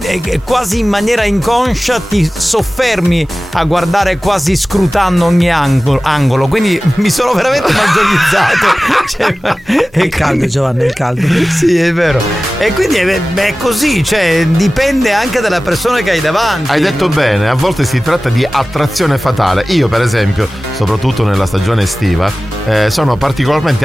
eh, eh, quasi in maniera inconscia ti soffermi a guardare quasi scrutando ogni angolo. angolo. Quindi mi sono veramente maggiorizzato. Cioè, È caldo Giovanni, è caldo. sì, è vero. E quindi è, è così, cioè dipende anche dalla persona che hai davanti. Hai detto bene, a volte si tratta di attrazione fatale. Io, per esempio, soprattutto nella stagione estiva, eh, sono particolarmente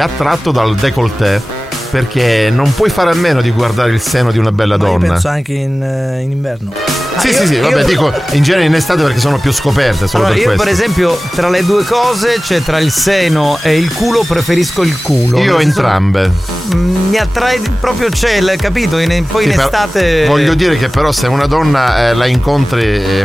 attratto dal décolleté perché non puoi fare a meno di guardare il seno di una bella Ma io donna. penso anche in, eh, in inverno. Sì, sì, sì, vabbè, dico in genere in estate perché sono più scoperte solo Allora, per io questo. per esempio tra le due cose, cioè tra il seno e il culo, preferisco il culo. Io senso, entrambe. mm, Mi attrae proprio c'è, il- capito? In- poi Sì, in estate. Voglio dire che però se una donna eh, la incontri eh,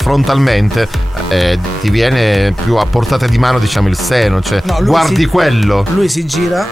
frontalmente eh, ti viene più a portata di mano diciamo il seno, cioè No, guardi si- quello. Lui si gira.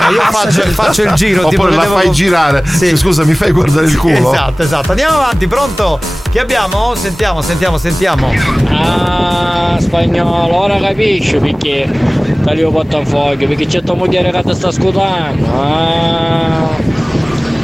Ah, io faccio, faccio il giro, tipo Oppure la vedevo- fai girare. Sì. Scusa, mi fai guardare il culo? Esatto, esatto. Andiamo avanti, pronto? Che abbiamo? Sentiamo, sentiamo, sentiamo. Ah, spagnolo, ora capisci perché taglio portafoglio, perché c'è tua moglie che ti sta scutando. Ah.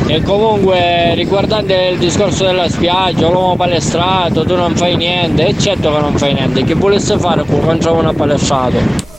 E comunque riguardante il discorso della spiaggia, l'uomo palestrato, tu non fai niente, e certo che non fai niente, che volesse fare trova una palestrato?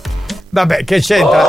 Vabbè, che c'entra?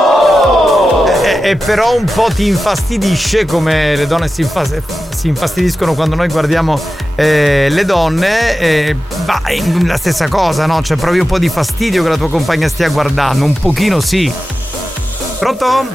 E, e però un po' ti infastidisce come le donne si, infas- si infastidiscono quando noi guardiamo eh, le donne. eh, bah, è la stessa cosa, no? Cioè, provi un po' di fastidio che la tua compagna stia guardando, un pochino sì. Pronto?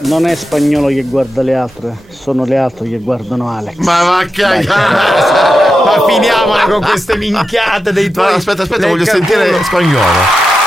Non è spagnolo che guarda le altre, sono le altre che guardano Alex. Ma va che Ma finiamola con queste minchiate dei tuoi. No, aspetta, aspetta, voglio sentire culo. spagnolo.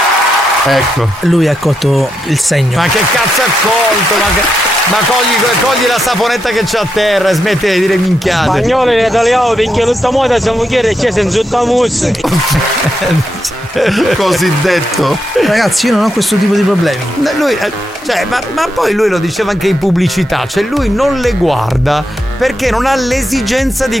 Ecco. Lui ha colto il segno. Ma che cazzo ha colto? Ma, che- ma cogli, cogli la saponetta che c'è a terra e smetti di dire minchiate. Spagnolo e italiano perché tutta moda siamo chiari c'è senza tutta mussa. Cosiddetto. Ragazzi, io non ho questo tipo di problemi. Lui, eh, cioè, ma, ma poi lui lo diceva anche in pubblicità, cioè lui non le guarda perché non ha l'esigenza di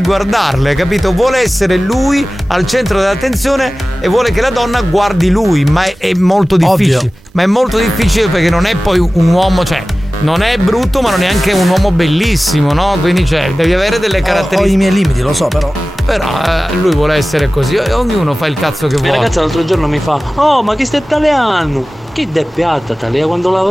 guardarle, capito? Vuole essere lui al centro dell'attenzione e vuole che la donna guardi lui, ma è, è molto difficile. Ovvio. Ma è molto difficile perché non è poi un uomo, cioè, non è brutto, ma non è anche un uomo bellissimo, no? Quindi, cioè, devi avere delle Ho, ho caratteristiche. i miei limiti, lo so, però. Però eh, lui vuole essere così, e ognuno fa il cazzo che La vuole. ragazza l'altro giorno mi fa Oh ma che stai italiano? Che deppiata talia quando la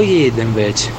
chiede invece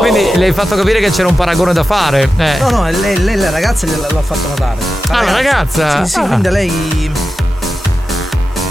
Quindi le hai fatto capire che c'era un paragone da fare. Eh. No, no, lei, lei la ragazza gliela- l'ha fatto notare. Ah, la ragazza? Sì, sì, Ah. quindi lei.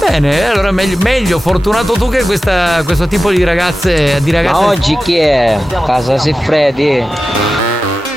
Bene, allora meglio, meglio, fortunato tu che questa- questo tipo di ragazze. Di ragazze Ma oggi chi è? Casa Siffredi?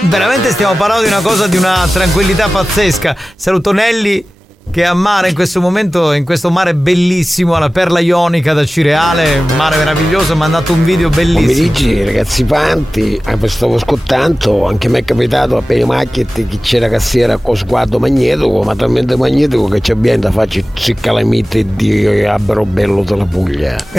Veramente stiamo parlando di una cosa di una tranquillità pazzesca. Saluto Nelly che è a mare in questo momento, in questo mare bellissimo, alla Perla Ionica da Cireale, un mare meraviglioso, mi ha mandato un video bellissimo. Pomeriggi ragazzi panti, mi stavo ascoltando, anche me è capitato appena macchina che c'era cassiera con sguardo magnetico, ma talmente magnetico che c'è bien da farci calamite di albero bello della Puglia.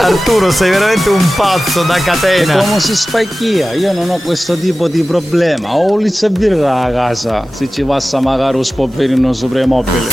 Arturo, sei veramente un pazzo da catena. Come si spacchia? Io non ho questo tipo di problema. Ho l'izza birra a casa. Se ci passa magari un spoverino sopra i mobili.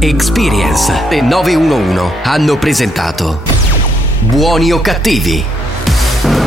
Experience e 911 hanno presentato Buoni o cattivi?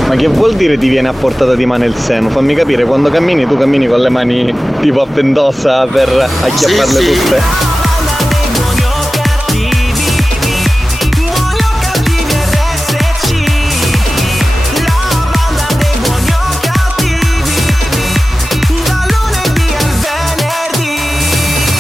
Ma che vuol dire ti viene a portata di mano il seno? Fammi capire, quando cammini tu cammini con le mani tipo a pendosa per acchiapparle Sì, sì.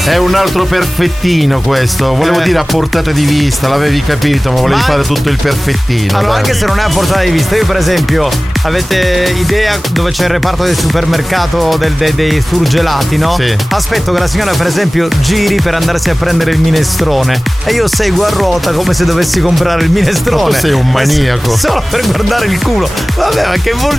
È un altro perfettino questo. Volevo Eh. dire a portata di vista, l'avevi capito, ma volevi Ma- fare tutto il perfettino. Allora, dai. anche se non è a portata di vista, io per esempio, avete idea dove c'è il reparto del supermercato del- dei- dei surgelati, no? Sì. Aspetto che la signora, per esempio, giri per andarsi a prendere il minestrone e io seguo a ruota come se dovessi comprare il minestrone. Ma tu sei un maniaco. Solo per guardare il culo. Vabbè, ma che vuol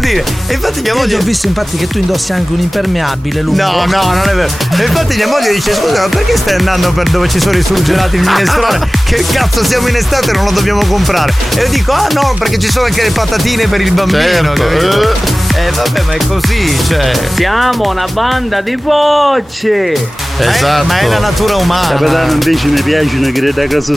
dire? E infatti mia Io moglie. ho visto infatti che tu indossi anche un impermeabile lungo. No, no, non è vero. E infatti mia moglie dice: Scusa, ma perché stai andando per dove ci sono i surgelati il minestrone? che cazzo siamo in estate e non lo dobbiamo comprare? E io dico: Ah no, perché ci sono anche le patatine per il bambino. Certo, capito? Eh vabbè, ma è così, cioè. Siamo una banda di pocce! Esatto. Ma è la natura umana. Capitano invece mi piacciono che da casa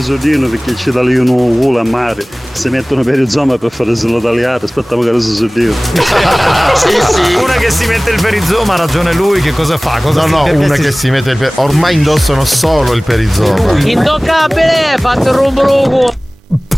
Sordino perché ci tagliano un culo a mare. Si mettono per il zoma per fare solo tagliare, aspettiamo che casa Sordino. Una che si mette il perizoma, ha ragione lui, che cosa fa? Cosa No, no, una si- che si mette il per... Ormai indossano solo il perizoma. Intoccabile, fatto il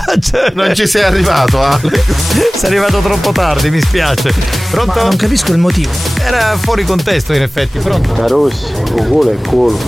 rumbruco! Non ci sei arrivato, Alex. Sei arrivato troppo tardi, mi spiace. Pronto? Ma non capisco il motivo. Era fuori contesto, in effetti. Pronto? Carossi, il culo è culo,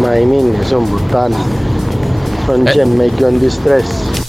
ma i minni sono buttati. Non c'è meglio antistress.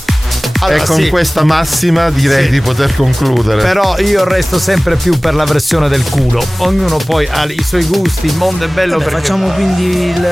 Allora, e con sì. questa massima direi Sì. di poter concludere. Però io resto sempre più per la versione del culo. Ognuno poi ha i suoi gusti, il mondo è bello Vabbè, perché. facciamo quindi il-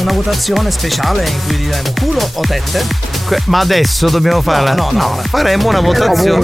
una votazione speciale in cui diremo culo o tette? Que- Ma adesso dobbiamo farla. No, no, no. Faremo una votazione.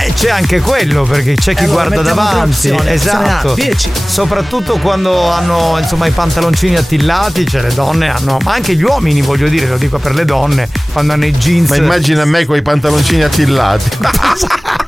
E c'è anche quello perché c'è chi Eh, allora, guarda davanti. A, Esatto. 10. Soprattutto quando hanno insomma i pantaloncini attillati, cioè le donne hanno. Ma anche gli uomini, voglio dire, lo dico per le donne, quando hanno i jeans. Ma immagina me con i pantaloncini attillati.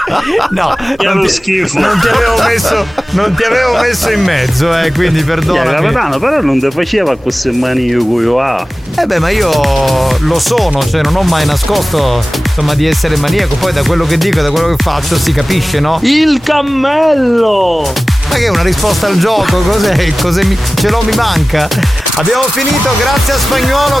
No, non ti, schifo. non ti avevo messo, non ti avevo messo in mezzo, eh, quindi Yeah, perdonami. capitano, però non ti faceva queste mani che io ha. Eh beh, ma io lo sono, cioè non ho mai nascosto insomma di essere maniaco, poi da quello che dico e da quello che faccio si capisce, no? Il cammello! Ma che è una risposta al gioco? Cos'è? Cos'è mi- ce l'ho mi manca? Abbiamo finito, grazie a Spagnuolo,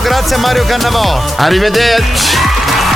grazie a Mario Cannavò. Arrivederci.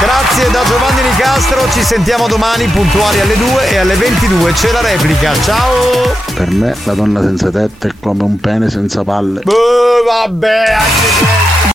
Grazie da Giovanni Nicastro, ci sentiamo domani puntuali alle 2 e alle 22 c'è la replica. Ciao! Per me la donna senza tette è come un pene senza palle. vabbè, anche